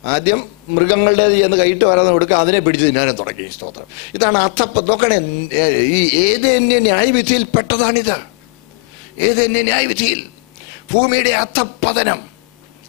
ആദ്യം മൃഗങ്ങളുടേത് ചെന്ന് കൈയിട്ട് വരാതെ കൊടുക്കുക അതിനെ പിടിച്ച് തിന്നാനും തുടങ്ങി സ്തോത്രം. ഇതാണ് അത്തപ്പ നോക്കണേ ഈ ഏത് ഏതെന്യ ന്യായവിധിയിൽ പെട്ടതാണിത്? ഏതെന്യ ന്യായവിധിയിൽ? ഭൂമിയുടെ അത്തപ്പതനം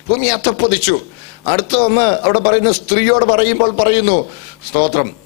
ഭൂമി അത്തപ്പതിച്ചു അടുത്ത ഒന്ന് അവിടെ പറയുന്നു സ്ത്രീയോട് പറയുമ്പോൾ പറയുന്നു സ്തോത്രം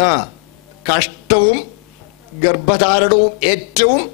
ആ കഷ്ടവും ഗർഭധാരണവും ഏറ്റവും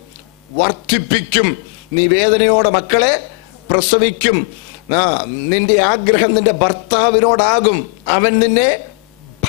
വർദ്ധിപ്പിക്കും. നിവേദനയോടെ മക്കളെ പ്രസവിക്കും. നിന്റെ ആഗ്രഹം നിന്റെ ഭർത്താവിനോടാകും. അവൻ നിന്നെ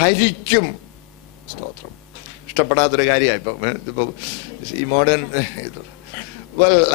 ഭരിക്കും. സ്തോത്രം. ഇഷ്ടപ്പെടാത്തൊരു കാര്യമായി ഇപ്പം. ഇപ്പം ഈ മോഡേൺ വെൽ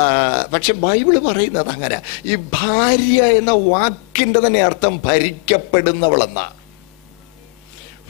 പക്ഷെ ബൈബിൾ പറയുന്നത് അങ്ങനെ ഈ ഭാര്യ എന്ന വാക്കിന്റെ തന്നെ അർത്ഥം ഭരിക്കപ്പെടുന്നവളെന്നാ.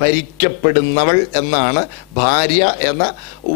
ഭരിക്കപ്പെടുന്നവൾ എന്നാണ് ഭാര്യ എന്ന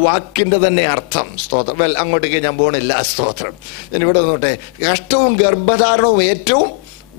വാക്കിന്റെ തന്നെ അർത്ഥം. സ്തോത്രം. വെൽ അങ്ങോട്ടേക്ക് ഞാൻ പോകണില്ല. സ്തോത്രം. ഞാൻ ഇവിടെ നോട്ടെ. കഷ്ടവും ഗർഭധാരണവും ഏറ്റവും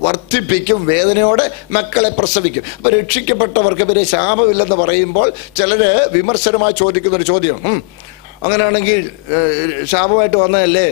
വർദ്ധിപ്പിക്കും വേദനയോടെ മക്കളെ പ്രസവിക്കും. അപ്പോൾ രക്ഷിക്കപ്പെട്ടവർക്ക് പിന്നെ ശാപമില്ലെന്ന് പറയുമ്പോൾ ചിലർ വിമർശനമായി ചോദിക്കുന്ന ഒരു ചോദ്യം അങ്ങനെയാണെങ്കിൽ ശാപമായിട്ട് വന്നതല്ലേ?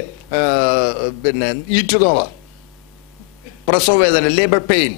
പിന്നെ ഈറ്റുനോവ. പ്രസവ വേദന ലേബർ പെയിൻ.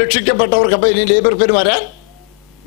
രക്ഷിക്കപ്പെട്ടവർക്ക് അപ്പോൾ ഇനി ലേബർ പെയിൻ വരാൻ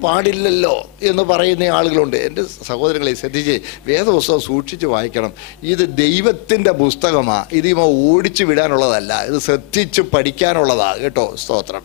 പാടില്ലല്ലോ എന്ന് പറയുന്ന ആളുകളുണ്ട്. എന്റെ സഹോദരങ്ങളെ ശ്രദ്ധിച്ച് വേദപുസ്തകം സൂക്ഷിച്ച് വായിക്കണം. ഇത് ദൈവത്തിന്റെ പുസ്തകമാണ് ഇത് ഇവ ഓടിച്ചു വിടാനുള്ളതല്ല. ഇത് ശ്രദ്ധിച്ച് പഠിക്കാനുള്ളതാണ് കേട്ടോ സ്തോത്രം.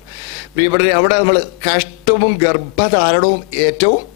ഇവിടെ അവിടെ നമ്മൾ കഷ്ടവും ഗർഭധാരണവും ഏറ്റവും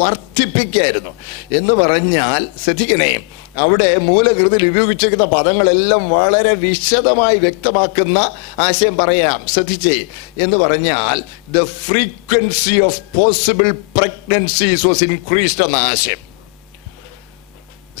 വർദ്ധിപ്പിക്കായിരുന്നു. എന്ന് പറഞ്ഞാൽ ശ്രദ്ധിക്കണേ അവിടെ മൂലകൃതിയിൽ ഉപയോഗിച്ചിരിക്കുന്ന പദങ്ങളെല്ലാം വളരെ വിശദമായി വ്യക്തമാക്കുന്ന ആശയം പറയാം. ശ്രദ്ധിച്ചേ എന്ന് പറഞ്ഞാൽ the frequency of possible pregnancies was increased എന്ന ആശയം.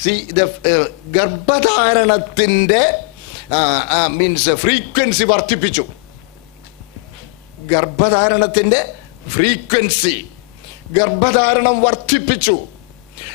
സി ദ ഗർഭധാരണത്തിന്റെ മീൻസ് ഫ്രീക്വൻസി വർദ്ധിപ്പിച്ചു. ഗർഭധാരണത്തിന്റെ ഫ്രീക്വൻസി ഗർഭധാരണം വർദ്ധിപ്പിച്ചു.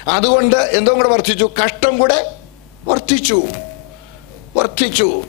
അതുകൊണ്ട് എന്തോ കൂടെ വർദ്ധിച്ചു? കഷ്ടം കൂടെ വർദ്ധിച്ചു. വർദ്ധിച്ചു.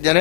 ഞാൻ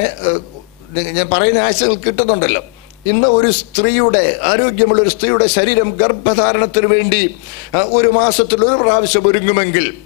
ഞാൻ പറയുന്ന ആശയങ്ങൾ കിട്ടുന്നുണ്ടല്ലോ. ഇന്ന് ഒരു സ്ത്രീയുടെ ആരോഗ്യമുള്ള ഒരു സ്ത്രീയുടെ ശരീരം ഗർഭധാരണത്തിന് വേണ്ടി ഒരു മാസത്തിൽ ഒരു പ്രാവശ്യം ഒരുങ്ങുമെങ്കിൽ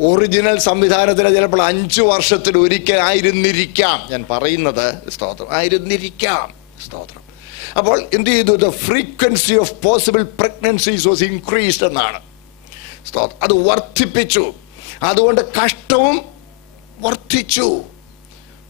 ഒറിജിനൽ സംവിധാനത്തിന് ചിലപ്പോൾ അഞ്ച് വർഷത്തിൽ ഒരിക്കൽ ആയിരുന്നിരിക്കാം. ഞാൻ പറയുന്നത് സ്തോത്രം. ആയിരുന്നിരിക്കാം. സ്തോത്രം. അപ്പോൾ എന്ത് ചെയ്തു? The frequency of possible pregnancies was increased എന്നാണ്. അത് വർദ്ധിപ്പിച്ചു. അതുകൊണ്ട് കഷ്ടവും വർദ്ധിച്ചു.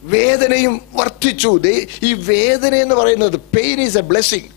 വേദനയും വർദ്ധിച്ചു. ഈ വേദന എന്ന് പറയുന്നത് പെയിൻ ഈസ് എ ബ്ലെസ്സിങ്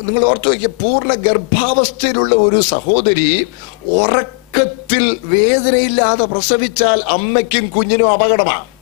നിങ്ങൾ ഓർത്തു വയ്ക്കുക പൂർണ ഗർഭാവസ്ഥയിലുള്ള ഒരു സഹോദരി ഉറക്കത്തിൽ വേദനയില്ലാതെ പ്രസവിച്ചാൽ അമ്മയ്ക്കും കുഞ്ഞിനും അപകടമാണ്.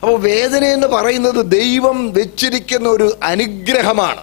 അപ്പോൾ വേദന എന്ന് പറയുന്നത് ദൈവം വെച്ചിരിക്കുന്ന ഒരു അനുഗ്രഹമാണ്.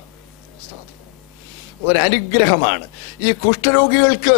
ഒരനുഗ്രഹമാണ്. ഈ കുഷ്ഠരോഗികൾക്ക്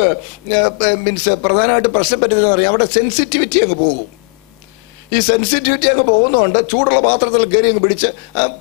മീൻസ് പ്രധാനമായിട്ട് പ്രശ്നം പറ്റുന്നതെന്ന് പറയാം അവിടെ സെൻസിറ്റിവിറ്റി അങ്ങ് പോകും. ഈ സെൻസിറ്റിവിറ്റി അങ്ങ് പോകുന്നതുകൊണ്ട് ചൂടുള്ള പാത്രത്തിൽ കയറി അങ്ങ് പിടിച്ച്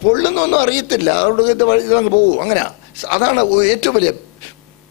പൊള്ളുന്നൊന്നും അറിയത്തില്ല. അതുകൊണ്ട് ഇതങ്ങ് പോകും. അങ്ങനെ. അതാണ് ഏറ്റവും വലിയ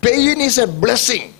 പെയിൻ ഈസ് എ ബ്ലെസ്സിങ്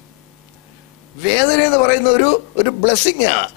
വേദന എന്ന് പറയുന്ന ഒരു ഒരു ബ്ലെസ്സിങ്ങാ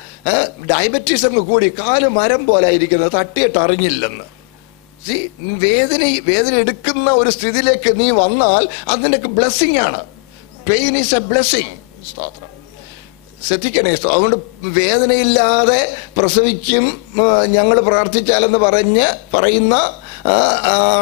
ഡയബറ്റീസ് അങ്ങ് കൂടി. കാൽ മരം പോലെ ഇരിക്കുന്നത് തട്ടിയിട്ട് അറിഞ്ഞില്ലെന്ന്. സി വേദന വേദന എടുക്കുന്ന ഒരു സ്ഥിതിയിലേക്ക് നീ വന്നാൽ അത് ബ്ലെസ്സിങ് ആണ്. പെയിൻ ഈസ് എ ബ്ലെസ്സിങ് സ്തോത്രം. ശ്രദ്ധിക്കണേ. അതുകൊണ്ട് വേദനയില്ലാതെ പ്രസവിക്കും ഞങ്ങൾ പ്രാർത്ഥിച്ചാലെന്ന് പറഞ്ഞ് പറയുന്ന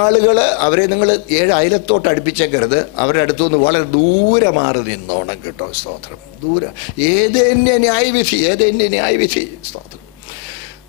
ആളുകൾ അവരെ നിങ്ങൾ ഏഴ് അയലത്തോട്ട് അടുപ്പിച്ചേക്കരുത്. അവരുടെ അടുത്തുനിന്ന് വളരെ ദൂരെ മാറി നിന്നോണം കേട്ടോ. സ്തോത്രം. ദൂരെ. ഏതെന്നെ ന്യായവിധി ഏതെന്നെ ന്യായവിധി? സ്തോത്രം.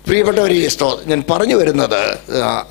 പ്രിയപ്പെട്ടവരെ സ്തോ ഞാൻ പറഞ്ഞു വരുന്നത്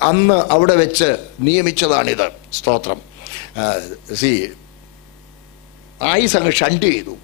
അന്ന് അവിടെ വെച്ച് നിയമിച്ചതാണിത്. സ്തോത്രം. സി ആയുസ് അങ്ങ് ഷണ്ട് ചെയ്തു?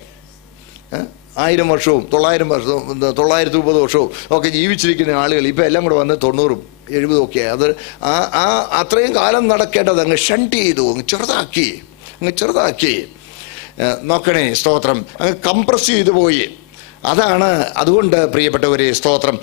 ആയിരം വർഷവും തൊള്ളായിരം വർഷവും തൊള്ളായിരത്തി മുപ്പത് വർഷവും ഒക്കെ ജീവിച്ചിരിക്കുന്ന ആളുകൾ ഇപ്പം എല്ലാം കൂടെ വന്ന് തൊണ്ണൂറും എഴുപതും ഒക്കെ അത് ആ ആ അത്രയും കാലം നടക്കേണ്ടത് അങ്ങ് ഷണ്ട് ചെയ്തു അങ്ങ് ചെറുതാക്കി അങ്ങ് ചെറുതാക്കി. നോക്കണേ സ്തോത്രം. അങ്ങ് കംപ്രസ് ചെയ്തു പോയി. അതാണ് അതുകൊണ്ട് പ്രിയപ്പെട്ടവരെ സ്തോത്രം.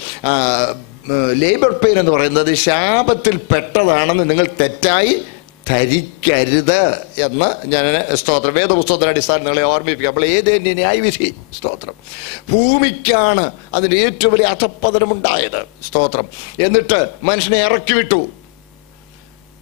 ലേബർ പെയിൻ എന്ന് പറയുന്നത് ശാപത്തിൽ പെട്ടതാണെന്ന് നിങ്ങൾ തെറ്റായി ധരിക്കരുത് എന്ന് ഞാൻ സ്തോത്രം. വേദപുസ്തകത്തിന്റെ അടിസ്ഥാനം നിങ്ങളെ ഓർമ്മിപ്പിക്കുക അപ്പോൾ ഏത് ന്യായവിധി സ്തോത്രം. ഭൂമിക്കാണ് അതിന് ഏറ്റവും വലിയ അധപ്പതനമുണ്ടായത് സ്തോത്രം. എന്നിട്ട് മനുഷ്യനെ ഇറക്കി വിട്ടു.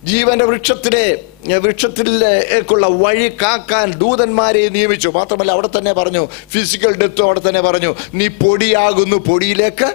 ജീവന്റെ വൃക്ഷത്തിലെ വൃക്ഷത്തിലേക്കുള്ള വഴി കാക്കാൻ ദൂതന്മാരെ നിയമിച്ചു. മാത്രമല്ല അവിടെ തന്നെ പറഞ്ഞു ഫിസിക്കൽ ഡെത്തും അവിടെ തന്നെ പറഞ്ഞു നീ പൊടിയാകുന്നു പൊടിയിലേക്ക്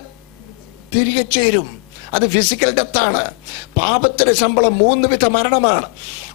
തിരികെ ചേരും. അത് ഫിസിക്കൽ ഡെത്താണ് പാപത്തിന്റെ ശമ്പളം മൂന്ന് വിധ മരണമാണ്.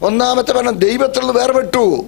ഒന്നാമത്തെ മരണം ദൈവത്തിൽ നിന്ന് വേർപെട്ടു.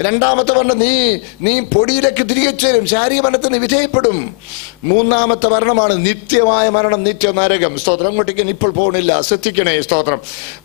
രണ്ടാമത്തെ മരണം നീ നീ പൊടിയിലേക്ക് തിരികെ ചേരും. ശാരീരിക മരണത്തിന് വിധേയപ്പെടും. മൂന്നാമത്തെ മരണമാണ് നിത്യമായ മരണം നിത്യ നരകം സ്തോത്രം. അങ്ങോട്ടേക്ക് ഇപ്പോൾ പോകണില്ല ശ്രദ്ധിക്കണേ സ്തോത്രം.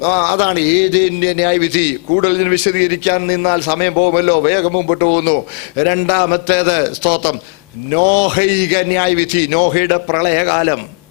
അതാണ് ഏതിന്റെ ന്യായവിധി? കൂടുതൽ വിശദീകരിക്കാൻ നിന്നാൽ സമയം പോകുമല്ലോ. വേഗം മുമ്പോട്ട് പോകുന്നു. രണ്ടാമത്തേത് സ്തോത്രം. നോഹൈക ന്യായവിധി. നോഹയുടെ പ്രളയകാലം.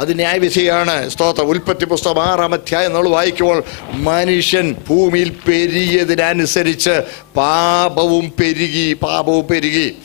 അത് ന്യായവിധിയാണ്. സ്തോത്രം. ഉൽപ്പത്തി പുസ്തകം ആറാം അധ്യായം നമ്മൾ വായിക്കുമ്പോൾ മനുഷ്യൻ ഭൂമിയിൽ പെരുകിയതിനനുസരിച്ച് പാപവും പെരുകി പാപവും പെരുകി.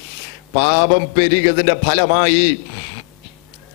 പാപം പെരുകിയതിന്റെ ഫലമായി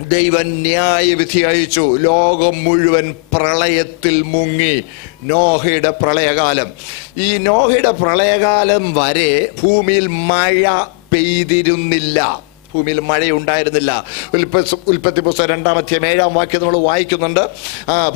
ദൈവൻ ന്യായവിധി അയച്ചു. ലോകം മുഴുവൻ പ്രളയത്തിൽ മുങ്ങി. നോഹയുടെ പ്രളയകാലം. ഈ നോഹയുടെ പ്രളയകാലം വരെ ഭൂമിയിൽ മഴ പെയ്തിരുന്നില്ല. ഭൂമിയിൽ മഴയുണ്ടായിരുന്നില്ല. ഉൽപ്പ ഉൽപ്പത്തി പുസ്തകം രണ്ടാമത്തെ ഏഴാം വാക്യം നമ്മൾ വായിക്കുന്നുണ്ട്.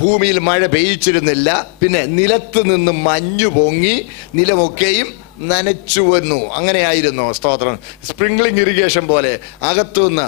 ഭൂമിയിൽ മഴ പെയ്ച്ചിരുന്നില്ല പിന്നെ നിലത്ത് നിന്ന് മഞ്ഞു പൊങ്ങി നിലമൊക്കെയും നനച്ചു വന്നു. അങ്ങനെയായിരുന്നു സ്തോത്രം. സ്പ്രിംഗ്ലിംഗ് ഇറിഗേഷൻ പോലെ അകത്തുനിന്ന്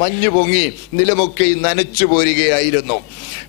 മഞ്ഞു പൊങ്ങി നിലമൊക്കെ നനച്ചു പോരുകയായിരുന്നു.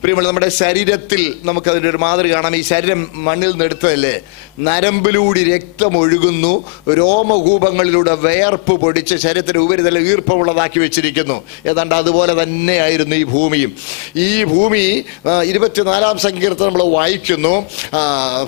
പ്രിയമുള്ള നമ്മുടെ ശരീരത്തിൽ നമുക്കതിന്റെ ഒരു മാതൃക കാണാം. ഈ ശരീരം മണ്ണിൽ നിന്ന് എടുത്തതല്ലേ? നരമ്പിലൂടി രക്തം ഒഴുകുന്നു. രോമകൂപങ്ങളിലൂടെ വേർപ്പ് പൊടിച്ച് ശരീരത്തിന് ഉപരിതല ഈർപ്പമുള്ളതാക്കി വെച്ചിരിക്കുന്നു. ഏതാണ്ട് അതുപോലെ തന്നെയായിരുന്നു ഈ ഭൂമിയും. ഈ ഭൂമി ഇരുപത്തിനാലാം സങ്കീർത്തനം നമ്മൾ വായിക്കുന്നു.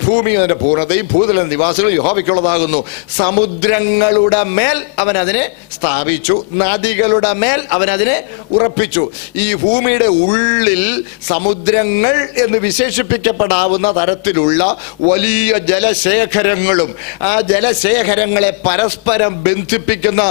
ഭൂമി അതിന്റെ പൂർണതയും ഭൂതല നിവാസികളും യഹോവയ്ക്കുള്ളതാകുന്നു സമുദ്രങ്ങളുടെ മേൽ അവൻ അതിനെ സ്ഥാപിച്ചു. നദികളുടെ മേൽ അവൻ അതിനെ ഉറപ്പിച്ചു. ഈ ഭൂമിയുടെ ഉള്ളിൽ സമുദ്രങ്ങൾ എന്ന് വിശേഷിപ്പിക്കപ്പെടാവുന്ന തരത്തിലുള്ള വലിയ ജലശേഖരങ്ങളും ആ ജലശേഖരങ്ങളെ പരസ്പരം ബന്ധിപ്പിക്കുന്ന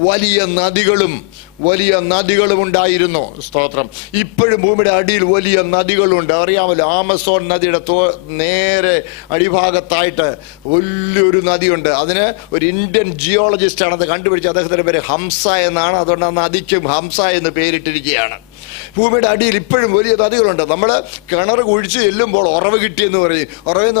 വലിയ നദികളും വലിയ നദികളും ഉണ്ടായിരുന്നു. സ്തോത്രം. ഇപ്പോഴും ഭൂമിയുടെ അടിയിൽ വലിയ നദികളുണ്ട്. അറിയാമല്ലോ ആമസോൺ നദിയുടെ തോ നേരെ അടിഭാഗത്തായിട്ട് വലിയൊരു നദിയുണ്ട്. അതിന് ഒരു ഇന്ത്യൻ ജിയോളജിസ്റ്റാണ് അത് കണ്ടുപിടിച്ച് അദ്ദേഹത്തിന്റെ പേര് ഹംസ എന്നാണ്. അതുകൊണ്ട് ആ നദിക്കും ഹംസ എന്ന് പേരിട്ടിരിക്കുകയാണ്. ഭൂമിയുടെ അടിയിൽ ഇപ്പോഴും വലിയ നദികളുണ്ട്. നമ്മൾ കിണർ കുഴിച്ച് ചെല്ലുമ്പോൾ ഉറവ് കിട്ടിയെന്ന് പറയും. ഉറവെന്ന്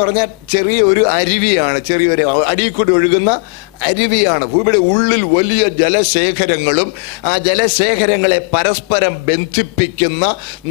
പറഞ്ഞാൽ ചെറിയ ഒരു അരുവിയാണ് ചെറിയൊരു അടിയിൽ കൂടി ഒഴുകുന്ന അരുവിയാണ്. ഭൂമിയുടെ ഉള്ളിൽ വലിയ ജലശേഖരങ്ങളും ആ ജലശേഖരങ്ങളെ പരസ്പരം ബന്ധിപ്പിക്കുന്ന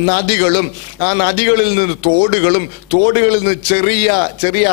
നദികളും ആ നദികളിൽ നിന്ന് തോടുകളും തോടുകളിൽ നിന്ന് ചെറിയ ചെറിയ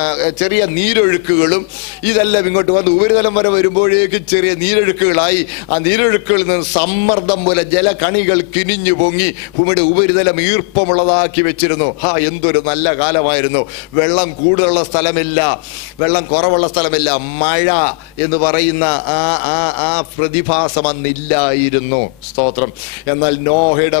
ചെറിയ നീരൊഴുക്കുകളും ഇതെല്ലാം ഇങ്ങോട്ട് വന്ന് ഉപരിതലം വരെ വരുമ്പോഴേക്കും ചെറിയ നീരൊഴുക്കുകളായി. ആ നീരൊഴുക്കുകളിൽ നിന്ന് സമ്മർദ്ദം പോലെ ജലകണികൾ കിനിഞ്ഞു പൊങ്ങി ഭൂമിയുടെ ഉപരിതലം ഈർപ്പമുള്ളതാക്കി വെച്ചിരുന്നു. ഹാ എന്തൊരു നല്ല കാലമായിരുന്നു. വെള്ളം കൂടുതലുള്ള സ്ഥലമില്ല. വെള്ളം കുറവുള്ള സ്ഥലമില്ല. മഴ എന്ന് പറയുന്ന ആ ആ ആ പ്രതിഭാസം അന്നില്ലായിരുന്നു. സ്തോത്രം. എന്നാൽ നോഹയുടെ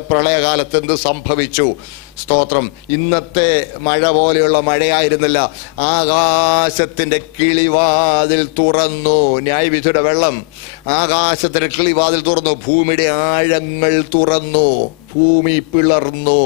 പ്രളയകാലത്ത് എന്ത് സംഭവിച്ചു? സ്തോത്രം. ഇന്നത്തെ മഴ പോലെയുള്ള മഴയായിരുന്നില്ല. ആകാശത്തിന്റെ കിളിവാതിൽ തുറന്നു. ന്യായവിധിയുടെ വെള്ളം. ആകാശത്തിന്റെ കിളിവാതിൽ തുറന്നു. ഭൂമിയുടെ ആഴങ്ങൾ തുറന്നു. ഭൂമി പിളർന്നു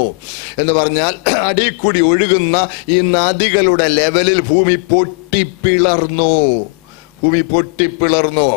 എന്ന് പറഞ്ഞാൽ അടിക്കൂടി ഒഴുകുന്ന ഈ നദികളുടെ ലെവലിൽ ഭൂമി പൊട്ടിപ്പിളർന്നു. ഭൂമി പൊട്ടിപ്പിളർന്നു.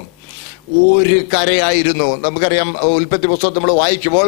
ഒരു കരയായിരുന്നു. നമുക്കറിയാം ഉൽപ്പത്തി പുസ്തകം നമ്മൾ വായിക്കുമ്പോൾ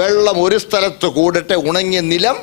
വെള്ളം ഒരു സ്ഥലത്ത് കൂടട്ടെ ഉണങ്ങിയ നിലം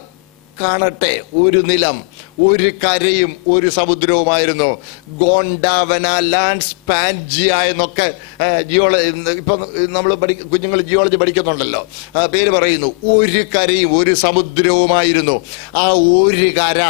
കാണട്ടെ ഒരു നിലം ഒരു കരയും ഒരു സമുദ്രവുമായിരുന്നു. ഗോണ്ടാവന ലാൻഡ് സ്പാൻജിയ എന്നൊക്കെ ജിയോളജി ഇപ്പം നമ്മൾ പഠി കുഞ്ഞുങ്ങൾ ജിയോളജി പഠിക്കുന്നുണ്ടല്ലോ. പേര് പറയുന്നു. ഒരു കരയും ഒരു സമുദ്രവുമായിരുന്നു. ആ ഒരു കര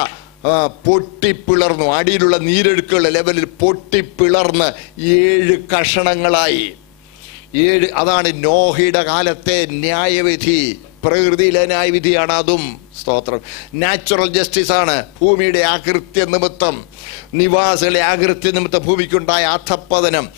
പൊട്ടിപ്പിളർന്നു. അടിയിലുള്ള നീരൊഴുക്കുകളുടെ ലെവലിൽ പൊട്ടിപ്പിളർന്ന് ഏഴ് കഷണങ്ങളായി. ഏഴ് അതാണ് നോഹയുടെ കാലത്തെ ന്യായവിധി. പ്രകൃതിയിലെ ന്യായവിധിയാണ് അതും. സ്തോത്രം. നാച്ചുറൽ ജസ്റ്റിസ് ആണ് ഭൂമിയുടെ ആകൃത്യ നിമിത്തം. നിവാസികളെ ആകൃത്യ നിമിത്തം ഭൂമിക്കുണ്ടായ അധപ്പതനം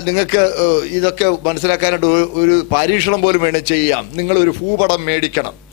നിങ്ങൾക്ക് ഇതൊക്കെ മനസ്സിലാക്കാനായിട്ട് ഒരു- പരീക്ഷണം പോലും വേണേൽ ചെയ്യാം. നിങ്ങളൊരു ഭൂപടം മേടിക്കണം.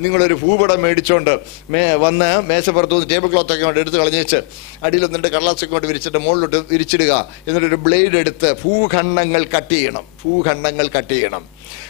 നിങ്ങളൊരു ഭൂപടം മേടിച്ചുകൊണ്ട് മേ വന്ന് മേശപ്പുറത്ത് നിന്ന് ടേബിൾ ക്ലോത്ത് ഒക്കെ കൊണ്ട് എടുത്ത് കളഞ്ഞേച്ച് അടിയിൽ നിന്നിട്ട് കടലാസൊക്കെ കൊണ്ട് വിരിച്ചിട്ട് മുകളിലോട്ട് വിരിച്ചിടുക. എന്നിട്ടൊരു ബ്ലേഡ് എടുത്ത് ഭൂഖണ്ഡങ്ങൾ കട്ട് ചെയ്യണം. ഭൂഖണ്ഡങ്ങൾ കട്ട് ചെയ്യണം.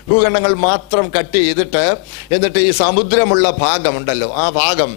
ഭൂഖണ്ഡങ്ങൾ മാത്രം കട്ട് ചെയ്തിട്ട് എന്നിട്ട് ഈ സമുദ്രമുള്ള ഭാഗമുണ്ടല്ലോ ആ ഭാഗം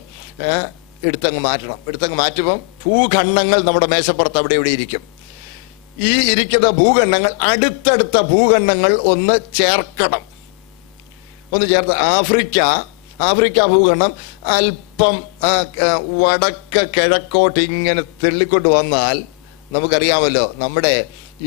എടുത്തങ്ങ് മാറ്റണം. എടുത്തങ്ങ് മാറ്റുമ്പം ഭൂഖണ്ഡങ്ങൾ നമ്മുടെ മേശപ്പുറത്ത് അവിടെ ഇവിടെ ഇരിക്കും. ഈ ഇരിക്കുന്ന ഭൂഖണ്ഡങ്ങൾ അടുത്തടുത്ത ഭൂഖണ്ഡങ്ങൾ ഒന്ന് ചേർക്കണം. ഒന്ന് ചേർത്ത് ആഫ്രിക്ക ആഫ്രിക്ക ഭൂഖണ്ഡം അല്പം വടക്ക് കിഴക്കോട്ട് ഇങ്ങനെ തെള്ളിക്കൊണ്ട് വന്നാൽ നമുക്കറിയാമല്ലോ നമ്മുടെ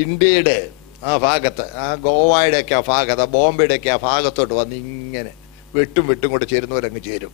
ഇന്ത്യയുടെ ആ ഭാഗത്ത് ആ ഗോവയുടെയൊക്കെ ആ ഭാഗത്ത് ആ ബോംബെയുടെയൊക്കെ ആ ഭാഗത്തോട്ട് വന്ന് ഇങ്ങനെ വെട്ടും വെട്ടും കൊണ്ട് ചേരുന്നവരങ്ങ് ചേരും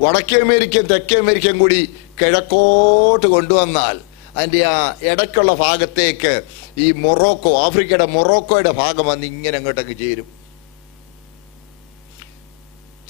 വടക്കേ അമേരിക്കയും തെക്കേ അമേരിക്കയും കൂടി കിഴക്കോട്ട് കൊണ്ടുവന്നാൽ അതിന്റെ ആ ഇടയ്ക്കുള്ള ഭാഗത്തേക്ക് ഈ മൊറോക്കോ ആഫ്രിക്കയുടെ മൊറോക്കോയുടെ ഭാഗം വന്ന് ഇങ്ങനെ അങ്ങോട്ടൊക്കെ ചേരും.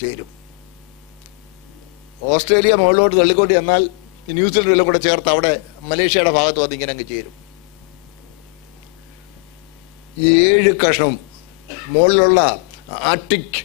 ചേരും. ഓസ്ട്രേലിയ മുകളിലോട്ട് തള്ളിക്കൊണ്ട് ചെന്നാൽ ന്യൂസിലൻഡ് എല്ലാം കൂടെ ചേർത്ത് അവിടെ മലേഷ്യയുടെ ഭാഗത്ത് വന്ന് ഇങ്ങനെ അങ്ങ് ചേരും. ഏഴ് കഷ്ണം മുകളിലുള്ള ആർട്ടിക്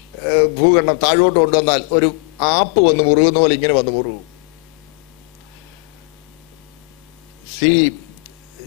ഭൂഖണ്ഡം താഴോട്ട് കൊണ്ടുവന്നാൽ ഒരു ആപ്പ് വന്ന് മുറുകുന്ന പോലെ ഇങ്ങനെ വന്ന് മുറുകും. സി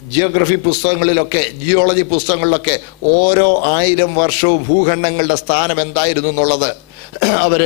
ജിയോഗ്രഫി പുസ്തകങ്ങളിലൊക്കെ ജിയോളജി പുസ്തകങ്ങളിലൊക്കെ ഓരോ ആയിരം വർഷവും ഭൂഖണ്ഡങ്ങളുടെ സ്ഥാനം എന്തായിരുന്നു എന്നുള്ളത് അവർ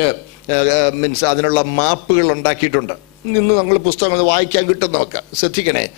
മീൻസ് അതിനുള്ള മാപ്പുകൾ ഉണ്ടാക്കിയിട്ടുണ്ട്. ഇന്ന് നമ്മൾ പുസ്തകങ്ങൾ വായിക്കാൻ കിട്ടും നമുക്ക്. ശ്രദ്ധിക്കണേ.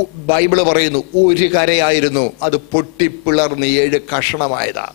ബൈബിൾ പറയുന്നു ഒരു കരയായിരുന്നു അത് പൊട്ടിപ്പിളർന്ന് ഏഴ് കഷണമായതാ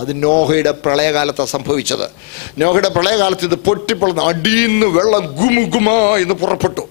അത് നോഹയുടെ പ്രളയകാലത്താണ് സംഭവിച്ചത്. നോഹയുടെ പ്രളയകാലത്ത് ഇത് പൊട്ടിപ്പിളർന്ന് അടിയിന്ന് വെള്ളം ഗുമുഗുമാ എന്ന് പുറപ്പെട്ടു.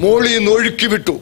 മോളിൽ നിന്ന് ഒഴുക്കി വിട്ടു.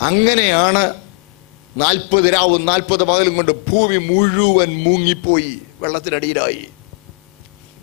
അങ്ങനെയാണ് നാൽപ്പത് രാവും നാൽപ്പത് പകലും കൊണ്ട് ഭൂമി മുഴുവൻ മുങ്ങിപ്പോയി. വെള്ളത്തിനടിയിലായി.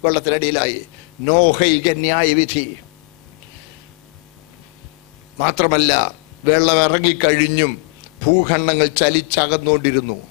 വെള്ളത്തിനടിയിലായി. നോഹൈക ന്യായവിധി. മാത്രമല്ല വെള്ളം ഇറങ്ങിക്കഴിഞ്ഞും ഭൂഖണ്ഡങ്ങൾ ചലിച്ചകന്നുകൊണ്ടിരുന്നു.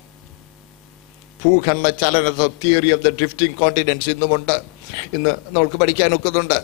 ഭൂഖണ്ഡ ചലന theory of the drifting continents ഇന്നുമുണ്ട്. ഇന്ന് നമുക്ക് പഠിക്കാനൊക്കുന്നുണ്ട്.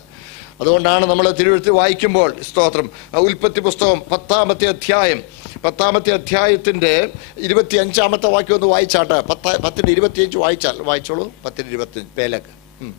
അതുകൊണ്ടാണ് നമ്മൾ തിരുവഴുത്ത് വായിക്കുമ്പോൾ സ്തോത്രം ഉൽപ്പത്തി പുസ്തകം പത്താമത്തെ അധ്യായം പത്താമത്തെ അധ്യായത്തിന്റെ ഇരുപത്തി അഞ്ചാമത്തെ വാക്യം ഒന്ന് വായിച്ചാട്ടെ. പത്ത പത്തിന്റെ ഇരുപത്തിയഞ്ച് വായിച്ചാൽ വായിച്ചോളൂ പത്തിന്റെ ഇരുപത്തിയഞ്ച് പേലക്ക് ഉം.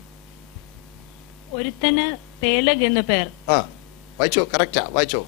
ഒരുത്തന് പേലഗ് എന്നു പേർ. ആ. വായിച്ചോ? കറക്റ്റാ വായിച്ചോ?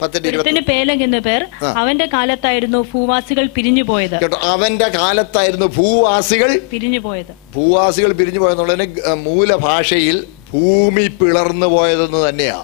പത്തിന്റെ പേർ അവന്റെ കാലത്തായിരുന്നു ഭൂവാസികൾ പിരിഞ്ഞുപോയത് കേട്ടോ അവന്റെ കാലത്തായിരുന്നു ഭൂവാസികൾ പിരിഞ്ഞുപോയത് ഭൂവാസികൾ പിരിഞ്ഞു പോയെന്നുള്ളതിന് മൂലഭാഷയിൽ ഭൂമി പിളർന്നു പോയതെന്ന് തന്നെയാ.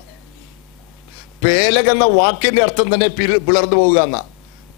പേലക് എന്ന വാക്കിന്റെ അർത്ഥം തന്നെ പിളർന്നു പോകുക എന്നാ.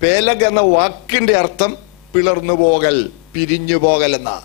പേലക് എന്ന വാക്കിന്റെ അർത്ഥം പിളർന്നു പോകൽ പിരിഞ്ഞു പോകൽ എന്നാ.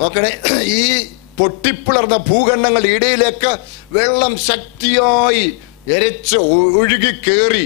നോക്കണേ ഈ പൊട്ടിപ്പിളർന്ന ഭൂഖണ്ഡങ്ങൾ ഇടയിലേക്ക് വെള്ളം ശക്തിയായി എരച്ച് ഒഴുകി കയറി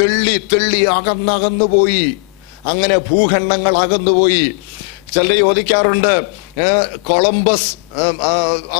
തെള്ളി തെള്ളി അകന്നകന്നു പോയി അങ്ങനെ ഭൂഖണ്ഡങ്ങൾ അകന്നുപോയി. ചിലർ ചോദിക്കാറുണ്ട് കൊളംബസ്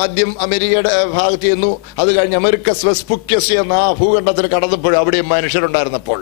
ആദ്യം അമേരിക്കയുടെ ഭാഗത്ത് ചെന്നു. അത് കഴിഞ്ഞ് അമേരിക്ക വെസ്പുക്യസ് എന്ന ആ ഭൂഖണ്ഡത്തിൽ കടന്നപ്പോൾ അവിടെയും മനുഷ്യരുണ്ടായിരുന്നപ്പോൾ.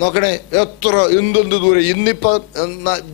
നോക്കണേ എത്ര എന്തെന്ത് ദൂരം? ഇന്നിപ്പോൾ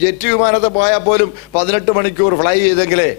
ജെറ്റ് വിമാനത്തെ പോയാൽ പോലും പതിനെട്ട് മണിക്കൂർ ഫ്ലൈ ചെയ്തെങ്കിലേ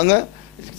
അങ്ങ്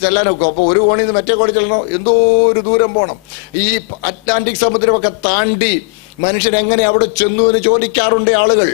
ചെല്ലാനൊക്കെ അപ്പോൾ ഒരു കോണിൽ നിന്ന് മറ്റേ കോണി ചെല്ലണോ? എന്തോ ഒരു ദൂരം പോകണം ഈ അറ്റ്ലാന്റിക് സമുദ്രമൊക്കെ താണ്ടി മനുഷ്യൻ എങ്ങനെ അവിടെ ചെന്നു എന്ന് ചോദിക്കാറുണ്ട് ആളുകൾ.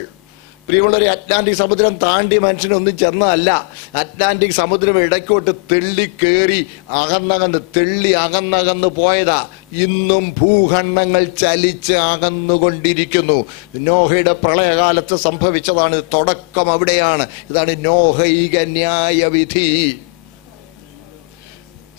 പ്രിയമുള്ളവരെ അറ്റ്ലാന്റിക് സമുദ്രം താണ്ടി മനുഷ്യനൊന്നും ചെന്നതല്ല. അറ്റ്ലാന്റിക് സമുദ്രം ഇടയ്ക്കോട്ട് തെള്ളി കയറി അകന്നകന്ന് തെള്ളി അകന്നകന്ന് പോയതാ. ഇന്നും ഭൂഖണ്ഡങ്ങൾ ചലിച്ച് അകന്നുകൊണ്ടിരിക്കുന്നു. നോഹയുടെ പ്രളയകാലത്ത് സംഭവിച്ചതാണ് തുടക്കം അവിടെയാണ്. ഇതാണ് നോഹൈക ന്യായവിധി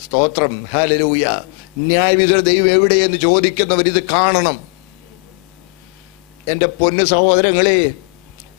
സ്തോത്രം. ഹലലൂയ ന്യായവിധിയുടെ ദൈവം എവിടെയെന്ന് ചോദിക്കുന്നവർ ഇത് കാണണം. എന്റെ പൊന്നു സഹോദരങ്ങളെ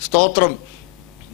സ്തോത്രം.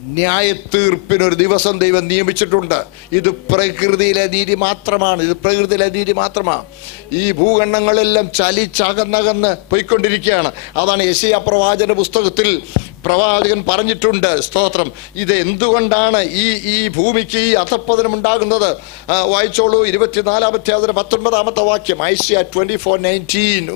ന്യായത്തീർപ്പിനൊരു ദിവസം ദൈവം നിയമിച്ചിട്ടുണ്ട്. ഇത് പ്രകൃതിയിലെ നീതി മാത്രമാണ്. ഇത് പ്രകൃതിയിലെ നീതി മാത്രമാണ് ഈ ഭൂഖണ്ഡങ്ങളെല്ലാം ചലിച്ചകന്നകന്ന് പോയിക്കൊണ്ടിരിക്കുകയാണ്. അതാണ് യശയ പ്രവാചന പുസ്തകത്തിൽ പ്രവാചകൻ പറഞ്ഞിട്ടുണ്ട്. സ്തോത്രം. ഇത് എന്തുകൊണ്ടാണ് ഈ ഈ ഭൂമിക്ക് ഈ അധപ്പതനം ഉണ്ടാകുന്നത്? വായിച്ചോളൂ. ഇരുപത്തിനാലാമത്തെ അതിന് പത്തൊൻപതാമത്തെ വാക്യം. Isaiah twenty four nineteen.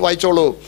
വായിച്ചോളൂ.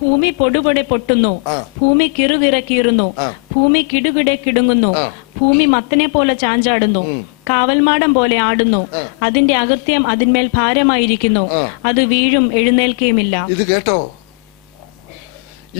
ഭൂമി പൊടുപൊടെ പൊട്ടുന്നു. ഭൂമി കിറുകിറ കീറുന്നു. ഭൂമി കിടുകിടെ കിടുങ്ങുന്നു. ഭൂമി മത്തനെ പോലെ ചാഞ്ചാടുന്നു. കാവൽമാടം പോലെ ആടുന്നു. അതിന്റെ അകൃത്യം അതിന്മേൽ ഭാരമായിരിക്കുന്നു. അത് വീഴും എഴുന്നേൽക്കുകയുമില്ല ഇത് കേട്ടോ?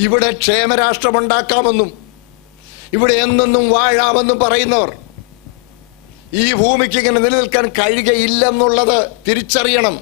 ഇവിടെ ക്ഷേമരാഷ്ട്രം ഉണ്ടാക്കാമെന്നും ഇവിടെ എന്നെന്നും വാഴാമെന്നും പറയുന്നവർ ഈ ഭൂമിക്ക് ഇങ്ങനെ നിലനിൽക്കാൻ കഴിയുകയില്ലെന്നുള്ളത് തിരിച്ചറിയണം.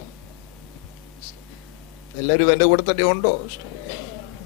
എല്ലാവരും എന്റെ കൂടെ തന്നെ ഉണ്ടോ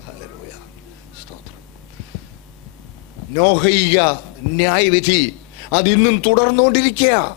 ഹല്ലേലൂയ. സ്തോത്രം. നോഹയിക ന്യായവിധി. അത് ഇന്നും തുടർന്നുകൊണ്ടിരിക്കുക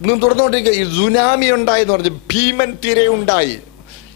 ഇന്നും തുടർന്നുകൊണ്ടിരിക്കുക ഈ സുനാമി ഉണ്ടായി എന്ന് പറഞ്ഞു ഭീമൻ തിര ഉണ്ടായി.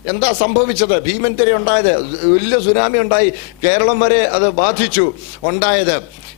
എന്താ സംഭവിച്ചത്? ഭീമൻ തിര ഉണ്ടായത്? വലിയ സുനാമി ഉണ്ടായി. കേരളം വരെ അത് ബാധിച്ചു ഉണ്ടായത്.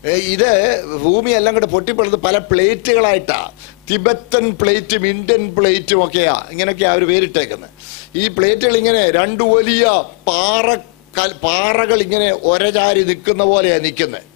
ഇത് ഭൂമി എല്ലാം കൂടെ പൊട്ടിപ്പെടുന്നത് പല പ്ലേറ്റുകളായിട്ടാ. തിബത്തൻ പ്ലേറ്റും ഇന്ത്യൻ പ്ലേറ്റും ഒക്കെയാ. ഇങ്ങനെയൊക്കെയാണ് അവർ പേരിട്ടേക്കുന്നത് ഈ പ്ലേറ്റുകൾ ഇങ്ങനെ രണ്ട് വലിയ പാറ പാറകൾ ഇങ്ങനെ ഒരചാരി നിൽക്കുന്ന പോലെയാണ് നിൽക്കുന്നത്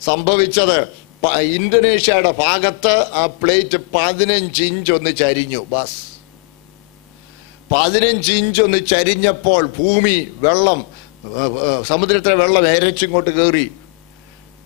സംഭവിച്ചത് ഇന്തോനേഷ്യയുടെ ഭാഗത്ത് ആ പ്ലേറ്റ് പതിനഞ്ച് ഇഞ്ച് ഒന്ന് ചരിഞ്ഞു ബസ്. പതിനഞ്ച് ഇഞ്ച് ഒന്ന് ചരിഞ്ഞപ്പോൾ ഭൂമി വെള്ളം സമുദ്രത്തിലെ വെള്ളം ഏരച്ചിങ്ങോട്ട് കയറി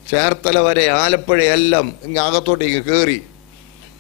ചേർത്തല വരെ ആലപ്പുഴയെല്ലാം ഇങ്ങ് അകത്തോട്ട് ഇങ്ങ് കയറി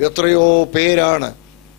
എത്രയോ പേരാണ്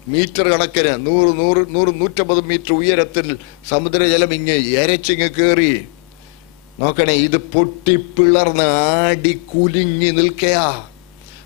മീറ്റർ കണക്കിന് നൂറ് നൂറ് നൂറ് നൂറ്റമ്പത് മീറ്റർ ഉയരത്തിൽ സമുദ്രജലം ഇങ്ങ് എരച്ചിങ്ങ് കയറി നോക്കണേ ഇത് പൊട്ടിപ്പിളർന്ന് ആടി കുലുങ്ങി നിൽക്കയാ.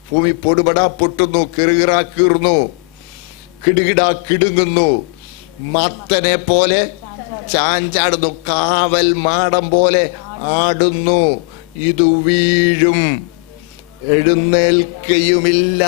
ഭൂമി പൊടുപടാ പൊട്ടുന്നു കിറുകിറാ കീറുന്നു കിടുകിടാ കിടുങ്ങുന്നു. മത്തനെ പോലെ ചാഞ്ചാടുന്നു കാവൽ മാടം പോലെ ആടുന്നു. ഇത് വീഴും. എഴുന്നേൽക്കയുമില്ല.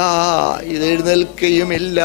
ഇത് എഴുന്നേൽക്കയുമില്ല.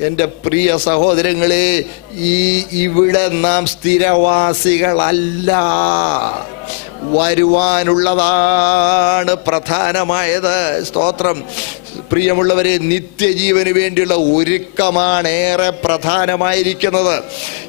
എന്റെ പ്രിയ സഹോദരങ്ങളെ ഈ ഇവിടെ നാം സ്ഥിരവാസികളല്ല. വരുവാനുള്ളതാണ് പ്രധാനമായത്. സ്തോത്രം. പ്രിയമുള്ളവരെ നിത്യജീവന് വേണ്ടിയുള്ള ഒരുക്കമാണ് ഏറെ പ്രധാനമായിരിക്കുന്നത്.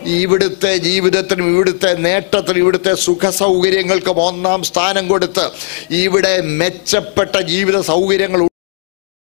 ഇവിടുത്തെ ജീവിതത്തിനും ഇവിടുത്തെ നേട്ടത്തിനും ഇവിടുത്തെ സുഖ സൗകര്യങ്ങൾക്കും ഒന്നാം സ്ഥാനം കൊടുത്ത് ഇവിടെ മെച്ചപ്പെട്ട ജീവിത സൗകര്യങ്ങൾ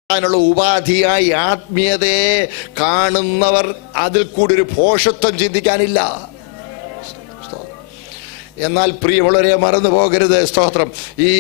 ാനുള്ള ഉപാധിയായി ആത്മീയതയെ കാണുന്നവർ അതിൽ കൂടി ഒരു ഭോഷത്വം ചിന്തിക്കാനില്ല. എന്നാൽ പ്രിയ വളരെ മറന്നു പോകരുത് സ്തോത്രം. ഈ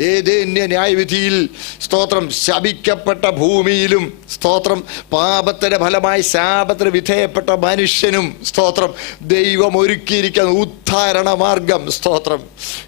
ഏതേന്യ ന്യായവിധിയിൽ സ്തോത്രം ശപിക്കപ്പെട്ട ഭൂമിയിലും സ്തോത്രം പാപത്തിന്റെ ഫലമായി ശാപത്തിന് വിധേയപ്പെട്ട മനുഷ്യനും സ്തോത്രം ദൈവം ഒരുക്കിയിരിക്കുന്ന ഉദ്ധാരണ മാർഗം സ്തോത്രം.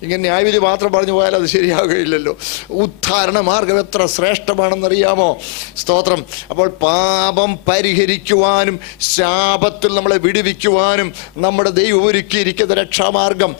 ഇങ്ങനെ ന്യായവിധി മാത്രം പറഞ്ഞു പോയാൽ അത് ശരിയാകുകയില്ലല്ലോ ഉദ്ധാരണ മാർഗം എത്ര ശ്രേഷ്ഠമാണെന്നറിയാമോ? സ്തോത്രം അപ്പോൾ പാപം പരിഹരിക്കുവാനും ശാപത്തിൽ നമ്മളെ വിടുവിക്കുവാനും നമ്മുടെ ദൈവം ഒരുക്കിയിരിക്കുന്ന രക്ഷാമാർഗം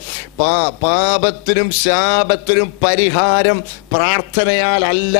പാപത്തിനും ശാപത്തിനും പരിഹാരം പ്രാർത്ഥനയാൽ പ്രാർത്ഥനയാലല്ല.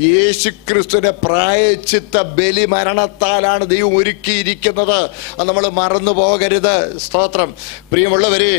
യേശുക്രിസ്തുവിന്റെ പ്രായച്ചിത്ത ബലി മരണത്താലാണ് ദൈവം ഒരുക്കിയിരിക്കുന്നത്. നമ്മൾ മറന്നു പോകരുത്. സ്തോത്രം. പ്രിയമുള്ളവരെ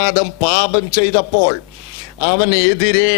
ആദം പാപം ചെയ്തപ്പോൾ അവനെതിരെ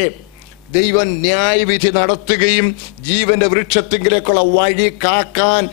ദൈവം ന്യായവിധി നടത്തുകയും ജീവന്റെ വൃക്ഷത്തിങ്കിലേക്കുള്ള വഴി കാക്കാൻ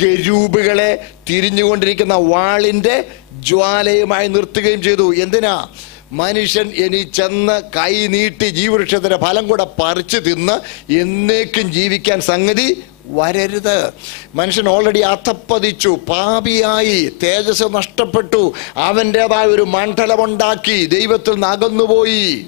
കെരൂബുകളെ തിരിഞ്ഞുകൊണ്ടിരിക്കുന്ന വാളിന്റെ ജ്വാലയുമായി നിർത്തുകയും ചെയ്തു. എന്തിനാ? മനുഷ്യൻ ഇനി ചെന്ന് കൈ നീട്ടി ജീവവൃക്ഷത്തിന്റെ ഫലം കൂടെ പറിച്ചു തിന്ന് എന്നേക്കും ജീവിക്കാൻ സംഗതി വരരുത്. മനുഷ്യൻ ഓൾറെഡി അധപ്പതിച്ചു പാപിയായി തേജസ് നഷ്ടപ്പെട്ടു അവന്റെതായ ഒരു മണ്ഡലമുണ്ടാക്കി ദൈവത്തിൽ നിന്ന് അകന്നുപോയി.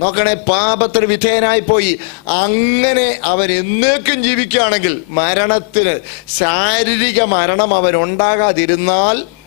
നോക്കണേ പാപത്തിന് വിധേയനായി പോയി. അങ്ങനെ അവൻ എന്നേക്കും ജീവിക്കുകയാണെങ്കിൽ മരണത്തിന് ശാരീരിക മരണം അവൻ ഉണ്ടാകാതിരുന്നാൽ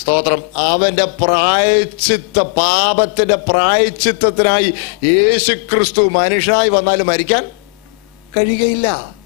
സ്തോത്രം. അവന്റെ പ്രായച്ചിത്ത പാപത്തിന്റെ പ്രായച്ചിത്തത്തിനായി യേശു ക്രിസ്തു മനുഷ്യനായി വന്നാലും മരിക്കാൻ കഴിയുകയില്ല.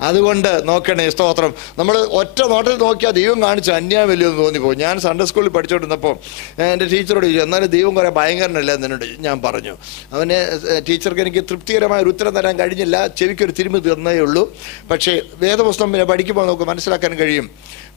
അതുകൊണ്ട് നോക്കണേ സ്തോത്രം. നമ്മൾ ഒറ്റ നോട്ടത്തിൽ നോക്കിയാൽ ദൈവം കാണിച്ച അന്യായം വലിയെന്ന് തോന്നിപ്പോ ഞാൻ സൺഡേ സ്കൂളിൽ പഠിച്ചുകൊണ്ടിരുന്നപ്പോൾ എന്റെ ടീച്ചറോട് ചോദിച്ചു എന്നാലും ദൈവം കുറേ ഭയങ്കരനല്ല? എന്നോട് ഞാൻ പറഞ്ഞു. അവന് ടീച്ചർക്ക് എനിക്ക് തൃപ്തികരമായ ഒരു ഉത്തരം തരാൻ കഴിഞ്ഞില്ല. ചെവിക്കൊരു തിരുമ്പ് തന്നേ ഉള്ളൂ. പക്ഷേ വേദപുസ്തകം പിന്നെ പഠിക്കുമ്പോൾ നമുക്ക് മനസ്സിലാക്കാൻ കഴിയും.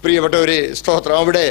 പ്രിയപ്പെട്ടവരെ സ്തോത്രം. അവിടെ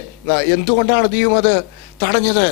എന്തുകൊണ്ടാണ് ദൈവം അത് തടഞ്ഞത്?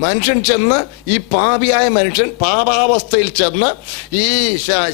മനുഷ്യൻ ചെന്ന് ഈ പാപിയായ മനുഷ്യൻ പാപാവസ്ഥയിൽ ചെന്ന് ഈ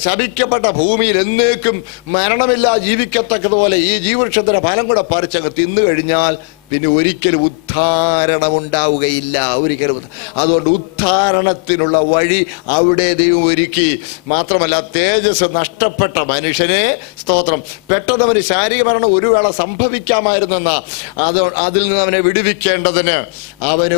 ശപിക്കപ്പെട്ട ഭൂമിയിൽ എന്നേക്കും മരണമില്ലാതെ ജീവിക്കത്തക്കതുപോലെ ഈ ജീവവൃക്ഷത്തിന്റെ ഫലം കൂടെ പറിച്ചങ്ങ് തിന്നു കഴിഞ്ഞാൽ പിന്നെ ഒരിക്കലും ഉദ്ധാരണം ഉണ്ടാവുകയില്ല ഒരിക്കലും അതുകൊണ്ട് ഉദ്ധാരണത്തിനുള്ള വഴി അവിടെ ദൈവം ഒരുക്കി. മാത്രമല്ല തേജസ് നഷ്ടപ്പെട്ട മനുഷ്യനെ സ്തോത്രം. പെട്ടെന്ന് അവന് ശാരീരിക മരണം ഒരു വേള സംഭവിക്കാമായിരുന്നെന്ന. അത് അതിൽ നിന്ന് അവനെ വിടുവിക്കേണ്ടതിന് അവന്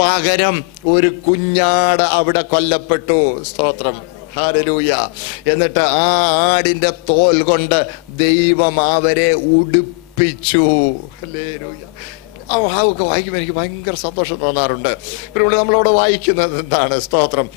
പകരം ഒരു കുഞ്ഞാട് അവിടെ കൊല്ലപ്പെട്ടു. സ്തോത്രം. എന്നിട്ട് ആ ആടിന്റെ തോൽ കൊണ്ട് ദൈവം അവരെ ഉടുപ്പിച്ചു. ആ ഭാഗമൊക്കെ വായിക്കുമ്പോൾ എനിക്ക് ഭയങ്കര സന്തോഷം തോന്നാറുണ്ട്. പിന്നെ നമ്മളവിടെ വായിക്കുന്നത് എന്താണ്? സ്തോത്രം.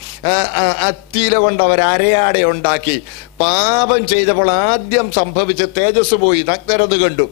അത്തിയില കൊണ്ട് അവർ അരയാടെ ഉണ്ടാക്കി. പാപം ചെയ്തപ്പോൾ ആദ്യം സംഭവിച്ച തേജസ് പോയി. നഗ്നരത് കണ്ടു.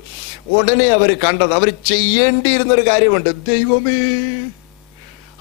ഉടനെ അവർ കണ്ടത് അവർ ചെയ്യേണ്ടിയിരുന്നൊരു കാര്യമുണ്ട്. ദൈവമേ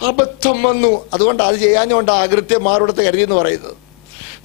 അബദ്ധം വന്നു. അതുകൊണ്ട് അത് ചെയ്യാഞ്ഞുകൊണ്ട് ആകൃത്യം മാറുടത്ത് കരുതി എന്ന് പറയുന്നത്.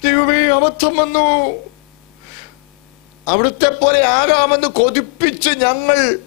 ദൈവമേ അബദ്ധം വന്നു. അവിടുത്തെ പോലെ ആകാമെന്ന് കൊതിപ്പിച്ച് ഞങ്ങൾ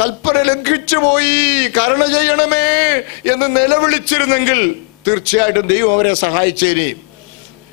കൽപ്പന ലംഘിച്ചു പോയി കരുണ ചെയ്യണമേ എന്ന് നിലവിളിച്ചിരുന്നെങ്കിൽ തീർച്ചയായിട്ടും ദൈവം അവരെ സഹായിച്ചേനെ.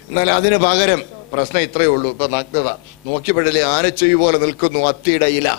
എന്നാൽ അതിന് പകരം പ്രശ്നം ഇത്രയേ ഉള്ളൂ. ഇപ്പൊ നഗ്നത. നോക്കിയപ്പോഴല്ലേ ആനച്ചെവി പോലെ നിൽക്കുന്നു അത്തിയുടെ ഇല.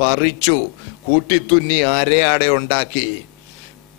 പറിച്ചു കൂട്ടിത്തുന്നി അരയാടെ ഉണ്ടാക്കി.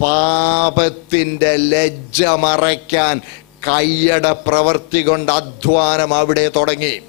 പാപത്തിന്റെ ലജ്ജ മറയ്ക്കാൻ കയ്യട പ്രവൃത്തി കൊണ്ട് അധ്വാനം അവിടെ തുടങ്ങി.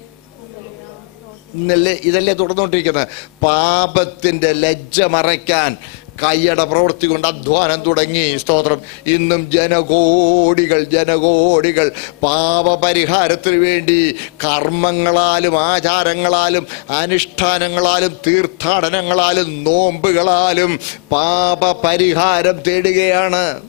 ഇതല്ലേ തുടർന്നുകൊണ്ടിരിക്കുന്നത്? പാപത്തിന്റെ ലജ്ജ മറയ്ക്കാൻ കയ്യട പ്രവൃത്തി കൊണ്ട് അധ്വാനം തുടങ്ങി. സ്തോത്രം. ഇന്നും ജനകോടികൾ ജനകോടികൾ പാപപരിഹാരത്തിന് വേണ്ടി കർമ്മങ്ങളാലും ആചാരങ്ങളാലും അനുഷ്ഠാനങ്ങളാലും തീർത്ഥാടനങ്ങളാലും നോമ്പുകളാലും പാപപരിഹാരം തേടുകയാണ്.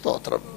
സ്തോത്രം.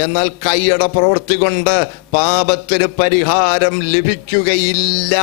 എന്നാൽ കൈയട പ്രവൃത്തി കൊണ്ട് പാപത്തിന് പരിഹാരം ലഭിക്കുകയില്ല.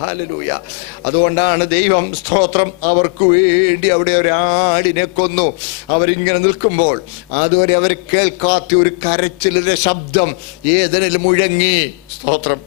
ഹലലൂയ അതുകൊണ്ടാണ് ദൈവം സ്തോത്രം അവർക്ക് വേണ്ടി അവിടെ ഒരാടിനെ കൊന്നു. അവരിങ്ങനെ നിൽക്കുമ്പോൾ അതുവരെ അവർ കേൾക്കാത്ത ഒരു കരച്ചിലിന്റെ ശബ്ദം ഏതിനിൽ മുഴങ്ങി. സ്തോത്രം.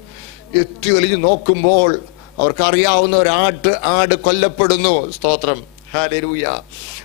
എത്തി വലിഞ്ഞ് നോക്കുമ്പോൾ അവർക്കറിയാവുന്ന ഒരാട്ട് ആട് കൊല്ലപ്പെടുന്നു. സ്തോത്രം. ഹാലരൂയ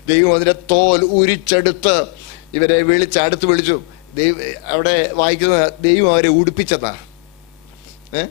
ദൈവം അതിന്റെ തോൽ ഉരിച്ചെടുത്ത് ഇവരെ വിളിച്ച് അടുത്ത് വിളിച്ചു. ദൈവ അവിടെ വായിക്കുന്ന ദൈവം അവരെ ഉടുപ്പിച്ചെന്നാ ഏഹ്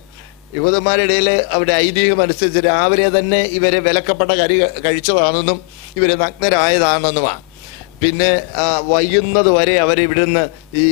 യുവതന്മാരുടെ ഇടയിൽ അവരുടെ ഐതിഹ്യം അനുസരിച്ച് രാവിലെ തന്നെ ഇവരെ വിലക്കപ്പെട്ട കരി കഴിച്ചതാണെന്നും ഇവരെ നഗ്നരായതാണെന്നുമാണ് പിന്നെ വൈകുന്നത് വരെ അവർ ഇവിടുന്ന് ഈ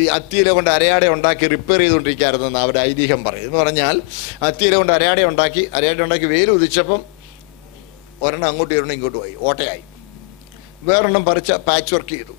ഈ അത്തിയില കൊണ്ട് അരയാട ഉണ്ടാക്കി റിപ്പയർ ചെയ്തുകൊണ്ടിരിക്കുകയായിരുന്നെന്ന് അവരുടെ ഐതിഹ്യം പറയും എന്ന് പറഞ്ഞാൽ അത്തിയില കൊണ്ട് അരയാട ഉണ്ടാക്കി അരയാട ഉണ്ടാക്കി വെയിൽ ഉദിച്ചപ്പം ഒരെണ്ണം അങ്ങോട്ട് ഒരെണ്ണം ഇങ്ങോട്ട് പോയി ഓട്ടയായി. വേറെണ്ണം പറിച്ച പാച്ച് വർക്ക് ചെയ്തു.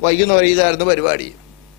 വൈകുന്നവരെ ഇതായിരുന്നു പരിപാടി.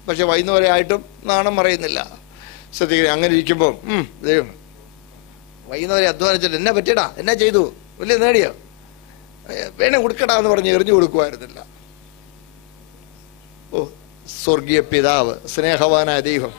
പക്ഷെ വൈകുന്നവരെ ആയിട്ടും നാണം മറയുന്നില്ല. ശ്രദ്ധിക്കുക അങ്ങനെ ഇരിക്കുമ്പോൾ ദൈവം. വൈകുന്നവരെ അധ്വാനിച്ചില്ല എന്നെ പറ്റിയടാ? എന്നാ ചെയ്തു? വലിയ നേടിയോ? വേണേ കൊടുക്കടാ എന്ന് പറഞ്ഞ് എറിഞ്ഞു കൊടുക്കുമായിരുന്നില്ല. ഓ സ്വർഗീയ പിതാവ് സ്നേഹവാനായ ദൈവം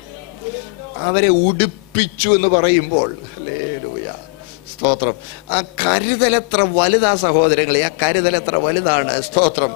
അവരെ ഉടുപ്പിച്ചു എന്ന് പറയുമ്പോൾ ഹല്ലേലൂയ സ്തോത്രം. ആ കരുതൽ എത്ര വലുതാ സഹോദരങ്ങളെ ആ കരുതൽ എത്ര വലുതാണ് സ്തോത്രം.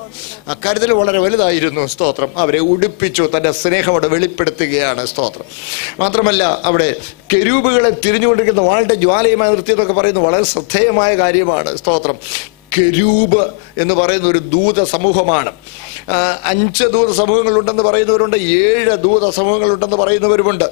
ആ കരുതൽ വളരെ വലുതായിരുന്നു സ്തോത്രം. അവരെ ഉടുപ്പിച്ചു തന്റെ സ്നേഹം അവിടെ വെളിപ്പെടുത്തുകയാണ് സ്തോത്രം. മാത്രമല്ല അവിടെ കെരൂബുകളെ തിരിഞ്ഞുകൊണ്ടിരിക്കുന്ന വാളുടെ ജ്വാലയുമായി നിർത്തിയതൊക്കെ പറയുന്നത് വളരെ ശ്രദ്ധേയമായ കാര്യമാണ് സ്തോത്രം. കെരൂബ് എന്ന് പറയുന്ന ഒരു ദൂത സമൂഹമാണ് അഞ്ച് ദൂത സമൂഹങ്ങളുണ്ടെന്ന് പറയുന്നവരുണ്ട് ഏഴ് ദൂത സമൂഹങ്ങളുണ്ടെന്ന് പറയുന്നവരുമുണ്ട്.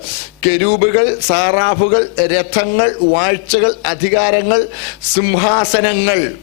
കെരൂബുകൾ സാറാഫുകൾ രഥങ്ങൾ വാഴ്ചകൾ അധികാരങ്ങൾ സിംഹാസനങ്ങൾ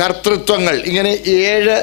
കർത്തൃത്വങ്ങൾ. ഇങ്ങനെ ഏഴ്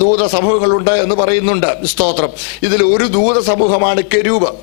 ദൂത സമൂഹങ്ങളുണ്ട് എന്ന് പറയുന്നുണ്ട് സ്തോത്രം. ഇതിൽ ഒരു ദൂത സമൂഹമാണ് കെരൂബ്.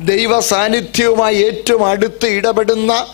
ദൈവ സാന്നിധ്യവുമായി ഏറ്റവും അടുത്ത് ഇടപെടുന്ന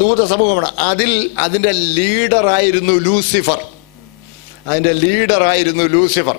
ദൂത സമൂഹമാണ്. അതിൽ അതിന്റെ ലീഡറായിരുന്നു ലൂസിഫർ. അതിന്റെ ലീഡറായിരുന്നു ലൂസിഫർ.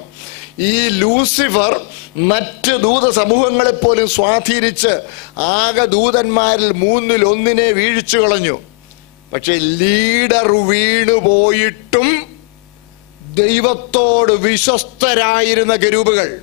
ഈ ലൂസിഫർ മറ്റ് ദൂത സമൂഹങ്ങളെപ്പോലും സ്വാധീനിച്ച് ആകെ ദൂതന്മാരിൽ മൂന്നിൽ ഒന്നിനെ വീഴ്ച കളഞ്ഞു. പക്ഷെ ലീഡർ വീണുപോയിട്ടും ദൈവത്തോട് വിശ്വസ്തരായിരുന്ന കരൂപുകൾ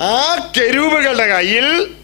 ആ കരൂപുകളുടെ കയ്യിൽ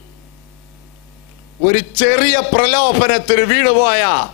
ഒരു ചെറിയ പ്രലോഭനത്തിന് വീണുപോയ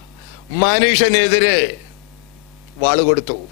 മനുഷ്യനെതിരെ വാൾ കൊടുത്തു.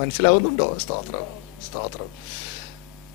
മനസ്സിലാവുന്നുണ്ടോ? സ്തോത്രം സ്തോത്രം.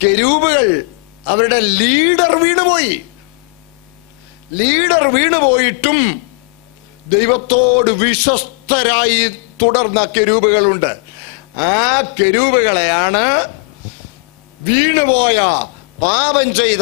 കെരൂബുകൾ അവരുടെ ലീഡർ വീണുപോയി. ലീഡർ വീണുപോയിട്ടും ദൈവത്തോട് വിശ്വസ്തരായി തുടർന്ന കെരൂബുകളുണ്ട്. ആ കെരൂബുകളെയാണ് വീണുപോയ പാപം ചെയ്ത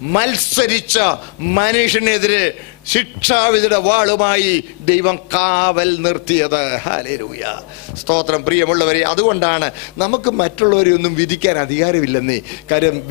മത്സരിച്ച മനുഷ്യനെതിരെ ശിക്ഷാവിധിയുടെ വാളുമായി ദൈവം കാവൽ നിർത്തിയത്. ഹാലേലൂയ സ്തോത്രം. പ്രിയമുള്ളവരെ അതുകൊണ്ടാണ് നമുക്ക് മറ്റുള്ളവരെ ഒന്നും വിധിക്കാൻ അധികാരമില്ലെന്നേ. കാര്യം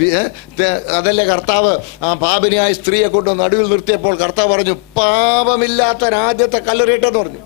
അതല്ലേ കർത്താവ് ആ പാപിനിയായ സ്ത്രീയെ കൊണ്ട് നടുവിൽ നിർത്തിയപ്പോൾ കർത്താവ് പറഞ്ഞു പാപമില്ലാത്ത രാജ്യത്തെ കല്ലെറിയട്ടെന്ന് പറഞ്ഞു.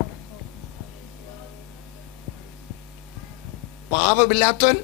പാപമില്ലാത്തവൻ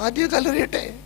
ആദ്യം കല്ലെറിയട്ടെ.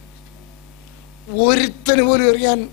ഒരുത്തന് പോലും എറിയാൻ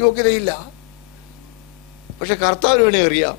യോഗ്യതയില്ല. പക്ഷെ കർത്താവിന് വേണേ എറിയാം.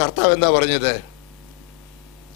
കർത്താവ് എന്താ പറഞ്ഞത്?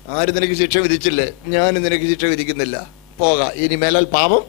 ആരും നിനക്ക് ശിക്ഷ വിധിച്ചില്ലേ? ഞാൻ നിനക്ക് ശിക്ഷ വിധിക്കുന്നില്ല. പോക. ഇനി മേലാൽ പാപം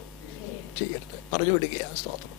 ചെയ്യരുത്. പറഞ്ഞു വിടുകയാ സ്തോത്രം.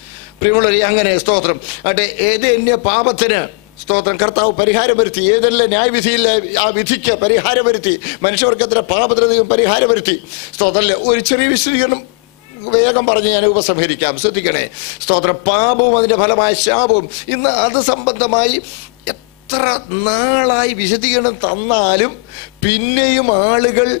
പ്രിയമുള്ളവരെ അങ്ങനെ സ്തോത്രം. അട്ടെ ഏത് എന്നെ പാപത്തിന് സ്തോത്രം. കർത്താവ് പരിഹാരം വരുത്തി. ഏതെല്ലാം ന്യായവിധിയില്ല ആ വിധിക്ക് പരിഹാരം വരുത്തി. മനുഷ്യവർക്ക് പാപത്തിന് പരിഹാരം വരുത്തി. സ്തോത്രല്ലേ ഒരു ചെറിയ വിശദീകരണം വേഗം പറഞ്ഞ് ഞാൻ ഉപസംഹരിക്കാം. ശ്രദ്ധിക്കണേ. സ്തോത്രം. പാപവും അതിന്റെ ഫലമായ ശാപവും ഇന്ന് അത് സംബന്ധമായി എത്ര നാളായി വിശദീകരണം തന്നാലും പിന്നെയും ആളുകൾ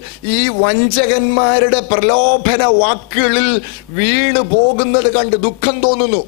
ഈ വഞ്ചകന്മാരുടെ പ്രലോഭന വാക്കുകളിൽ വീണു പോകുന്നത് കണ്ട് ദുഃഖം തോന്നുന്നു.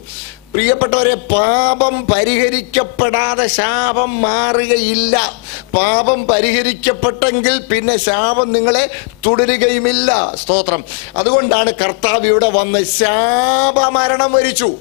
പ്രിയപ്പെട്ടവരെ പാപം പരിഹരിക്കപ്പെടാതെ ശാപം മാറുകയില്ല. പാപം പരിഹരിക്കപ്പെട്ടെങ്കിൽ പിന്നെ ശാപം നിങ്ങളെ തുടരുകയുമില്ല. സ്തോത്രം. അതുകൊണ്ടാണ് കർത്താവ് ഇവിടെ വന്ന് ശാപമരണം വരിച്ചു.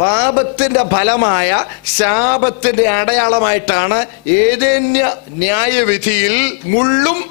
പാപത്തിന്റെ ഫലമായ ശാപത്തിന്റെ അടയാളമായിട്ടാണ് ഏതന്യ ന്യായവിധിയിൽ മുള്ളും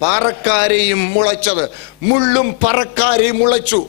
പാറക്കാരെയും മുളച്ചത്. മുള്ളും പറക്കാരെയും മുളച്ചു.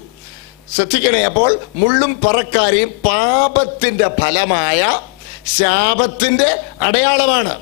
ശ്രദ്ധിക്കണേ അപ്പോൾ മുള്ളും പറക്കാരെയും പാപത്തിന്റെ ഫലമായ ശാപത്തിന്റെ അടയാളമാണ്.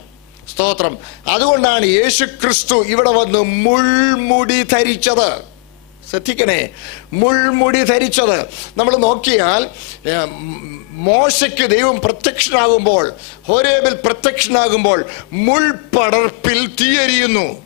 സ്തോത്രം. അതുകൊണ്ടാണ് യേശു ക്രിസ്തു ഇവിടെ വന്ന് മുൾമുടി ധരിച്ചത്. ശ്രദ്ധിക്കണേ മുൾമുടി ധരിച്ചത്. നമ്മൾ നോക്കിയാൽ മോശയ്ക്ക് ദൈവം പ്രത്യക്ഷനാകുമ്പോൾ ഹോരേബിൽ പ്രത്യക്ഷനാകുമ്പോൾ മുൾപടർപ്പിൽ തീയരിയുന്നു.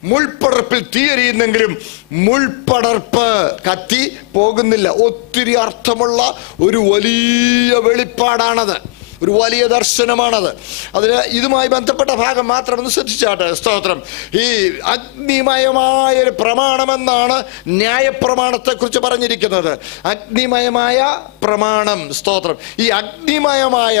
മുൾപ്പടർപ്പിൽ തീയരിയുന്നെങ്കിലും മുൾപ്പടർപ്പ് കത്തി പോകുന്നില്ല. ഒത്തിരി അർത്ഥമുള്ള ഒരു വലിയ വെളിപ്പാടാണത്. ഒരു വലിയ ദർശനമാണത്. അതിന് ഇതുമായി ബന്ധപ്പെട്ട ഭാഗം മാത്രം ഒന്ന് ശ്രദ്ധിച്ചാട്ടെ സ്തോത്രം. ഈ അഗ്നിമയമായ ഒരു പ്രമാണമെന്നാണ് ന്യായപ്രമാണത്തെക്കുറിച്ച് പറഞ്ഞിരിക്കുന്നത്. അഗ്നിമയമായ പ്രമാണം സ്തോത്രം. ഈ അഗ്നിമയമായ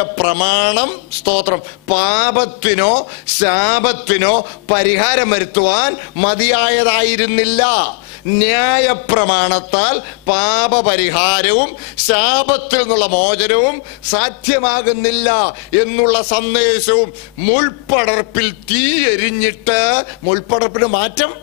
പ്രമാണം സ്തോത്രം പാപത്തിനോ ശാപത്തിനോ പരിഹാരം വരുത്തുവാൻ മതിയായതായിരുന്നില്ല. ന്യായപ്രമാണത്താൽ പാപപരിഹാരവും ശാപത്തിൽ നിന്നുള്ള മോചനവും സാധ്യമാകുന്നില്ല എന്നുള്ള സന്ദേശവും മുൾപ്പടർപ്പിൽ തീ എരിഞ്ഞിട്ട് മുൾപ്പടർപ്പിന് മാറ്റം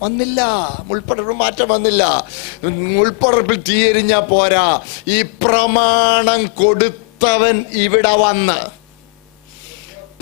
വന്നില്ല. മുൾപ്പടർപ്പിൽ മാറ്റം വന്നില്ല. മുൾപ്പടർപ്പിൽ തീ എരിഞ്ഞ പോരാ. ഈ പ്രമാണം കൊടുത്തവൻ ഇവിടെ വന്ന്.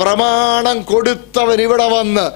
പ്രമാണം കൊടുത്തവൻ ഇവിടെ വന്ന്.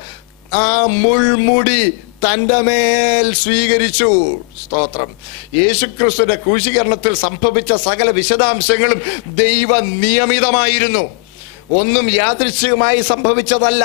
ആ മുൾമുടി തന്റെ മേൽ സ്വീകരിച്ചു. സ്തോത്രം. യേശുക്രിസ്തുവിന്റെ ക്രൂശീകരണത്തിൽ സംഭവിച്ച സകല വിശദാംശങ്ങളും ദൈവ നിയമിതമായിരുന്നു ഒന്നും യാദൃശ്ചികമായി സംഭവിച്ചതല്ല.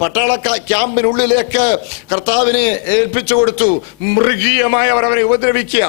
പട്ടാള ക്യാമ്പിനുള്ളിലേക്ക് കർത്താവിനെ ഏൽപ്പിച്ചു കൊടുത്തു. മൃഗീയമായി അവർ അവരെ ഉപദ്രവിക്കുക.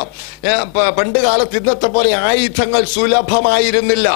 പണ്ട് കാലത്ത് ഇന്നത്തെ പോലെ ആയുധങ്ങൾ സുലഭമായിരുന്നില്ല.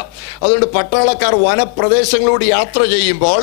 അതുകൊണ്ട് പട്ടാളക്കാർ വനപ്രദേശങ്ങളോട് യാത്ര ചെയ്യുമ്പോൾ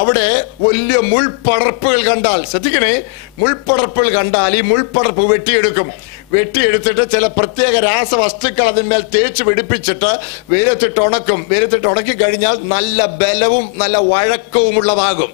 അവിടെ വലിയ മുൾപടർപ്പുകൾ കണ്ടാൽ ശ്രദ്ധിക്കണേ മുൾപടർപ്പുകൾ കണ്ടാൽ ഈ മുൾപടർപ്പ് വെട്ടിയെടുക്കും. വെട്ടിയെടുത്തിട്ട് ചില പ്രത്യേക രാസവസ്തുക്കൾ അതിന്മേൽ തേച്ച് പിടിപ്പിച്ചിട്ട് വെയിലത്തിട്ട് ഉണക്കും. വെയിലത്തിട്ട് ഉണക്കി കഴിഞ്ഞാൽ നല്ല ബലവും നല്ല വഴക്കവുമുള്ളതാകും.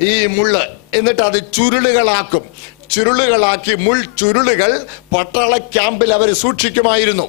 ഈ മുള്ള് എന്നിട്ട് അത് ചുരുളുകളാക്കും. ചുരുളുകളാക്കി മുൾ ചുരുളുകൾ പട്ടാള ക്യാമ്പിൽ അവർ സൂക്ഷിക്കുമായിരുന്നു.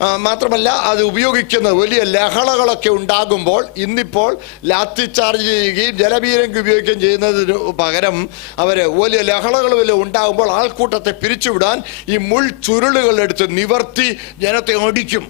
മാത്രമല്ല അത് ഉപയോഗിക്കുന്ന വലിയ ലഹളകളൊക്കെ ഉണ്ടാകുമ്പോൾ ഇന്നിപ്പോൾ ലാത്തി ചാർജ് ചെയ്യുകയും ജലപീരങ്കി ഉപയോഗിക്കുകയും ചെയ്യുന്നതിന് പകരം അവർ വലിയ ലഹളകൾ വലിയ ഉണ്ടാകുമ്പോൾ ആൾക്കൂട്ടത്തെ പിരിച്ചുവിടാൻ ഈ മുൾ ചുരുളുകൾ എടുത്ത് നിവർത്തി ജനത്തെ ഓടിക്കും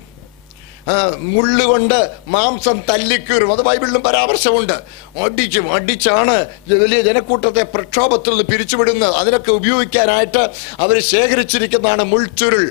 മുള്ളുകൊണ്ട് മാംസം തല്ലിക്കീറും. അത് ബൈബിളിലും പരാമർശമുണ്ട്. അടിക്കും. അടിച്ചാണ് വലിയ ജനക്കൂട്ടത്തെ പ്രക്ഷോഭത്തിൽ നിന്ന് പിരിച്ചുവിടുന്നത്. അതിനൊക്കെ ഉപയോഗിക്കാനായിട്ട് അവർ ശേഖരിച്ചിരിക്കുന്നതാണ് മുൾ ആ,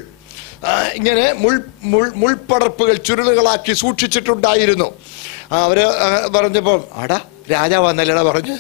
ഇങ്ങനെ മുൾ മുൾ മുൾപ്പടർപ്പുകൾ ചുരുളുകളാക്കി സൂക്ഷിച്ചിട്ടുണ്ടായിരുന്നു. ആ, പറഞ്ഞപ്പോൾ അടാ രാജാവ് വന്നല്ലടാ പറഞ്ഞ്?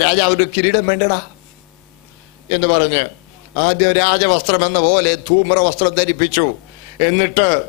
രാജാവിന് കിരീടം വേണ്ടടാ? എന്ന് പറഞ്ഞ് ആദ്യം രാജവസ്ത്രം എന്ന പോലെ ധൂമ്ര വസ്ത്രം ധരിപ്പിച്ചു. എന്നിട്ട്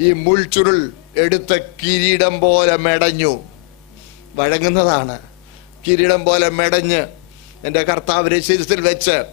ഈ മുൾ മുൾച്ചുരുൾ എടുത്ത കിരീടം പോലെ മെടഞ്ഞു. വഴങ്ങുന്നതാണ്. കിരീടം പോലെ മെടഞ്ഞ് എന്റെ കർത്താവിനെ ശിരസിൽ വെച്ച്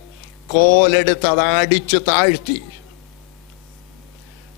കോലെടുത്ത് അത് അടിച്ചു താഴ്ത്തി.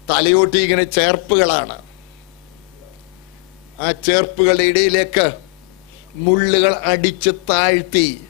തലയോട്ടി ഇങ്ങനെ ചേർപ്പുകളാണ്. ആ ചേർപ്പുകളുടെ ഇടയിലേക്ക് മുള്ളുകൾ അടിച്ച് താഴ്ത്തി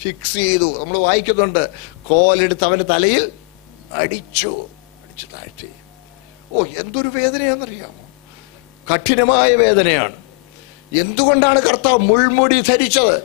ഫിക്സ് ചെയ്തു. നമ്മൾ വായിക്കുന്നുണ്ട് കോലെടുത്ത് അവന്റെ തലയിൽ അടിച്ചു അടിച്ചു താഴ്ത്തി. ഓ എന്തൊരു വേദനയാണെന്നറിയാമോ? കഠിനമായ വേദനയാണ്. എന്തുകൊണ്ടാണ് കർത്താവ് മുൾമുടി ധരിച്ചത്?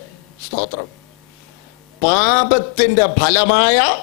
സ്തോത്രം. പാപത്തിന്റെ ഫലമായ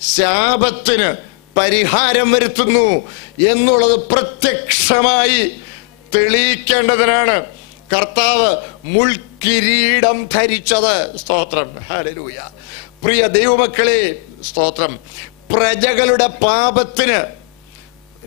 ശാപത്തിന് പരിഹാരം വരുത്തുന്നു എന്നുള്ളത് പ്രത്യക്ഷമായി തെളിയിക്കേണ്ടതിനാണ്. കർത്താവ് മുൾക്കിരീടം ധരിച്ചത്. സ്തോത്രം. ഹല്ലേലൂയ. പ്രിയ ദൈവമക്കളെ സ്തോത്രം. പ്രജകളുടെ പാപത്തിന്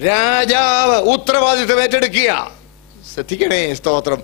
രാജാവ് ഉത്തരവാദിത്വം ഏറ്റെടുക്കുക. ശ്രദ്ധിക്കണേ സ്തോത്രം.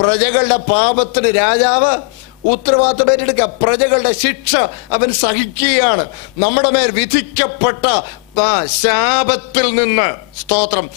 പ്രജകളുടെ പാപത്തിന് രാജാവ് ഉത്തരവാദിത്വം ഏറ്റെടുക്കുക. പ്രജകളുടെ ശിക്ഷ അവൻ സഹിക്കുകയാണ്. നമ്മുടെ മേൽ വിധിക്കപ്പെട്ട ശാപത്തിൽ നിന്ന്. സ്തോത്രം.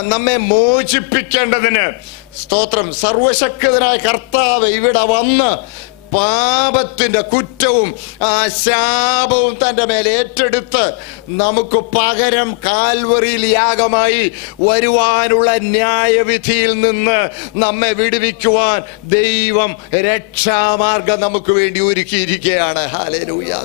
നമ്മെ മോചിപ്പിക്കേണ്ടതിന്. സ്തോത്രം. സർവശക്തനായ കർത്താവ് ഇവിടെ വന്ന് പാപത്തിന്റെ കുറ്റവും ആ ശാപവും തന്റെ മേലെ ഏറ്റെടുത്ത് നമുക്ക് പകരം കാൽവറിയിൽ യാഗമായി വരുവാനുള്ള ന്യായവിധിയിൽ നിന്ന് നമ്മെ വിടുവിക്കുവാൻ ദൈവം രക്ഷാമാർഗം നമുക്ക് വേണ്ടി ഒരുക്കിയിരിക്കുകയാണ്. ഹാലേ ലൂയ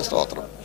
സ്തോത്രം.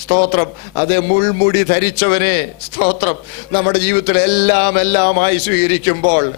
സ്തോത്രം. അത് മുൾമുടി ധരിച്ചവനെ സ്തോത്രം. നമ്മുടെ ജീവിതത്തിൽ എല്ലാം എല്ലാമായി സ്വീകരിക്കുമ്പോൾ.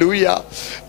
ലൂയ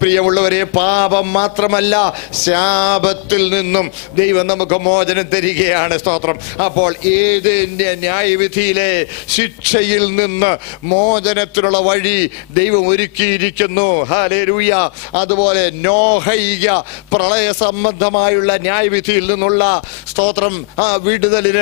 പ്രിയമുള്ളവരെ പാപം മാത്രമല്ല ശാപത്തിൽ നിന്നും ദൈവം നമുക്ക് മോചനം തരികയാണ് സ്തോത്രം. അപ്പോൾ ഏതിന്റെ ന്യായവിധിയിലെ ശിക്ഷയിൽ നിന്ന് മോചനത്തിനുള്ള വഴി ദൈവം ഒരുക്കിയിരിക്കുന്നു. ഹാലേ ലൂയ അതുപോലെ നോഹൈക പ്രളയ സംബന്ധമായുള്ള ന്യായവിധിയിൽ നിന്നുള്ള സ്തോത്രം. ആ വിടുതലിന്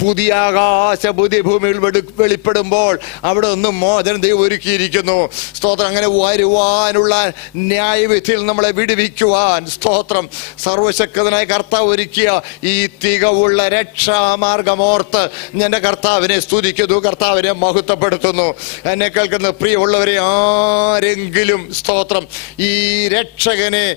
പുതിയ ആകാശ പുതിയ ഭൂമിയിൽ വെളി- വെളിപ്പെടുമ്പോൾ അവിടെ ഒന്നും മോചനം ദൈവം ഒരുക്കിയിരിക്കുന്നു. സ്തോത്രം. അങ്ങനെ വരുവാനുള്ള ന്യായവിധിയിൽ നമ്മളെ വിടുവിക്കുവാൻ സ്തോത്രം. സർവശക്തനായ കർത്താവ് ഒരുക്കിയ ഈ തികവുള്ള രക്ഷാമാർഗമോർത്ത് എന്റെ കർത്താവിനെ സ്തുതിക്കുന്നു കർത്താവിനെ മഹത്വപ്പെടുത്തുന്നു. എന്നെ കേൾക്കുന്ന പ്രിയമുള്ളവരെ ആരെങ്കിലും സ്തോത്രം ഈ രക്ഷകനെ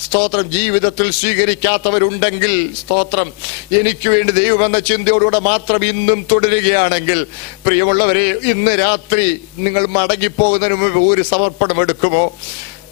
സ്തോത്രം ജീവിതത്തിൽ സ്വീകരിക്കാത്തവരുണ്ടെങ്കിൽ സ്തോത്രം എനിക്ക് വേണ്ടി ദൈവം എന്ന ചിന്തയോടുകൂടെ മാത്രം ഇന്നും തുടരുകയാണെങ്കിൽ പ്രിയമുള്ളവരെ ഇന്ന് രാത്രി നിങ്ങൾ മടങ്ങിപ്പോകുന്നതിന് മുമ്പ് ഒരു സമർപ്പണം എടുക്കുമോ?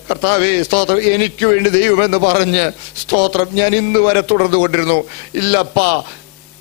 കർത്താവേ സ്തോത്രം. എനിക്ക് വേണ്ടി ദൈവമെന്ന് പറഞ്ഞ് സ്തോത്രം. ഞാൻ ഇന്ന് വരെ തുടർന്നു കൊണ്ടിരുന്നു ഇല്ലപ്പാ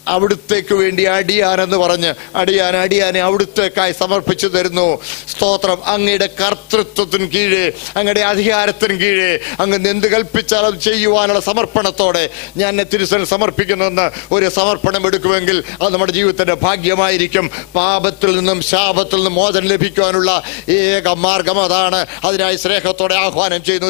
അവിടുത്തേക്ക് വേണ്ടി അടിയാനെന്ന് പറഞ്ഞ് അടിയാൻ അടിയാനെ അവിടുത്തേക്കായി സമർപ്പിച്ചു തരുന്നു. സ്തോത്രം അങ്ങയുടെ കർത്തൃത്വത്തിന് കീഴേ അങ്ങയുടെ അധികാരത്തിന് കീഴേ. അങ്ങ് എന്ത് കൽപ്പിച്ചാലും ചെയ്യുവാനുള്ള സമർപ്പണത്തോടെ ഞാൻ തിരുസൻ സമർപ്പിക്കുന്നുവെന്ന് ഒരു സമർപ്പണം എടുക്കുമെങ്കിൽ അത് നമ്മുടെ ജീവിതത്തിന്റെ ഭാഗ്യമായിരിക്കും. പാപത്തിൽ നിന്നും ശാപത്തിൽ നിന്നും മോചനം ലഭിക്കുവാനുള്ള ഏക മാർഗം അതാണ്. അതിനായി സ്നേഹത്തോടെ ആഹ്വാനം ചെയ്യുന്നു.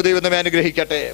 ദൈവം അനുഗ്രഹിക്കട്ടെ.